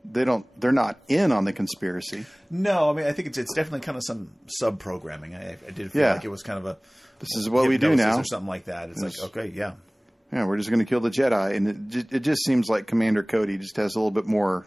They don't. They're not in on the conspiracy. No, I mean I think it's it's definitely kind of some sub programming. I, I did feel Yeah. like it was kind of a This is what we do now. or something like that. It's Yes. like okay, yeah, Yeah, we're just going to kill the Jedi, and it, it just seems like Commander Cody just has a little bit more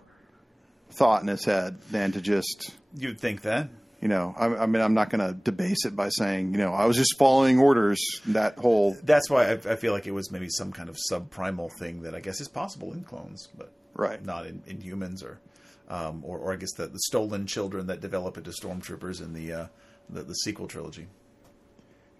thought in his head than to just, you'd think that. You know. I, I mean, I'm not going to debase it by saying, you know, I was just following orders. That whole That's why I, I feel like it was maybe some kind of subprimal thing that I guess is possible in clones, but right. not in, in humans or, um, or or I guess the, the stolen children that develop into stormtroopers in the uh, the, the sequel trilogy.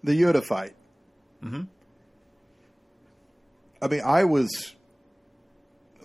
the Yoda fight. Mm-hmm. I mean, I was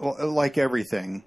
like everything.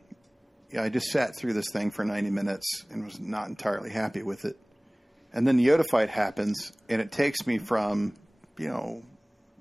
Yeah, I just sat through this thing for 90 minutes and was not entirely happy with it. And then the Yoda fight happens, and it takes me from, you know,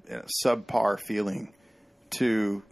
a subpar feeling to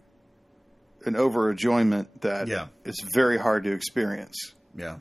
an overenjoyment that Yeah. is very hard to experience. Yeah,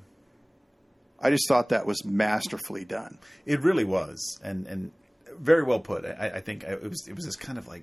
I just thought that was masterfully done. it really was, and and very well put. I, I think it was it was this kind of like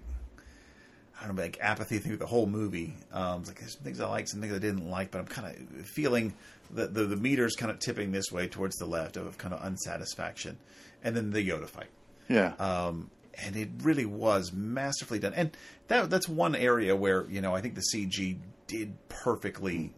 I don't know, like apathy through the whole movie. Um, it's like there's some things I like, some things I didn't like, but I'm kind of feeling that the the meter's kind of tipping this way towards the left of kind of unsatisfaction, and then the Yoda fight. Yeah. Um, and it really was masterfully done. And that that's one area where you know I think the CG did perfectly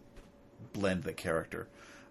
blend the character.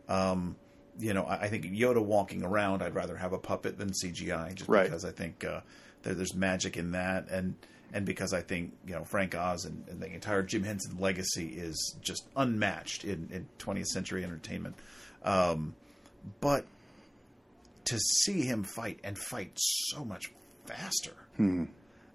Um, you know, I, I think Yoda walking around, I'd rather have a puppet than CGI, just Right. because I think uh, there, there's magic in that, and and because I think you know Frank Oz and, and the entire Jim Henson legacy is just unmatched in, in 20th century entertainment. Um, but to see him fight and fight so much faster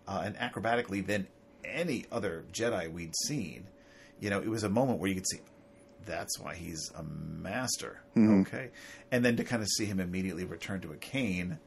uh, and acrobatically than any other Jedi we'd seen, you know, it was a moment where you could see that's why he's a master. Okay. And then to kind of see him immediately return to a cane,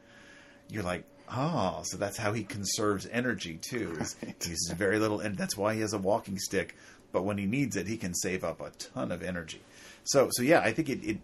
you're like, oh, so that's how he conserves energy too. is He uses very little, and that's why he has a walking stick. But when he needs it, he can save up a ton of energy. So, so yeah, I think it it,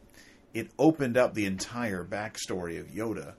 it opened up the entire backstory of Yoda.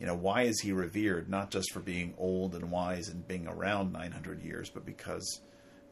You know, why is he revered? Not just for being old and wise and being around 900 years, but because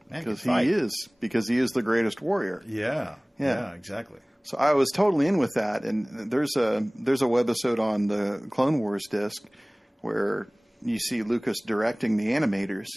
man, because he fight. is because he is the greatest warrior. Yeah, Yeah. yeah, exactly. So I was totally in with that, and there's a there's a webisode on the Clone Wars disc where you see Lucas directing the animators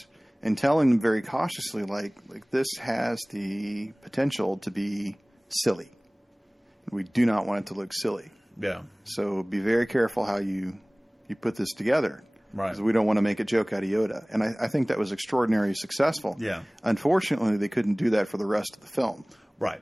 and telling them very cautiously, like like this has the potential to be silly. We do not want it to look silly, Yeah, so be very careful how you you put this together. Right. Because we don't want to make a joke out of Yoda, and I, I think that was extraordinarily successful. Yeah. Unfortunately, they couldn't do that for the rest of the film right.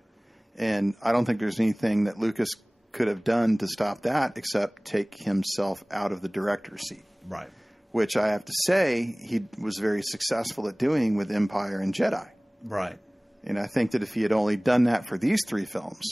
and I don't think there's anything that Lucas could have done to stop that except take himself out of the director's seat, Right. which I have to say he was very successful at doing with Empire and Jedi. Right. And I think that if he had only done that for these three films,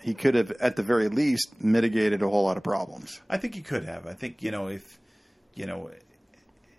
he could have, at the very least, mitigated a whole lot of problems. I think he could have. I think you know if you know,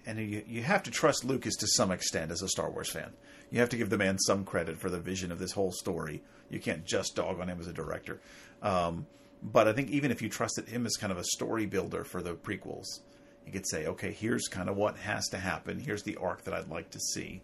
and you you have to trust Lucas to some extent as a Star Wars fan. You have to give the man some credit for the vision of this whole story. You can't just dog on him as a director. Um, but I think even if you trusted him as kind of a story builder for the prequels, you could say, okay, here's kind of what has to happen. Here's the arc that I'd like to see.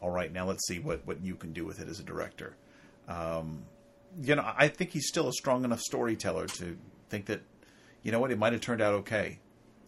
All right, now let's see what what you can do with it as a director. Um, you know, I think he's still a strong enough storyteller to think that, you know what, it might have turned out okay,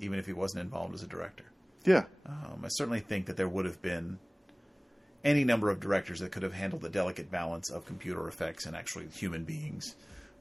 even if he wasn't involved as a director. Yeah. Um, I certainly think that there would have been any number of directors that could have handled the delicate balance of computer effects and actually human beings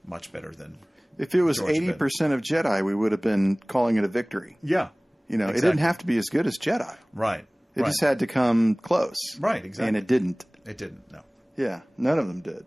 much better than. If it was eighty percent of Jedi, we would have been calling it a victory. Yeah. You know, it didn't have to be as good as Jedi. Right. It right. just had to come close. Right, exactly. And it didn't. It didn't. No. Yeah, none of them did.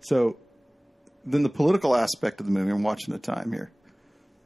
So, then the political aspect of the movie, I'm watching the time here.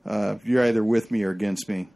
Uh, you're either with me or against me.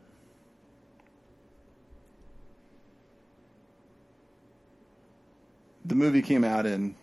The movie came out in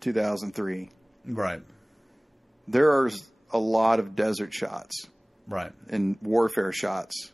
2003. Right. There are a lot of desert shots Right. and warfare shots.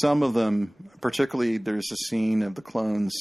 Some of them, particularly, there's a scene of the clones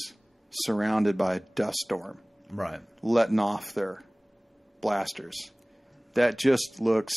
surrounded by a dust storm. Right. letting off their blasters. That just looks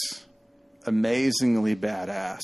amazingly badass.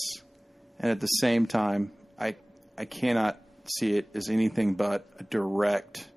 And at the same time, I I cannot see it as anything but a direct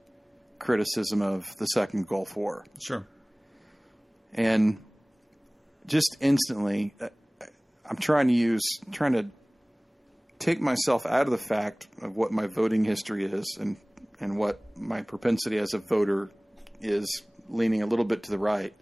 criticism of the second Gulf War. Sure. And just instantly uh, I'm trying to use trying to take myself out of the fact of what my voting history is and and what my propensity as a voter is leaning a little bit to the right.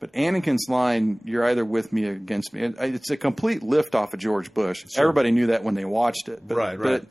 But Anakin's line, "You're either with me or against me," it's a complete lift off of George Bush. Everybody knew that when they watched it. But, Right, right. But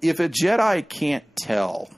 if a Jedi can't tell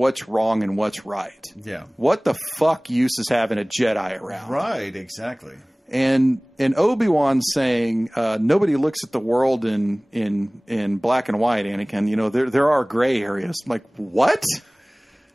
what's wrong and what's right, Yeah. what the fuck use is having a Jedi around? Right. Exactly. and and Obi Wan saying uh, nobody looks at the world in in in black and white. Anakin, you know there there are gray areas. I'm like what?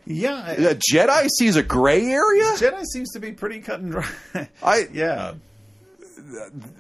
Yeah. A Jedi sees a gray area. Jedi seems to be pretty cut and dry. I yeah.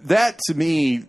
that to me,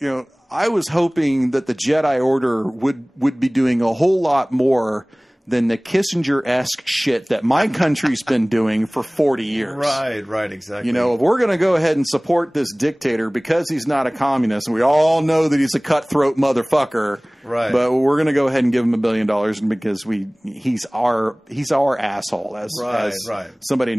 you know, I was hoping that the Jedi Order would would be doing a whole lot more than the Kissinger esque shit that my country's been doing for 40 years. Right, right, exactly. You know, if we're going to go ahead and support this dictator because he's not a communist, and we all know that he's a cutthroat motherfucker, Right. But we're going to go ahead and give him a billion dollars because we he's our he's our asshole, as, Right, as right. somebody in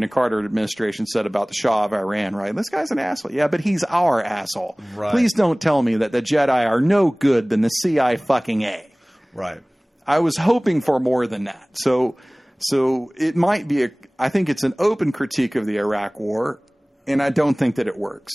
the Carter administration said about the Shah of Iran. Right, this guy's an asshole. Yeah, but he's our asshole. Right. Please don't tell me that the Jedi are no good than the CI fucking A. right. I was hoping for more than that. So, so it might be a. I think it's an open critique of the Iraq War, and I don't think that it works.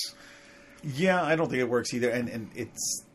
Yeah, I don't think it works either, and and it's.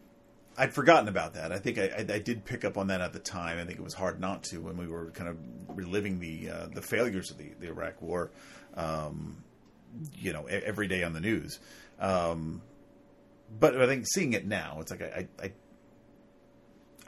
I'd forgotten about that. I think I, I, I did pick up on that at the time. I think it was hard not to when we were kind of reliving the uh, the failures of the, the Iraq War, um, you know, every day on the news. Um, but I think seeing it now, it's like I, I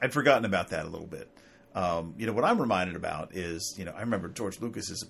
I'd forgotten about that a little bit. Um, you know, what I'm reminded about is, you know, I remember George Lucas's,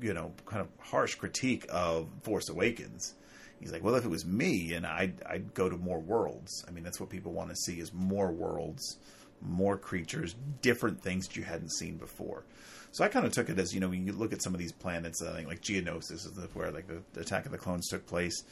you know, kind of harsh critique of Force Awakens. He's like, well, if it was me, and I'd, I'd go to more worlds. I mean, that's what people want to see is more worlds, more creatures, different things that you hadn't seen before. So I kind of took it as, you know, when you look at some of these planets, I think like Geonosis is where like the, the Attack of the Clones took place.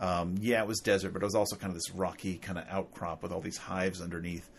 Um, yeah, it was desert, but it was also kind of this rocky kind of outcrop with all these hives underneath.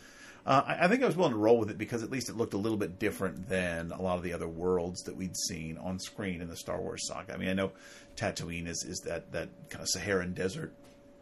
Uh, I, I think I was willing to roll with it because at least it looked a little bit different than a lot of the other worlds that we'd seen on screen in the Star Wars saga. I mean, I know Tatooine is, is that, that kind of Saharan desert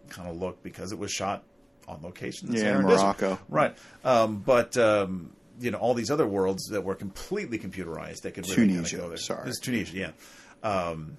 kind of look because it was shot on location. in the Yeah, Saharan Morocco. Desert. Right. Um, but, um, you know, all these other worlds that were completely computerized that could really Tunisia, go there. sorry. It's Tunisia, yeah. Um,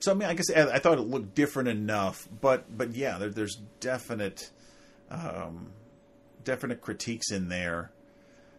so I mean, I guess I, I thought it looked different enough, but but yeah, there, there's definite um, definite critiques in there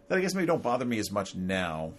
that I guess maybe don't bother me as much now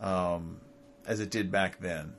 um, as it did back then.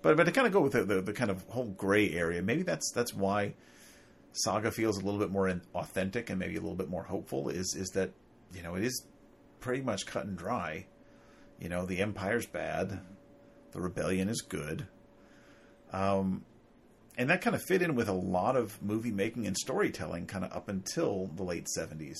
But but to kind of go with the, the, the kind of whole gray area, maybe that's that's why Saga feels a little bit more authentic and maybe a little bit more hopeful. Is is that you know it is pretty much cut and dry. You know the Empire's bad, the Rebellion is good. Um, and that kind of fit in with a lot of movie making and storytelling kind of up until the late 70s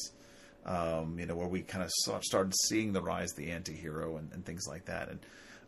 um, you know where we kind of saw, started seeing the rise of the anti-hero and, and things like that. And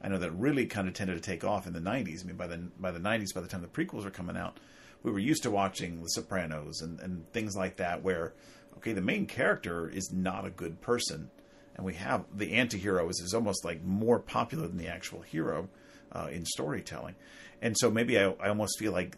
i know that really kind of tended to take off in the 90s i mean by the by the 90s by the time the prequels were coming out we were used to watching the sopranos and, and things like that where okay the main character is not a good person. And we have the anti-hero is, is almost like more popular than the actual hero uh, in storytelling and so maybe I, I almost feel like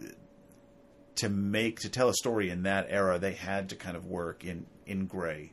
to make to tell a story in that era they had to kind of work in in gray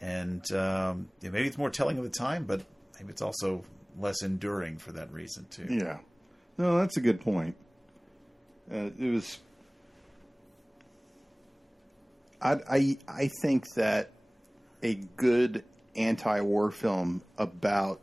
and um, yeah, maybe it's more telling of the time but maybe it's also less enduring for that reason too Yeah. No, that's a good point. Uh, it was. I, I I think that a good anti-war film about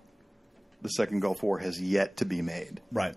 the Second Gulf War has yet to be made, right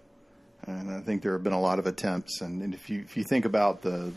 and I think there have been a lot of attempts. And, and if you if you think about the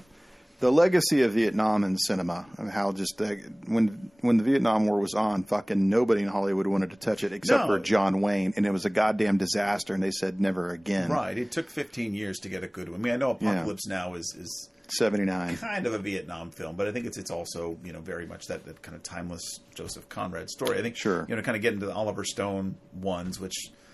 the legacy of Vietnam in cinema, and how just uh, when when the Vietnam War was on, fucking nobody in Hollywood wanted to touch it except No. for John Wayne, and it was a goddamn disaster. And they said never again. right it took 15 years to get a good one i mean i know apocalypse now is is Seventy nine. kind of a Vietnam film, but I think it's it's also you know very much that, that kind of timeless Joseph Conrad story. I think Sure. you know kind of get into the Oliver Stone ones, which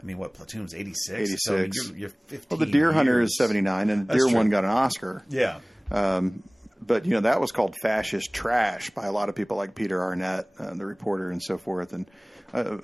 I mean, what platoon's eighty six? 86. So, I mean, you're, you're fifteen. Well, the Deer Hunter is seventy nine, and the That's Deer true. one got an Oscar. Yeah, But you know that was called fascist trash by a lot of people like Peter Arnett, uh, the reporter, and so forth. And uh,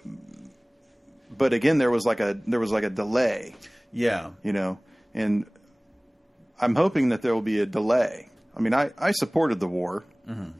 but again, there was like a there was like a delay, yeah, you know, and I'm hoping that there will be a delay. I mean, I I supported the war. Mm-hmm.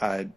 I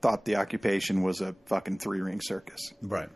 thought the occupation was a fucking three ring circus right,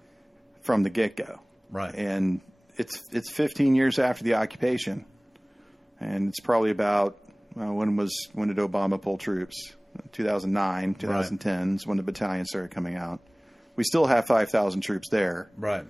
from the get go. right, and it's it's 15 years after the occupation, and it's probably about uh, when was when did Obama pull troops? 2009, 2010 is when the battalion started coming out. We still have 5,000 troops there. right.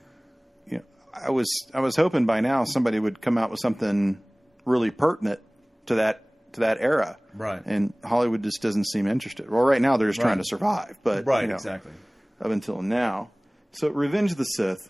You know, I was I was hoping by now somebody would come out with something really pertinent to that to that era. Right. And Hollywood just doesn't seem interested. Well, right now they're just trying to survive, but Right, you know, exactly. up until now. So, Revenge of the Sith.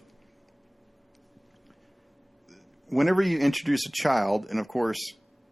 Whenever you introduce a child, and of course,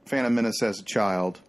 Phantom Menace as a child,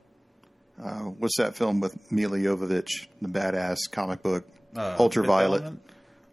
uh, what's that film with Milla Jovovich, the badass comic book Uh, Ultraviolet.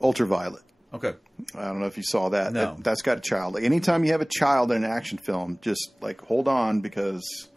Ultraviolet. Okay. I don't know if you saw that. No. That, has got a child. Like anytime you have a child in an action film, just like hold on because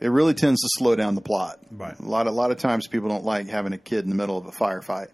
it really tends to slow down the plot. Right. A lot, a lot of times people don't like having a kid in the middle of a firefight,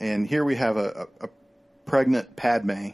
and here we have a, a, a pregnant Padme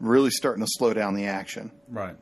really starting to slow down the action, Right.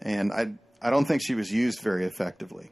and I I don't think she was used very effectively.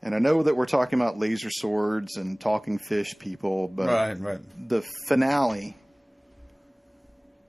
And I know that we're talking about laser swords and talking fish people, but Right. Right. the finale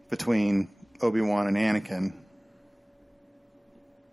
between Obi Wan and Anakin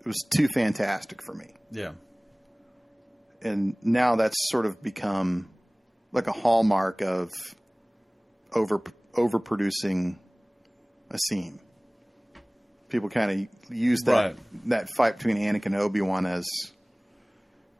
it was too fantastic for me. Yeah. And now that's sort of become like a hallmark of over overproducing a scene. People kind of use that Right. that fight between Anakin and Obi Wan as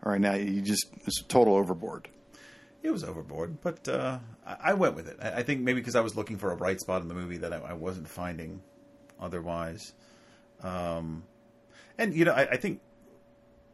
all right now you just it's total overboard. It was overboard, but uh, I, I went with it. I, I think maybe because I was looking for a bright spot in the movie that I, I wasn't finding otherwise. Um, and you know, I, I think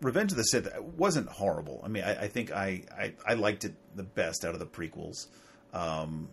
Revenge of the Sith wasn't horrible. I mean, I, I think I, I I liked it the best out of the prequels. Um,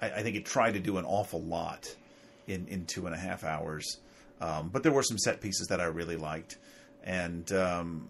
I, I think it tried to do an awful lot in in two and a half hours, um, but there were some set pieces that I really liked, and um,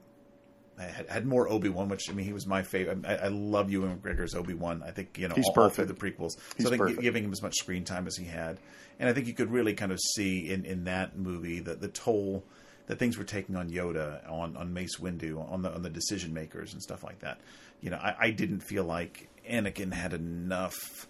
I had, had more Obi Wan, which I mean, he was my favorite. I, I love Ewan McGregor's Obi Wan. I think you know He's all, all through perfect. the prequels. He's so I think perfect. giving him as much screen time as he had, and I think you could really kind of see in, in that movie that the toll that things were taking on Yoda, on on Mace Windu, on the on the decision makers and stuff like that. You know, I, I didn't feel like Anakin had enough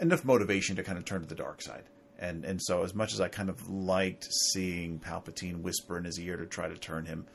enough motivation to kind of turn to the dark side. And and so as much as I kind of liked seeing Palpatine whisper in his ear to try to turn him,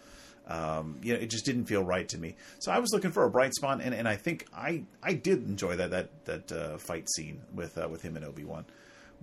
um, you know, it just didn't feel right to me. So I was looking for a bright spot, and, and I think I I did enjoy that that that uh, fight scene with uh, with him and Obi Wan,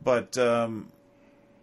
but um,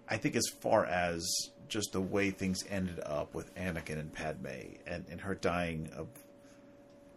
I think as far as just the way things ended up with Anakin and Padme and, and her dying of,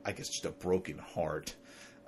I guess, just a broken heart,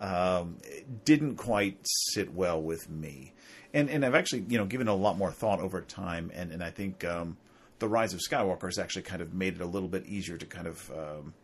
um, didn't quite sit well with me. And and I've actually you know given a lot more thought over time, and and I think um, the Rise of Skywalker has actually kind of made it a little bit easier to kind of um,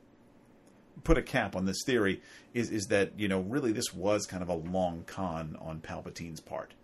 put a cap on this theory. Is is that you know really this was kind of a long con on Palpatine's part,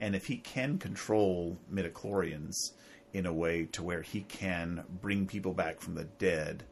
and if he can control midi-chlorians in a way to where he can bring people back from the dead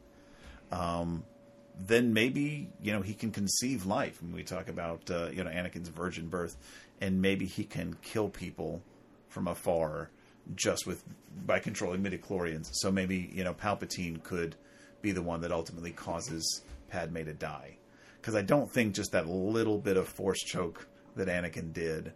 then maybe you know he can conceive life. When we talk about uh, you know Anakin's virgin birth, and maybe he can kill people from afar just with by controlling midi-chlorians. So maybe you know Palpatine could be the one that ultimately causes Padme to die. Because I don't think just that little bit of force choke that Anakin did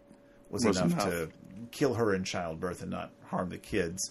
was, Was enough, enough. to kill her in childbirth and not harm the kids.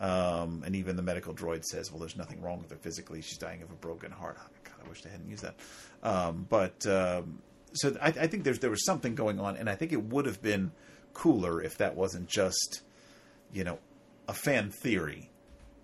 Um, and even the medical droid says, "Well, there's nothing wrong with her physically. She's dying of a broken heart." God, I wish they hadn't used that. Um, but um, so I, I think there was something going on, and I think it would have been cooler if that wasn't just, you know, a fan theory.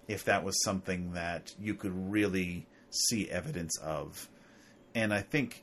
If that was something that you could really see evidence of, and I think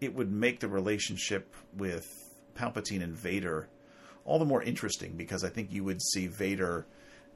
it would make the relationship with Palpatine and Vader all the more interesting because I think you would see Vader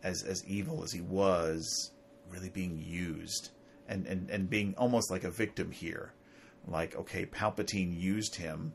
as as evil as he was really being used and and and being almost like a victim here. Like okay, Palpatine used him,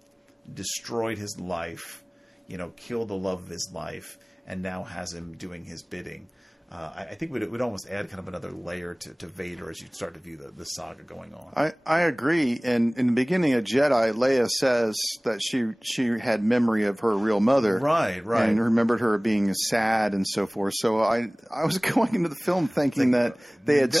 destroyed his life, you know, killed the love of his life, and now has him doing his bidding. Uh, I, I think it would almost add kind of another layer to, to Vader as you start to view the, the saga going on. I, I agree. And in the beginning of Jedi, Leia says that she she had memory of her real mother, Right, right. and remembered her being sad and so forth. So I I was going into the film thinking that they had No,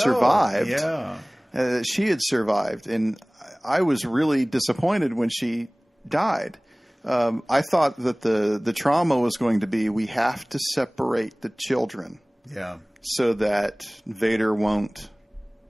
survived. Yeah. uh, she had survived, and I was really disappointed when she died. Um, I thought that the the trauma was going to be we have to separate the children Yeah. so that Vader won't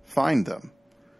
find them.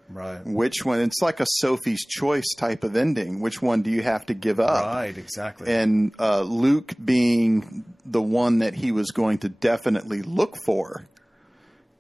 Right. Which one? It's like a Sophie's Choice type of ending. Which one do you have to give up? Right, exactly. And uh, Luke being the one that he was going to definitely look for,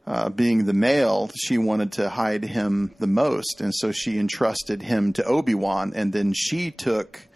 uh, being the male, she wanted to hide him the most, and so she entrusted him to Obi Wan, and then she took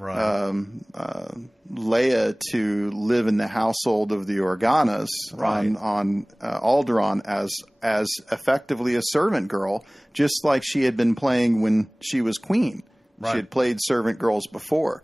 Right. um, uh, Leia to live in the household of the Organas Right. on on uh, Alderaan as as effectively a servant girl, just like she had been playing when she was queen. Right. She had played servant girls before.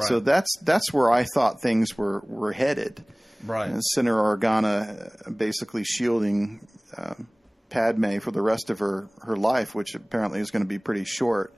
So that's that's where I thought things were were headed. right. And Senator Organa uh, basically shielding um, Padme for the rest of her, her life, which apparently is going to be pretty short.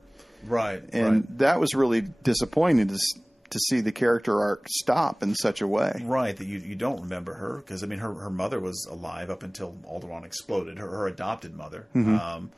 Right. And right. that was really disappointing to, to see the character arc stop in such a way. Right, that you you don't remember her because I mean her her mother was alive up until Alderaan exploded. Her her adopted mother, um,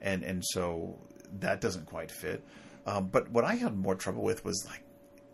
and and so that doesn't quite fit. Um, but what I had more trouble with was like,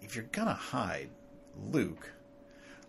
if you're gonna hide Luke,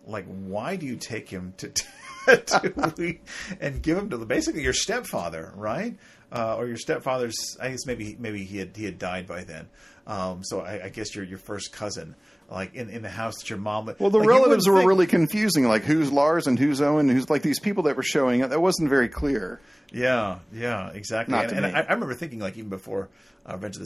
like why do you take him to Tatooine and give him to the, basically your stepfather, right? Uh, or your stepfather's. I guess maybe maybe he had he had died by then. Um, so I, I guess your your first cousin, like in, in the house that your mom. Well, the like, relatives were think- really confusing, like who's Lars and who's Owen, who's like these people that were showing up. That wasn't very clear. Yeah, yeah, exactly. Not and and. I, I remember thinking, like, even before uh, Revenge of the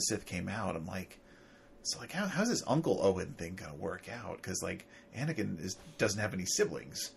Sith came out, I'm like, so like, how, how's this Uncle Owen thing gonna work out? Because like, Anakin is doesn't have any siblings,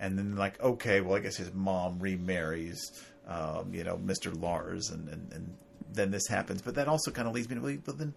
and then like, okay, well, I guess his mom remarries, um, you know, Mister Lars, and, and and then this happens. But that also kind of leads me to believe, but then,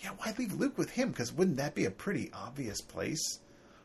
yeah, why leave Luke with him? Because wouldn't that be a pretty obvious place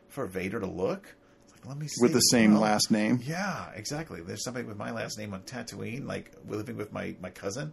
for Vader to look? It's like, let me see. With the same Well, last name. yeah, exactly. There's somebody with my last name on Tatooine, like living with my, my cousin.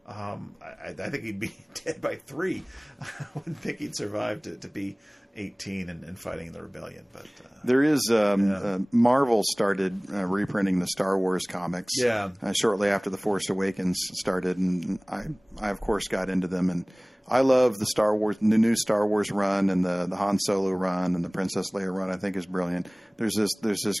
Um, I, I think he'd be dead by three. I wouldn't think he'd survive to, to be 18 and, and fighting the rebellion. But uh, There is um, Yeah. uh, Marvel started uh, reprinting the Star Wars comics. Yeah. uh, shortly after the Force Awakens started, and I, I of course got into them, and I love the Star Wars, the new Star Wars run, and the the Han Solo run, and the Princess Leia run. I think is brilliant. There's this there's this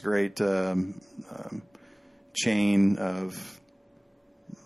great um, um, chain of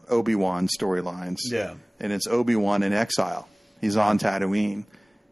Obi Wan storylines. Yeah. and it's Obi Wan in exile. He's on Tatooine,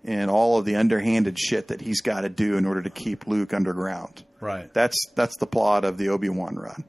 and all of the underhanded shit that he's got to do in order to keep Luke underground. right. That's that's the plot of the Obi Wan run,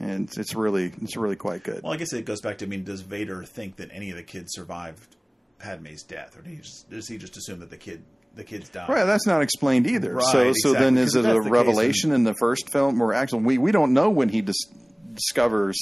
and it's really it's really quite good. Well, I guess it goes back to I mean, does Vader think that any of the kids survived Padme's death, or does he just, does he just assume that the kid the kids died? Right, that's not explained either. Right, so, so then is it a the case, revelation in the first film, or actually we we don't know when he dis- discovers?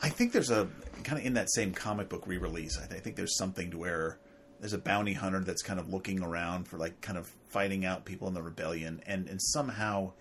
I think there's a kind of in that same comic book re-release. I, th- I think there's something to where there's a bounty hunter that's kind of looking around for like kind of fighting out people in the rebellion, and and somehow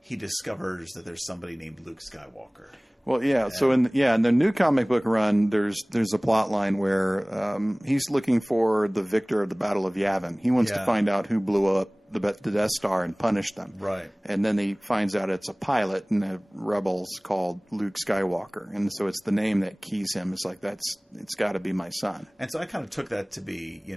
he discovers that there's somebody named Luke Skywalker. Well, yeah. So in yeah, in the new comic book run, there's there's a plot line where um, he's looking for the victor of the Battle of Yavin. He wants Yeah. to find out who blew up the, the Death Star and punish them. Right. And then he finds out it's a pilot and the rebels called Luke Skywalker, and so it's the name that keys him. It's like that's it's got to be my son. And so I kind of took that to be, you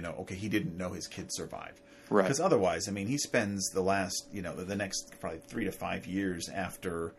know, okay, he didn't know his kid survived. Right. Because otherwise, I mean, he spends the last, you know, the next probably three to five years after,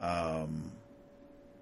um,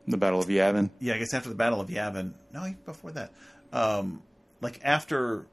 The Battle of Yavin. yeah, I guess after the Battle of Yavin. No, before that. Um, like after,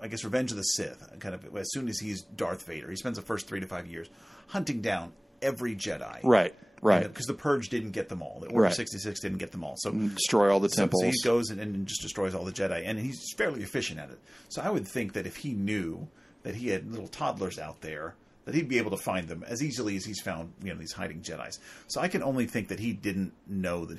I guess, Revenge of the Sith, kind of as soon as he's Darth Vader, he spends the first three to five years hunting down every Jedi. Right. Right. Because the Purge didn't get them all. The Order Right. 66 didn't get them all. So Destroy all the so, temples. so he goes and, and just destroys all the Jedi, and he's fairly efficient at it. So I would think that if he knew that he had little toddlers out there, that he'd be able to find them as easily as he's found you know these hiding Jedi's. So I can only think that he didn't know that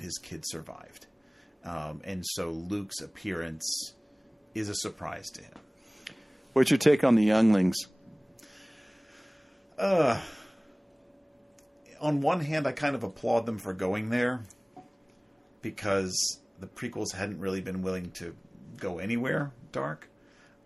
his kid survived, um, and so Luke's appearance is a surprise to him. What's your take on the younglings? on one hand, I kind of applaud them for going there because the prequels hadn't really been willing to go anywhere dark.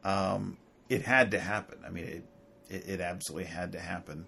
Um, it had to happen. I mean, it, it it absolutely had to happen,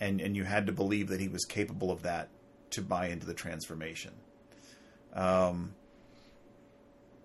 and and you had to believe that he was capable of that to buy into the transformation. Um.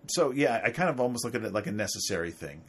So yeah, I kind of almost look at it like a necessary thing.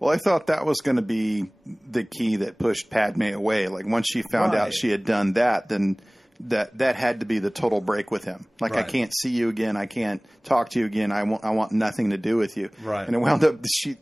Well, I thought that was going to be the key that pushed Padme away. Like once she found out she had done that, then that that had to be the total break with him. Like I can't see you again. I can't talk to you again. I want I want nothing to do with you. Right. And it wound up she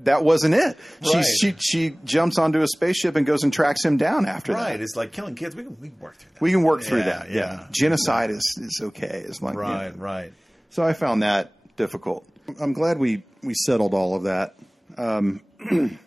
that wasn't it. Right. She she she jumps onto a spaceship and goes and tracks him down after Right? that. It's like killing kids. We can we can work through that. We can work through Yeah, that. yeah. Genocide is, is okay. It's like Right. Right. So I found that difficult. I'm glad we, we settled all of that. Um,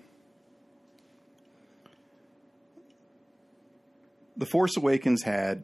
the Force Awakens had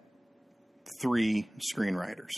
three screenwriters.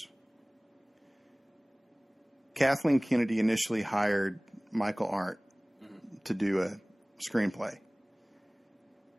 Kathleen Kennedy initially hired Michael Arndt to do a screenplay.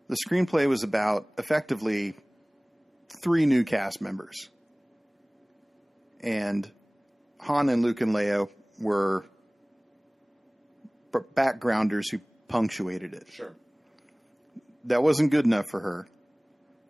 The screenplay was about effectively three new cast members. And Han and Luke and Leia were backgrounders who punctuated it. Sure. That wasn't good enough for her.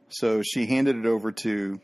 So she handed it over to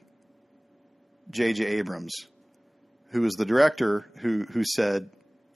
J.J. Abrams, who was the director who who said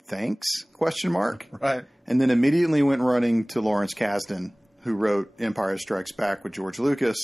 thanks question mark Right. and then immediately went running to Lawrence Kasdan, who wrote Empire Strikes Back with George Lucas,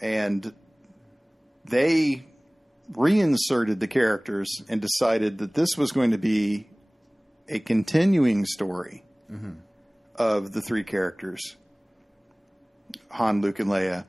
and they reinserted the characters and decided that this was going to be a continuing story mm-hmm. of the three characters Han, Luke, and Leia,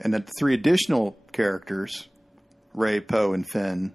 and that the three additional characters, Rey, Poe, and Finn,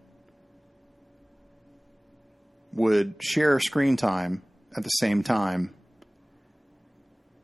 would share screen time at the same time.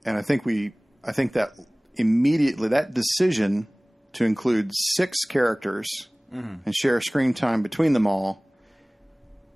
And I think we, I think that immediately that decision to include six characters mm-hmm. and share screen time between them all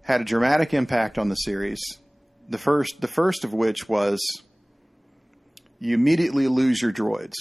had a dramatic impact on the series. The first, the first of which was you immediately lose your droids.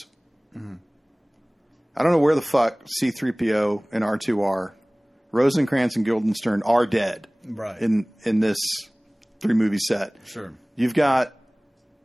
I don't know where the fuck C3PO and R2 are. Rosencrantz and Guildenstern are dead Right. in in this three movie set. sure. You've got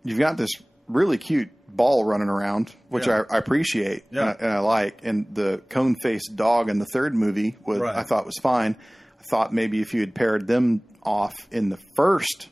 you've got this really cute ball running around, which Yeah. I, I appreciate Yeah. and, I, and I like. And the cone faced dog in the third movie was Right. I thought was fine. I thought maybe if you had paired them off in the first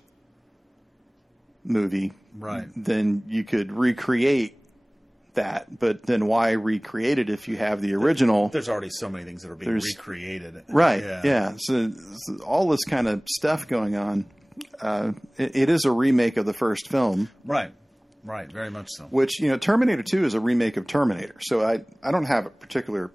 movie, Right. then you could recreate that. But then why recreate it if you have the original? There's already so many things that are being There's- recreated. Right. Yeah. So, so all this kind of stuff going on. Uh, it, it is a remake of the first film, Right. Right. Very much so. which you know, Terminator Two is a remake of Terminator. So I I don't have a particular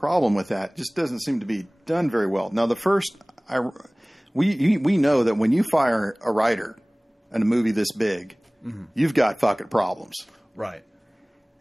problem with that. Just doesn't seem to be done very well. Now the first, I we we know that when you fire a writer in a movie this big, you've got fucking problems. Right.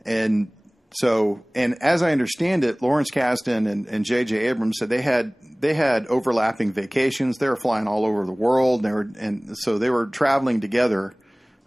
And so, and as I understand it, Lawrence Kasdan and, and J.J. Abrams said they had they had overlapping vacations. They were flying all over the world. They were, and so they were traveling together,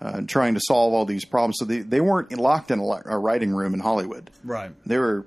uh, trying to solve all these problems. So they, they weren't locked in a, a writing room in Hollywood. Right. They were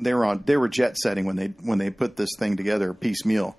they were on they were jet setting when they when they put this thing together piecemeal.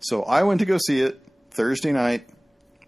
So I went to go see it Thursday night,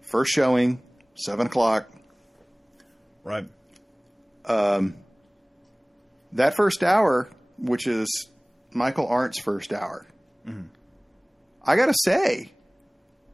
first showing, seven o'clock. Right. Um, that first hour, which is Michael Arndt's first hour, I got to say,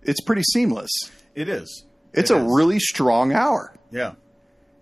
it's pretty seamless. It is. It's It a is. really strong hour. Yeah.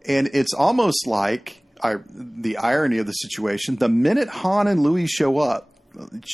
And it's almost like I, the irony of the situation. The minute Han and Louis show up,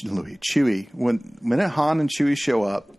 Louis, Chewie, when minute Han and Chewie show up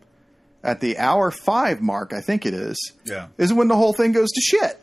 at the hour five mark, I think it is, Yeah. is when the whole thing goes to shit.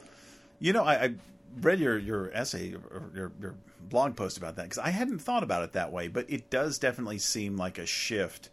You know, I, I read your your essay or your your blog post about that because I hadn't thought about it that way, but it does definitely seem like a shift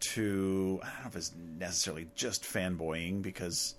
to I don't know if it's necessarily just fanboying because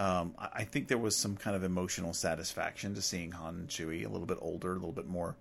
um, I, think there was some kind of emotional satisfaction to seeing Han and Chewie a little bit older, a little bit more.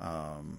Um,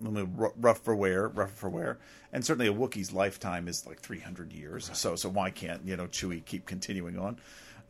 a little bit rough for wear, rough for wear, and certainly a Wookiee's lifetime is like 300 years. So, so why can't you know Chewie keep continuing on?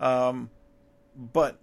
Um, but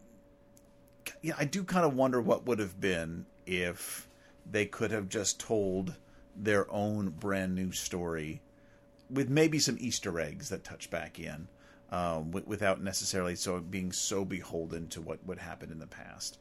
yeah, I do kind of wonder what would have been if they could have just told their own brand new story with maybe some Easter eggs that touch back in, um, w- without necessarily so being so beholden to what what happened in the past.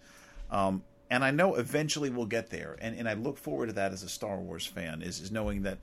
Um, and I know eventually we'll get there, and, and I look forward to that as a Star Wars fan. Is is knowing that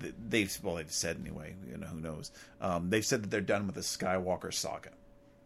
th- they've well they've said anyway, you know who knows. Um, they've said that they're done with the Skywalker saga.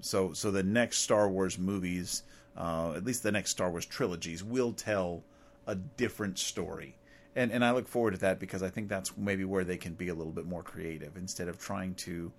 So so the next Star Wars movies, uh, at least the next Star Wars trilogies, will tell a different story. And and I look forward to that because I think that's maybe where they can be a little bit more creative instead of trying to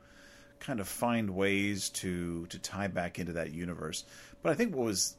kind of find ways to to tie back into that universe. But I think what was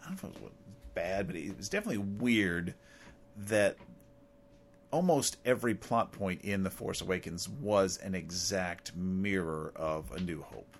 I don't know if it was bad, but it was definitely weird that almost every plot point in The Force Awakens was an exact mirror of A New Hope.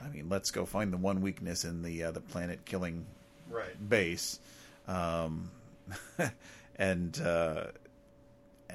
I mean, let's go find the one weakness in the uh, the planet killing Right. base, um, and uh,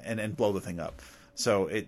and and blow the thing up. So it,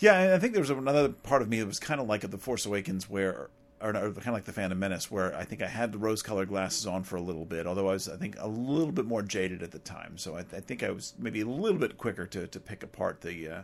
yeah, I think there was another part of me that was kind of like at the Force Awakens, where or, or kind of like the Phantom Menace, where I think I had the rose-colored glasses on for a little bit, although I was I think a little bit more jaded at the time. So I, I think I was maybe a little bit quicker to to pick apart the, uh,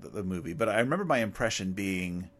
the the movie. But I remember my impression being,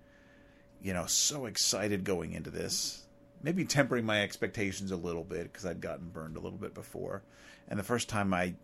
you know, so excited going into this maybe tempering my expectations a little bit because I'd gotten burned a little bit before. And the first time I,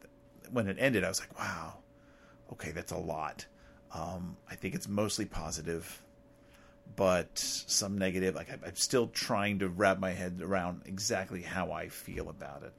when it ended, I was like, wow, okay, that's a lot. Um, I think it's mostly positive, but some negative. Like I, I'm still trying to wrap my head around exactly how I feel about it.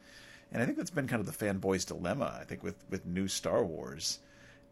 And I think that's been kind of the fanboy's dilemma. I think with with new Star Wars,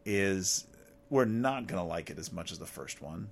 is we're not going to like it as much as the first one.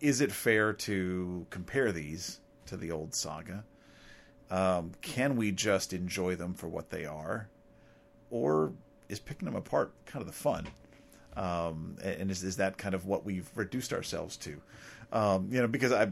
Is it fair to compare these? to the old saga? Um, can we just enjoy them for what they are, or is picking them apart kind of the fun? Um, and is, is that kind of what we've reduced ourselves to? Um, you know, because I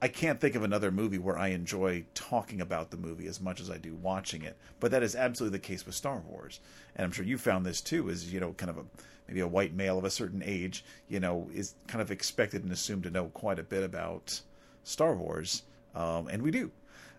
I can't think of another movie where I enjoy talking about the movie as much as I do watching it. But that is absolutely the case with Star Wars, and I'm sure you found this too. Is you know, kind of a maybe a white male of a certain age, you know, is kind of expected and assumed to know quite a bit about Star Wars um, and we do.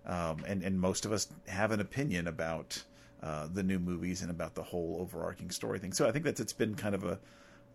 Um, and and most of us have an opinion about uh, the new movies and about the whole overarching story thing. So I think that it's been kind of a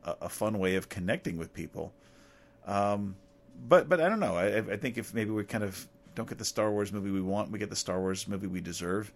a fun way of connecting with people. Um, but but I don't know. I, I think if maybe we kind of don't get the Star Wars movie we want, we get the Star Wars movie we deserve,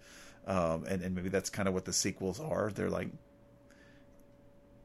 um, and and maybe that's kind of what the sequels are. They're like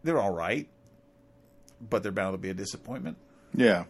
they're all right, but they're bound to be a disappointment. Yeah.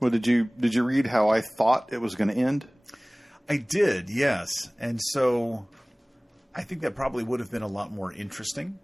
Well, did you did you read how I thought it was going to end? I did, yes. And so I think that probably would have been a lot more interesting.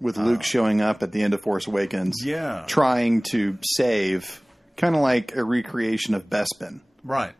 With Luke showing up at the end of Force Awakens, Yeah. trying to save, kind of like a recreation of Bespin. Right.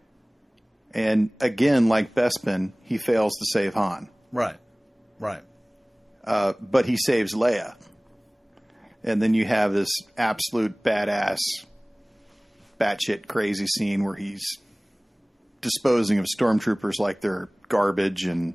And again, like Bespin, he fails to save Han, Right. Right. uh, but he saves Leia. And then you have this absolute badass, batshit crazy scene where he's disposing of stormtroopers like they're garbage, and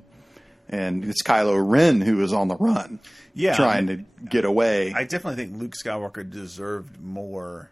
and it's Kylo Ren who is on the run, Yeah. trying to get away. I definitely think Luke Skywalker deserved more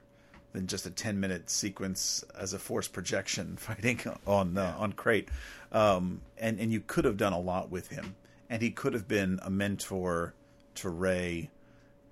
than just a 10 minute sequence as a force projection fighting on uh, on Crait. Um, and and you could have done a lot with him and he could have been a mentor to Rey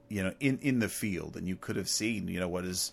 you know in in the field and you could have seen you know what is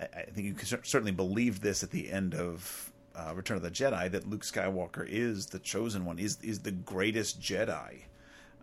I, I think you certainly believe this at the end of uh, Return of the Jedi that Luke Skywalker is the chosen one is is the greatest Jedi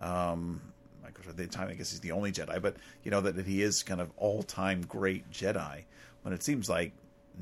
um, like at the time, I guess he's the only Jedi, but you know that, that he is kind of all-time great Jedi. When it seems like,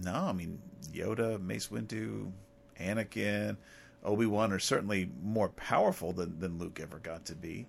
no, I mean Yoda, Mace Windu, Anakin, Obi Wan are certainly more powerful than, than Luke ever got to be.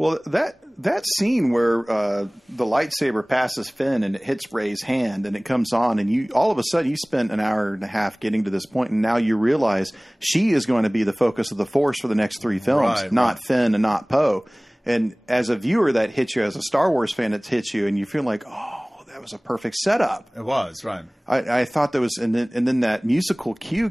Well, that that scene where uh, the lightsaber passes Finn and it hits Rey's hand and it comes on, and you all of a sudden you spent an hour and a half getting to this point, and now you realize she is going to be the focus of the Force for the next three films, Right, not right. Finn and not Poe. And as a viewer, that hits you. As a Star Wars fan, it hits you, and you feel like, oh, that was a perfect setup. It was right. I, I thought that was, and then, and then that musical cue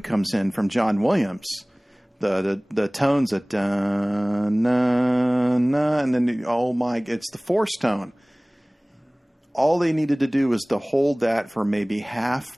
comes in from John Williams, the the, the tones that na, na, and then oh my, it's the force tone. All they needed to do was to hold that for maybe half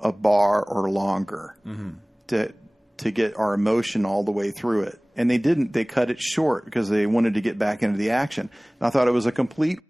a bar or longer mm-hmm. to to get our emotion all the way through it, and they didn't. They cut it short because they wanted to get back into the action. And I thought it was a complete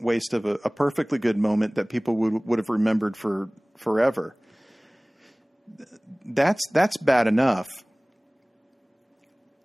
waste of a, a perfectly good moment that people would would have remembered for forever. That's that's bad enough.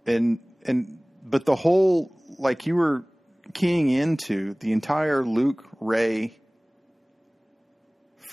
And and but the whole like you were keying into the entire Luke Rey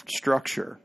structure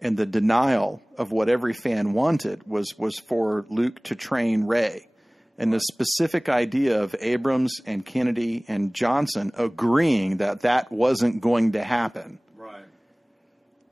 and the denial of what every fan wanted was was for Luke to train Rey. And the specific idea of Abrams and Kennedy and Johnson agreeing that that wasn't going to happen. Right.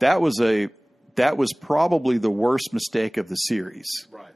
That was a that was probably the worst mistake of the series. Right.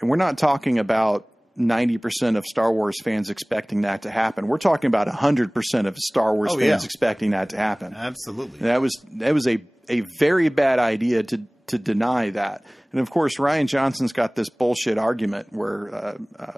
And we're not talking about ninety percent of Star Wars fans expecting that to happen. We're talking about hundred percent of Star Wars Oh, fans yeah. expecting that to happen. Absolutely. That was that was a a very bad idea to to deny that. And of course, Rian Johnson's got this bullshit argument where uh, uh,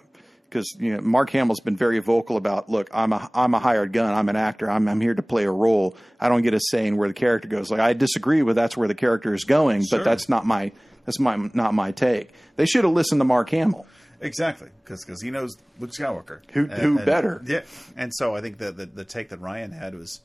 because you know Mark Hamill's been very vocal about, look, I'm a I'm a hired gun, I'm an actor, I'm I'm here to play a role. I don't get a say in where the character goes. Like I disagree with that's where the character is going, Sure. but that's not my that's my not my take. They should have listened to Mark Hamill. Exactly, because he knows Luke Skywalker. Who- who better? Yeah, and so I think that the, the take that Rian had was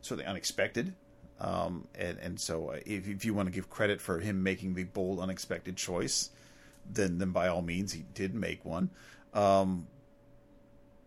certainly unexpected. Um, and and so uh, if, if you want to give credit for him making the bold, unexpected choice, then then by all means he did make one. Um,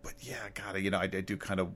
but yeah, God, you know, I, I do kind of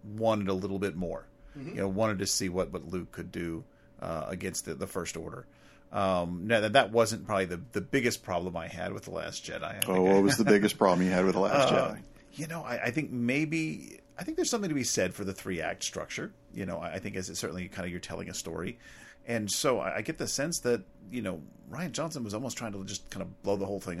wanted a little bit more. You know, wanted to see what what Luke could do uh, against the, the First Order. Um, no, that that wasn't probably the, the biggest problem I had with the Last Jedi. I Oh, what was the biggest problem you had with the Last uh, Jedi? You know, I, I think maybe I think there's something to be said for the three act structure. You know, I, I think as it's certainly kind of you're telling a story, and so I, I get the sense that you know Rian Johnson was almost trying to just kind of blow the whole thing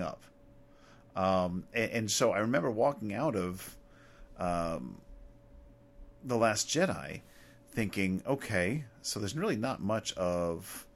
up. Um, and, and so I remember walking out of um, the Last Jedi, thinking, okay, so there's really not much of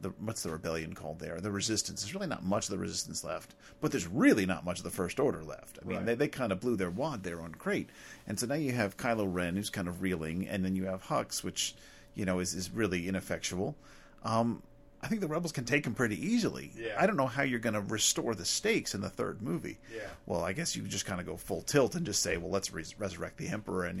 the what's the rebellion called there? The resistance. There's really not much of the resistance left, but there's really not much of the First Order left. I mean, Right. they, they kind of blew their wad there on Crait, and so now you have Kylo Ren who's kind of reeling, and then you have Hux, which you know is is really ineffectual. Um, I think the rebels can take him pretty easily. Yeah. I don't know how you're going to restore the stakes in the third movie. Yeah. Well, I guess you just kind of go full tilt and just say, well, let's res- resurrect the Emperor, and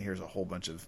here's a whole bunch of,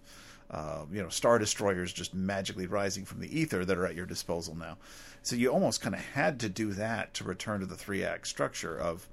uh, you know, star destroyers just magically rising from the ether that are at your disposal now. So you almost kind of had to do that to return to the three act structure of,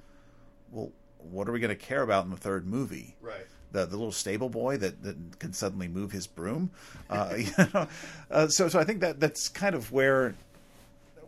well, what are we going to care about in the third movie? Right. The, the little stable boy that, that can suddenly move his broom, uh, you know, uh, so so I think that that's kind of where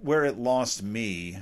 where it lost me.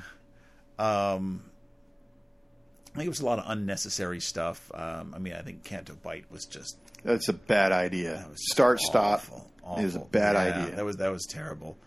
Um, I think it was a lot of unnecessary stuff. Um, I mean, I think Canto Bight was just That's a bad idea. Start awful, stop is a bad Yeah, idea. That was that was terrible.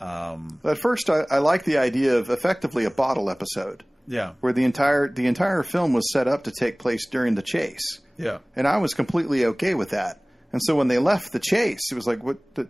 Um, At first, I, I like the idea of effectively a bottle episode, yeah, where the entire the entire film was set up to take place during the chase, yeah, and I was completely okay with that. And so when they left the chase, it was like, what the,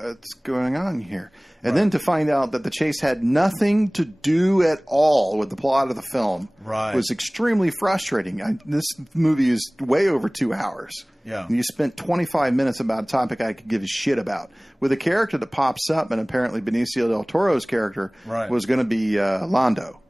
what's going on here? And then to find out that the chase had nothing to do at all with the plot of the film Right. was extremely frustrating. I, this movie is way over two hours. Yeah. And you spent 25 minutes about a topic I could give a shit about. With a character that pops up, and apparently Benicio del Toro's character Right. was going to be uh, Lando.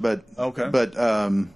But Okay. but um,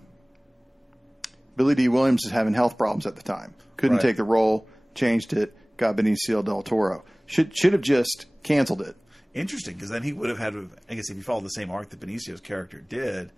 Billy Dee Williams was having health problems at the time. Couldn't Right. take the role, changed it, got Benicio del Toro. Should should have just canceled it. interesting because then he would have had. I guess if you followed the same arc that Benicio's character did,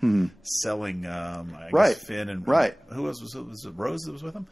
selling um, I guess Hmm. Right. Finn and Right. who else was was it Rose that was with him?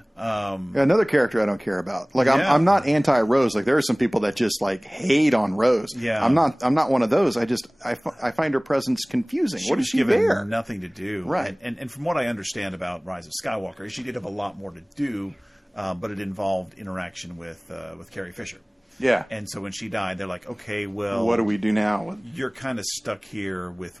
Um, yeah, Another character I don't care about. Like I'm, Yeah. I'm not anti Rose. Like there are some people that just like hate on Rose. Yeah. I'm not. I'm not one of those. I just I, I find her presence confusing. she what is she there? nothing to do, Right. And, and and from what I understand about Rise of Skywalker, she did have a lot more to do, uh, but it involved interaction with uh, with Carrie Fisher. Yeah. And so when she died, they're like, okay, well, what do we do now? You're kind of stuck here with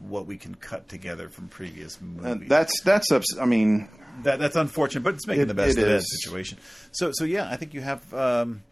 what we can cut together from previous movies. And that's that's. Ups- I mean, that, that's unfortunate, but it's making It- the best of that is. situation. So, so yeah, I think you have um,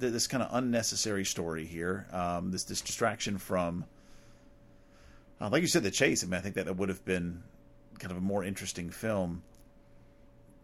th- this kind of unnecessary story here. Um, this this distraction from, uh, like you said, the chase. I mean, I think that would have been kind of a more interesting film.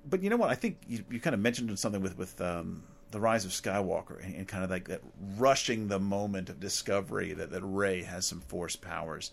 But you know what? I think you, you kind of mentioned something with with um, the rise of Skywalker and, and kind of like that rushing the moment of discovery that that Rey has some Force powers.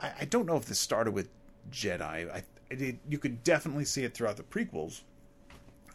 I, I don't know if this started with Jedi. I, it, you could definitely see it throughout the prequels,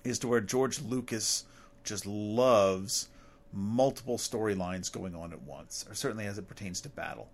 is to where George Lucas just loves multiple storylines going on at once, or certainly as it pertains to battle,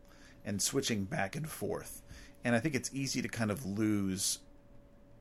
and switching back and forth. And I think it's easy to kind of lose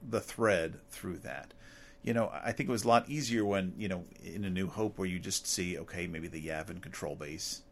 the thread through that. You know, I think it was a lot easier when, you know, in A New Hope, where you just see, okay, maybe the Yavin control base,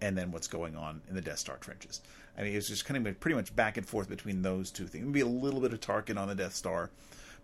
and then what's going on in the Death Star trenches. I mean, it's just kind of pretty much back and forth between those two things. Maybe a little bit of Tarkin on the Death Star,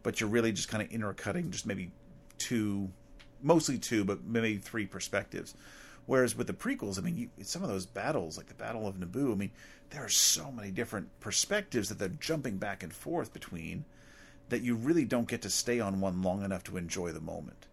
but you're really just kind of intercutting just maybe two, mostly two, but maybe three perspectives. Whereas with the prequels, I mean, you, some of those battles, like the Battle of Naboo, I mean, there are so many different perspectives that they're jumping back and forth between that you really don't get to stay on one long enough to enjoy the moment.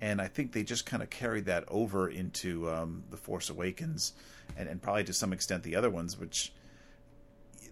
And I think they just kind of carried that over into um, the Force Awakens, and, and probably to some extent the other ones, which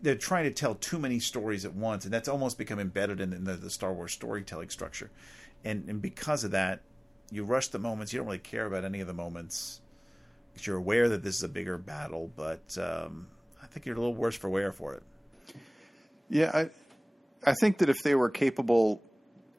they're trying to tell too many stories at once, and that's almost become embedded in, in the, the, Star Wars storytelling structure. And and because of that, you rush the moments. You don't really care about any of the moments. You're aware that this is a bigger battle, but um, I think you're a little worse for wear for it. Yeah, I I think that if they were capable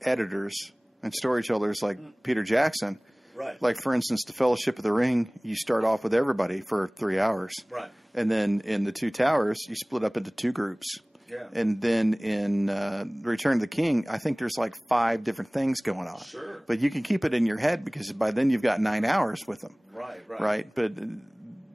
editors and storytellers like mm. Peter Jackson, right? Like for instance, the Fellowship of the Ring, you start off with everybody for three hours, right? And then in the Two Towers, you split up into two groups. Yeah. And then in uh, Return of the King, I think there's like five different things going on. Sure. But you can keep it in your head because by then you've got nine hours with them. Right, right. Right. But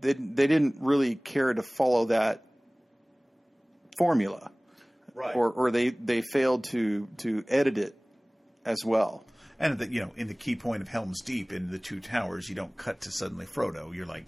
they, they didn't really care to follow that formula. Right. Or, or they, they failed to, to edit it as well. And the, you know, in the key point of Helm's Deep in the Two Towers, you don't cut to suddenly Frodo. You're like,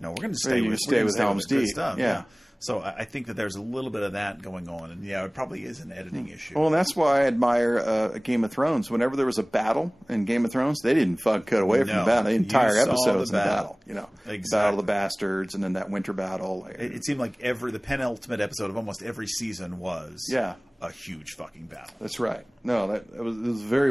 no, we're going to stay with stay with Helm's Deep. Stuff. Yeah. yeah. So I think that there's a little bit of that going on, and yeah, it probably is an editing mm. issue. Well, that's why I admire uh, Game of Thrones. Whenever there was a battle in Game of Thrones, they didn't fuck cut away from the battle. The entire episode was the battle. battle. You know, exactly. Battle of the Bastards, and then that winter battle. It, it, seemed like every the penultimate episode of almost every season was yeah a huge fucking battle. That's right. No, that it was, it was very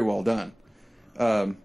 well done. Um,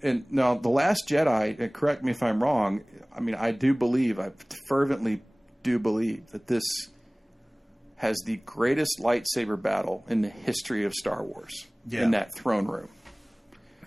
and now the Last Jedi. Correct me if I'm wrong. I mean, I do believe, I fervently do believe that this has the greatest lightsaber battle in the history of Star Wars yeah. in that throne room.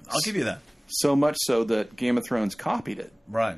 I'll give you that. So much so that Game of Thrones copied it. Right.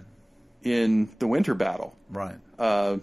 In the winter battle. Right. Uh,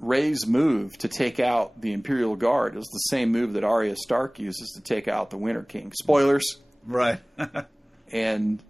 Rey's move to take out the Imperial Guard is the same move that Arya Stark uses to take out the Winter King. Spoilers. Right. and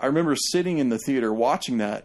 I remember sitting in the theater watching that,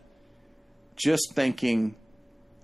just thinking,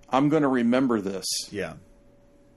I'm going to remember this. Yeah.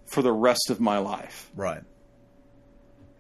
For the rest of my life. Right.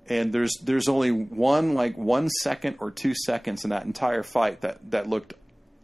And there's there's only one like one second or two seconds in that entire fight that that looked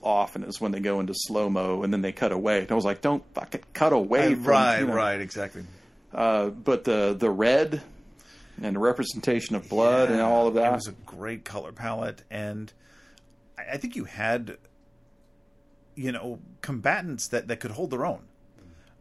off, and it was when they go into slow mo and then they cut away. And I was like, don't fucking cut away. From, right. You know. Right. Exactly. Uh, but the the red and the representation of blood yeah, and all of that. It was a great color palette, and I think you had, you know, combatants that, that could hold their own.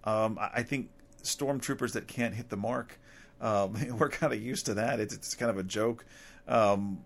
Um, I think stormtroopers that can't hit the mark, um, we're kind of used to that. It's, it's kind of a joke. Um,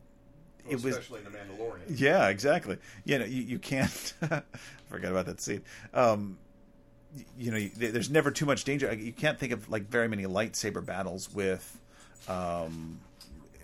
well, it especially was, in the Mandalorian. Yeah, exactly. You know, you, you can't. forget about that scene. Um, you know, there's never too much danger. You can't think of like very many lightsaber battles with um,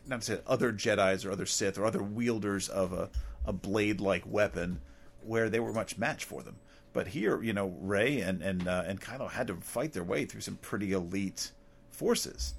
not to say other Jedi's or other Sith or other wielders of a, a blade like weapon where they were much match for them. But here, you know, Rey and and uh, and Kylo had to fight their way through some pretty elite forces,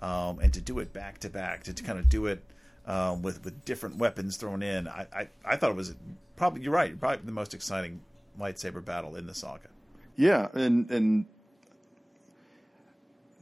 um, and to do it back to back, to, to kind of do it um, with with different weapons thrown in, I, I, I thought it was probably you're right, probably the most exciting lightsaber battle in the saga. Yeah, and and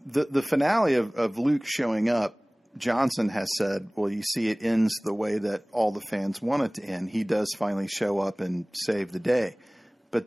the the finale of, of Luke showing up, Johnson has said, "Well, you see, it ends the way that all the fans want it to end. He does finally show up and save the day, but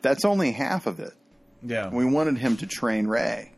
that's only half of it. Yeah, we wanted him to train Rey.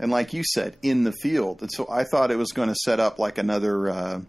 and like you said, in the field. And so I thought it was going to set up like another." Uh,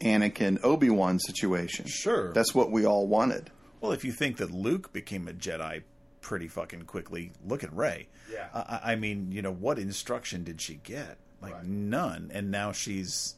Anakin Obi Wan situation. Sure. That's what we all wanted. Well, if you think that Luke became a Jedi pretty fucking quickly. Look at Rey. Yeah. I, I mean, you know, what instruction did she get? Like right. none. And now she's,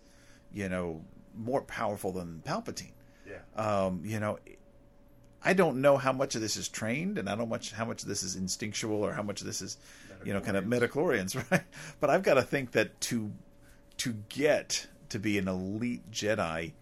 you know, more powerful than Palpatine. Yeah. Um, you know, I don't know how much of this is trained, and I don't much how much of this is instinctual, or how much of this is, you know, kind of midi-chlorians, right? But I've got to think that to to get to be an elite Jedi,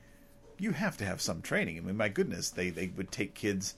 you have to have some training. I mean, my goodness, they they would take kids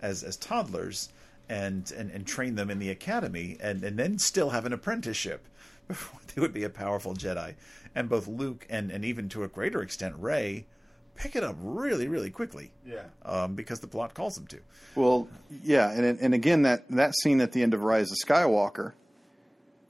as as toddlers and, and, and train them in the academy and, and then still have an apprenticeship before they would be a powerful Jedi. And both Luke and, and even to a greater extent Rey pick it up really, really quickly. Yeah. Um, because the plot calls them to. Well, yeah, and and again that that scene at the end of Rise of Skywalker,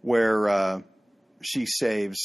where uh, she saves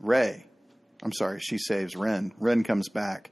Rey. I'm sorry, she saves Ren. Ren comes back,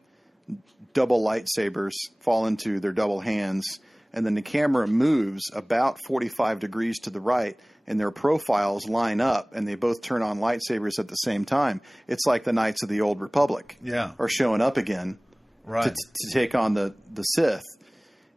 double lightsabers fall into their double hands, and then the camera moves about 45 degrees to the right, and their profiles line up, and they both turn on lightsabers at the same time. It's like the Knights of the Old Republic Yeah. are showing up again Right. to, to take on the the Sith.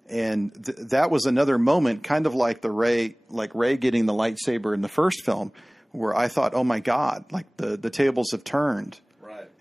And th- that was another moment, kind of like the Rey, like Rey getting the lightsaber in the first film, where I thought, "Oh my God!" Like the the tables have turned.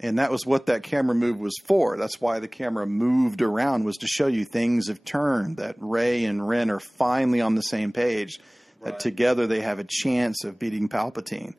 And that was what that camera move was for. That's why the camera moved around was to show you things have turned. That Rey and Ren are finally on the same page. That Right. together they have a chance of beating Palpatine.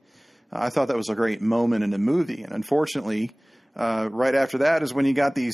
I thought that was a great moment in the movie, and unfortunately, uh, right after that is when you got these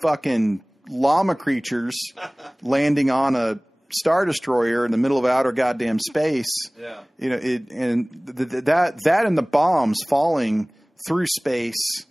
fucking llama creatures landing on a star destroyer in the middle of outer goddamn space. Yeah. You know, it, and th- th- that that and the bombs falling through space,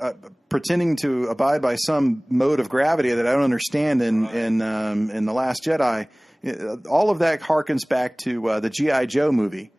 uh, pretending to abide by some mode of gravity that I don't understand in in um, in the Last Jedi. Uh, All of that harkens back to uh, the GI Joe movie.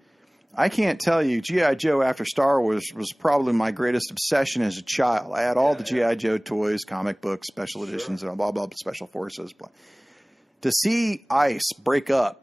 I can't tell you, GI Joe after Star Wars was probably my greatest obsession as a child. I had all the GI Joe toys, comic books, special editions, and blah blah blah, special forces. Blah. To see ice break up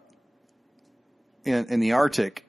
in, in the Arctic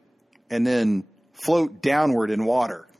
and then float downward in water Yeah.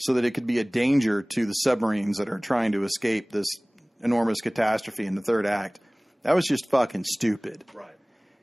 So that it could be a danger to the submarines that are trying to escape this enormous catastrophe in the third act. That was just fucking stupid. Right.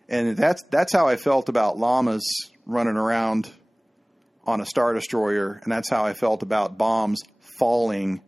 And that's that's how I felt about llamas running around on a star destroyer, and that's how I felt about bombs falling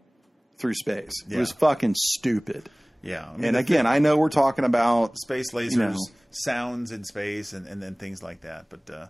through space. It was fucking stupid. Yeah. I mean, And again, I know we're talking about space lasers, you know. sounds in space, and, and then things like that. But uh,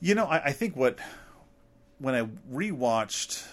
you know, I, I think what when I rewatched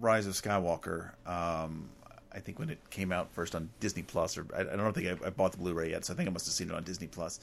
Rise of Skywalker, um, I think when it came out first on Disney Plus, or I, I don't think I, I bought the Blu-ray yet, so I think I must have seen it on Disney Plus.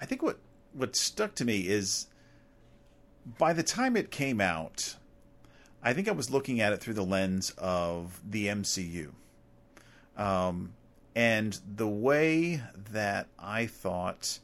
I think what what stuck to me is by the time it came out, I think I was looking at it through the lens of the MCU. Um, and the way that I thought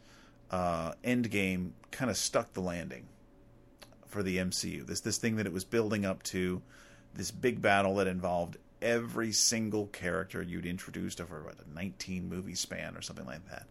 uh, Endgame kind of stuck the landing for the MCU. This this thing that it was building up to, this big battle that involved every single character you'd introduced over what, a 19 movie span or something like that,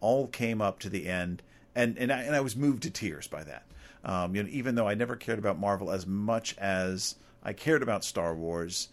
all came up to the end, and and I, and I was moved to tears by that. Um, you know, even though I never cared about Marvel as much as I cared about Star Wars,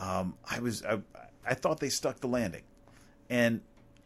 um, I was I, I thought they stuck the landing, and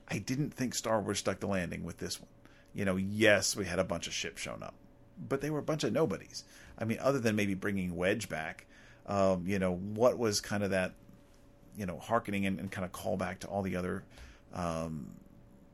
I didn't think Star Wars stuck the landing with this one. You know, yes, we had a bunch of ships showing up, but they were a bunch of nobodies. I mean, other than maybe bringing Wedge back, um, you know, what was kind of that, you know, harkening and, and kind of callback to all the other um,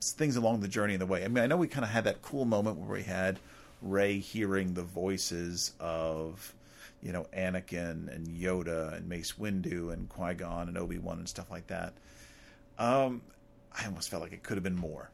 things along the journey and the way. I mean, I know we kind of had that cool moment where we had Rey hearing the voices of, you know, Anakin and Yoda and Mace Windu and Qui Gon and Obi Wan and stuff like that. Um, I almost felt like it could have been more.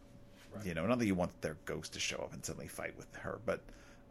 You know, not that you want their ghost to show up and suddenly fight with her, but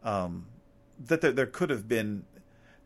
um, that there, there could have been,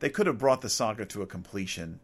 they could have brought the saga to a completion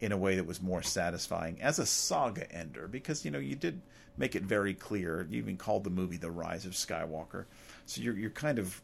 in a way that was more satisfying as a saga ender because you know you did make it very clear. You even called the movie the rise of skywalker. So you're you're kind of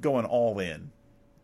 going all in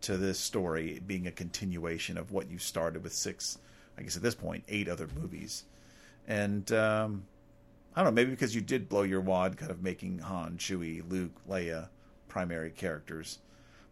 to this story being a continuation of what you started with six i guess at this point eight other movies. And um i don't know maybe because you did blow your wad kind of making han chewie luke leia primary characters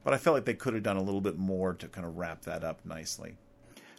but i felt like they could have done a little bit more to kind of wrap that up nicely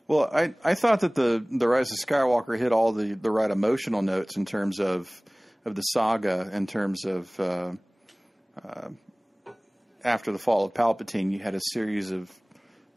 Well, I, I thought that the the Rise of Skywalker hit all the, the right emotional notes in terms of of the saga, in terms of uh, uh, after the fall of Palpatine, you had a series of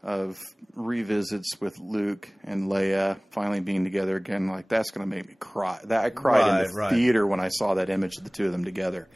of revisits with Luke and Leia finally being together again. Like that's going to make me cry. That I cried in the right. theater when I saw that image of the two of them together.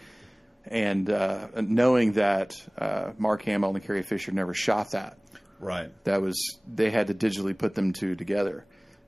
And uh, knowing that uh, Mark Hamill and Carrie Fisher never shot that, right that was they had to digitally put them two together.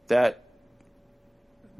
That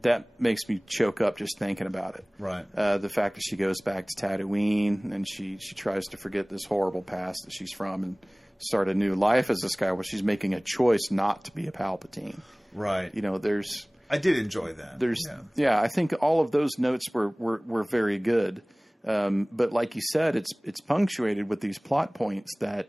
that makes me choke up just thinking about it. right Uh, the fact that she goes back to Tatooine and she she tries to forget this horrible past that she's from and start a new life as a Skywalker. She's making a choice not to be a Palpatine. right You know, there's I did enjoy that. there's yeah. yeah. I think all of those notes were were, were very good. Um, but like you said, it's it's punctuated with these plot points that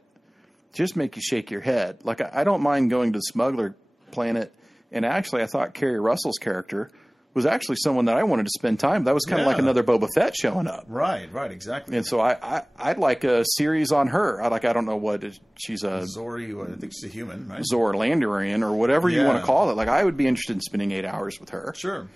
just make you shake your head. Like I, I don't mind going to the smuggler planet And actually, I thought Keri Russell's character was actually someone that I wanted to spend time. That was kind of Yeah. like another Boba Fett showing up. Right, right, exactly. And so I, I I'd like a series on her. I like I don't know what she's a Zorii, I think she's a human, right? Zorlanderian or whatever you want to call it. Like I would be interested in spending eight hours with her. Sure.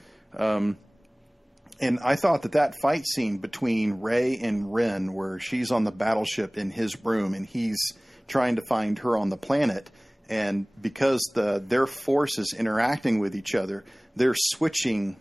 And I thought that that fight scene between Rey and Ren, where she's on the battleship in his room and he's trying to find her on the planet, and because the their forces interacting with each other, they're switching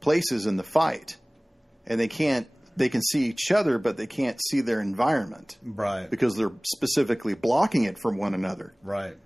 places in the fight, and they can't they can see each other, but they can't see their environment Right, because they're specifically blocking it from one another. right.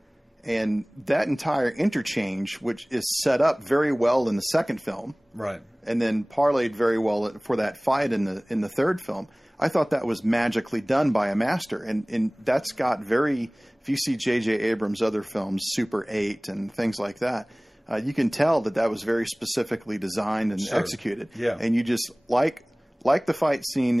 And that entire interchange, which is set up very well in the second film, Right. And then parlayed very well for that fight in the in the third film. I thought that was magically done by a master, and and that's got very. If you see J.J. Abrams' other films, Super Eight and things like that, uh, you can tell that that was very specifically designed and Sure. executed. Yeah. and you just like like the fight scene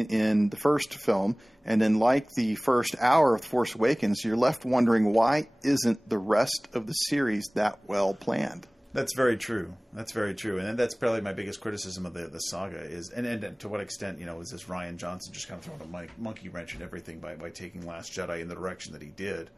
in the first film, and then like the first hour of Force Awakens, you're left wondering why isn't the rest of the series that well planned. That's very true. That's very true, and that's probably my biggest criticism of the the saga is, and, and to what extent, you know, is this Rian Johnson just kind of throwing a mon- monkey wrench in everything by by taking Last Jedi in the direction that he did,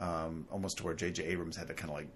um, almost to where J.J. Abrams had to kind of like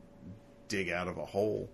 dig out of a hole.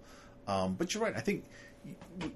Um, but you're right. I think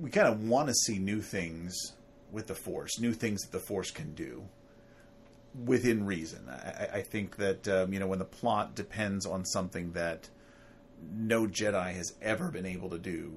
we, kind of want to see new things with the Force, new things that the Force can do within reason. I- I think that um, you know when the plot depends on something that no Jedi has ever been able to do,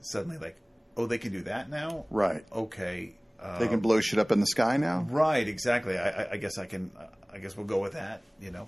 suddenly like, oh, they can do that now. Right. Okay. Uh, They can blow shit up in the sky now. Right. Exactly. I, I, I guess I can. I guess we'll go with that. You know.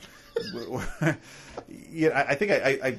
yeah. I, I think I, I,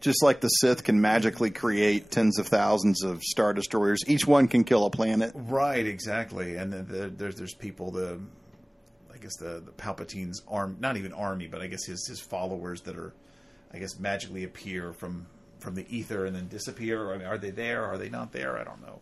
Just like the Sith can magically create tens of thousands of star destroyers, each one can kill a planet. Right, exactly. And then the, there's there's people the I guess the the Palpatine's arm not even army, but I guess his his followers that are I guess magically appear from from the ether and then disappear. I mean, are they there? Are they not there? I don't know.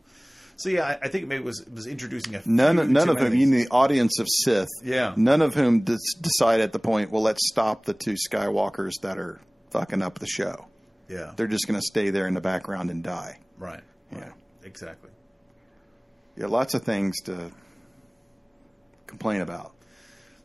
So yeah, I, I think maybe it was it was introducing a None, few none of whom, in the audience of Sith, Yeah. none of whom des- decide at the point, well, let's stop the two Skywalkers that are fucking up the show. yeah, They're just going to stay there in the background and die. right, Yeah. right. exactly. Yeah, lots of things to complain about.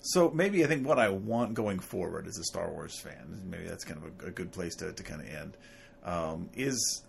So maybe I think what I want going forward as a Star Wars fan, maybe that's kind of a, a good place to, to kind of end, um, is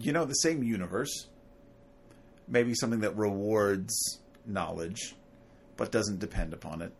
you know the same universe, maybe something that rewards knowledge, but doesn't depend upon it,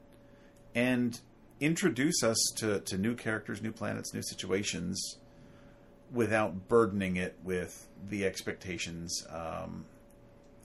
and introduce us to, to new characters, new planets, new situations, without burdening it with the expectations um,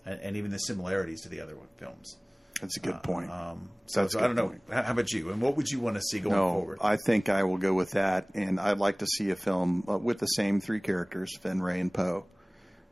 and, and even the similarities to the other films. That's a good point. Um, so, so I don't know. point. How about you? And what would you want to see going no, forward? I think I will go with that, and I'd like to see a film uh, with the same three characters, Finn, Rey, and Poe.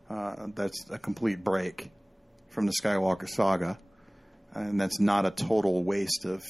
Uh, that's a complete break from the Skywalker saga, and that's not a total waste of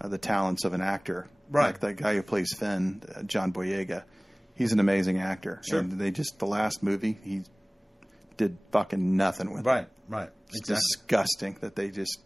uh, the talents of an actor. Right. Like that guy who plays Finn, uh, John Boyega. He's an amazing actor. Sure. And they just the last movie he did fucking nothing with. it. right, right, It's exactly. disgusting that they just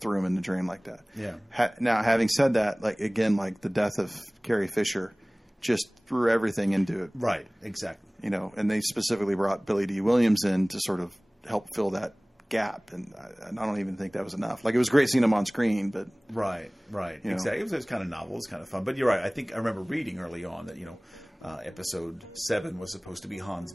threw him in the dream like that. Yeah. Ha- now, having said that, like again, like the death of Carrie Fisher, just threw everything into it. Right, exactly. You know, and they specifically brought Billy Dee Williams in to sort of help fill that gap, and I, I don't even think that was enough. Like it was great seeing him on screen, but Right, right, You know. exactly. It was, it was kind of novel. It was kind of fun. But you're right. I think I remember reading early on that you know, uh, episode seven was supposed to be Han's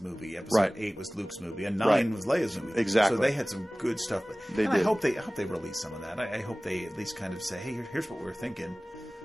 movie. Episode Right. eight was Luke's movie, and nine Right. was Leia's movie. Exactly. So they had some good stuff. But They and I hope they I hope they release some of that. I, I hope they at least kind of say, hey, here- here's what we're thinking.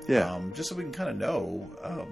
yeah. Um, just so we can kind of know um,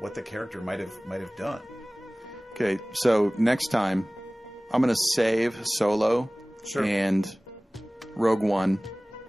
what the character might have might have done. okay, so next time I'm going to save Solo Sure. and Rogue One,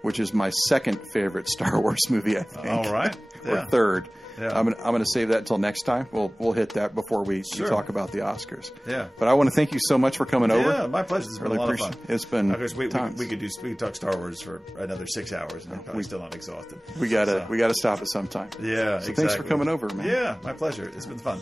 which is my second favorite Star Wars movie. I think. All right. or Yeah. third. Yeah. I'm gonna I'm gonna save that until next time. We'll we'll hit that before we, Sure. talk about the Oscars. Yeah. But I want to thank you so much for coming over. Yeah, my pleasure. It's been Really a lot of appreciate fun. It's been Of course, we, we, we could do we could talk Star Wars for another six hours, and I'm still not exhausted. we gotta So- we gotta stop at some time. Yeah, So thanks for coming over, man. Yeah, my pleasure. It's been fun.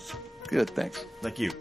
Good. Thanks. Thank you.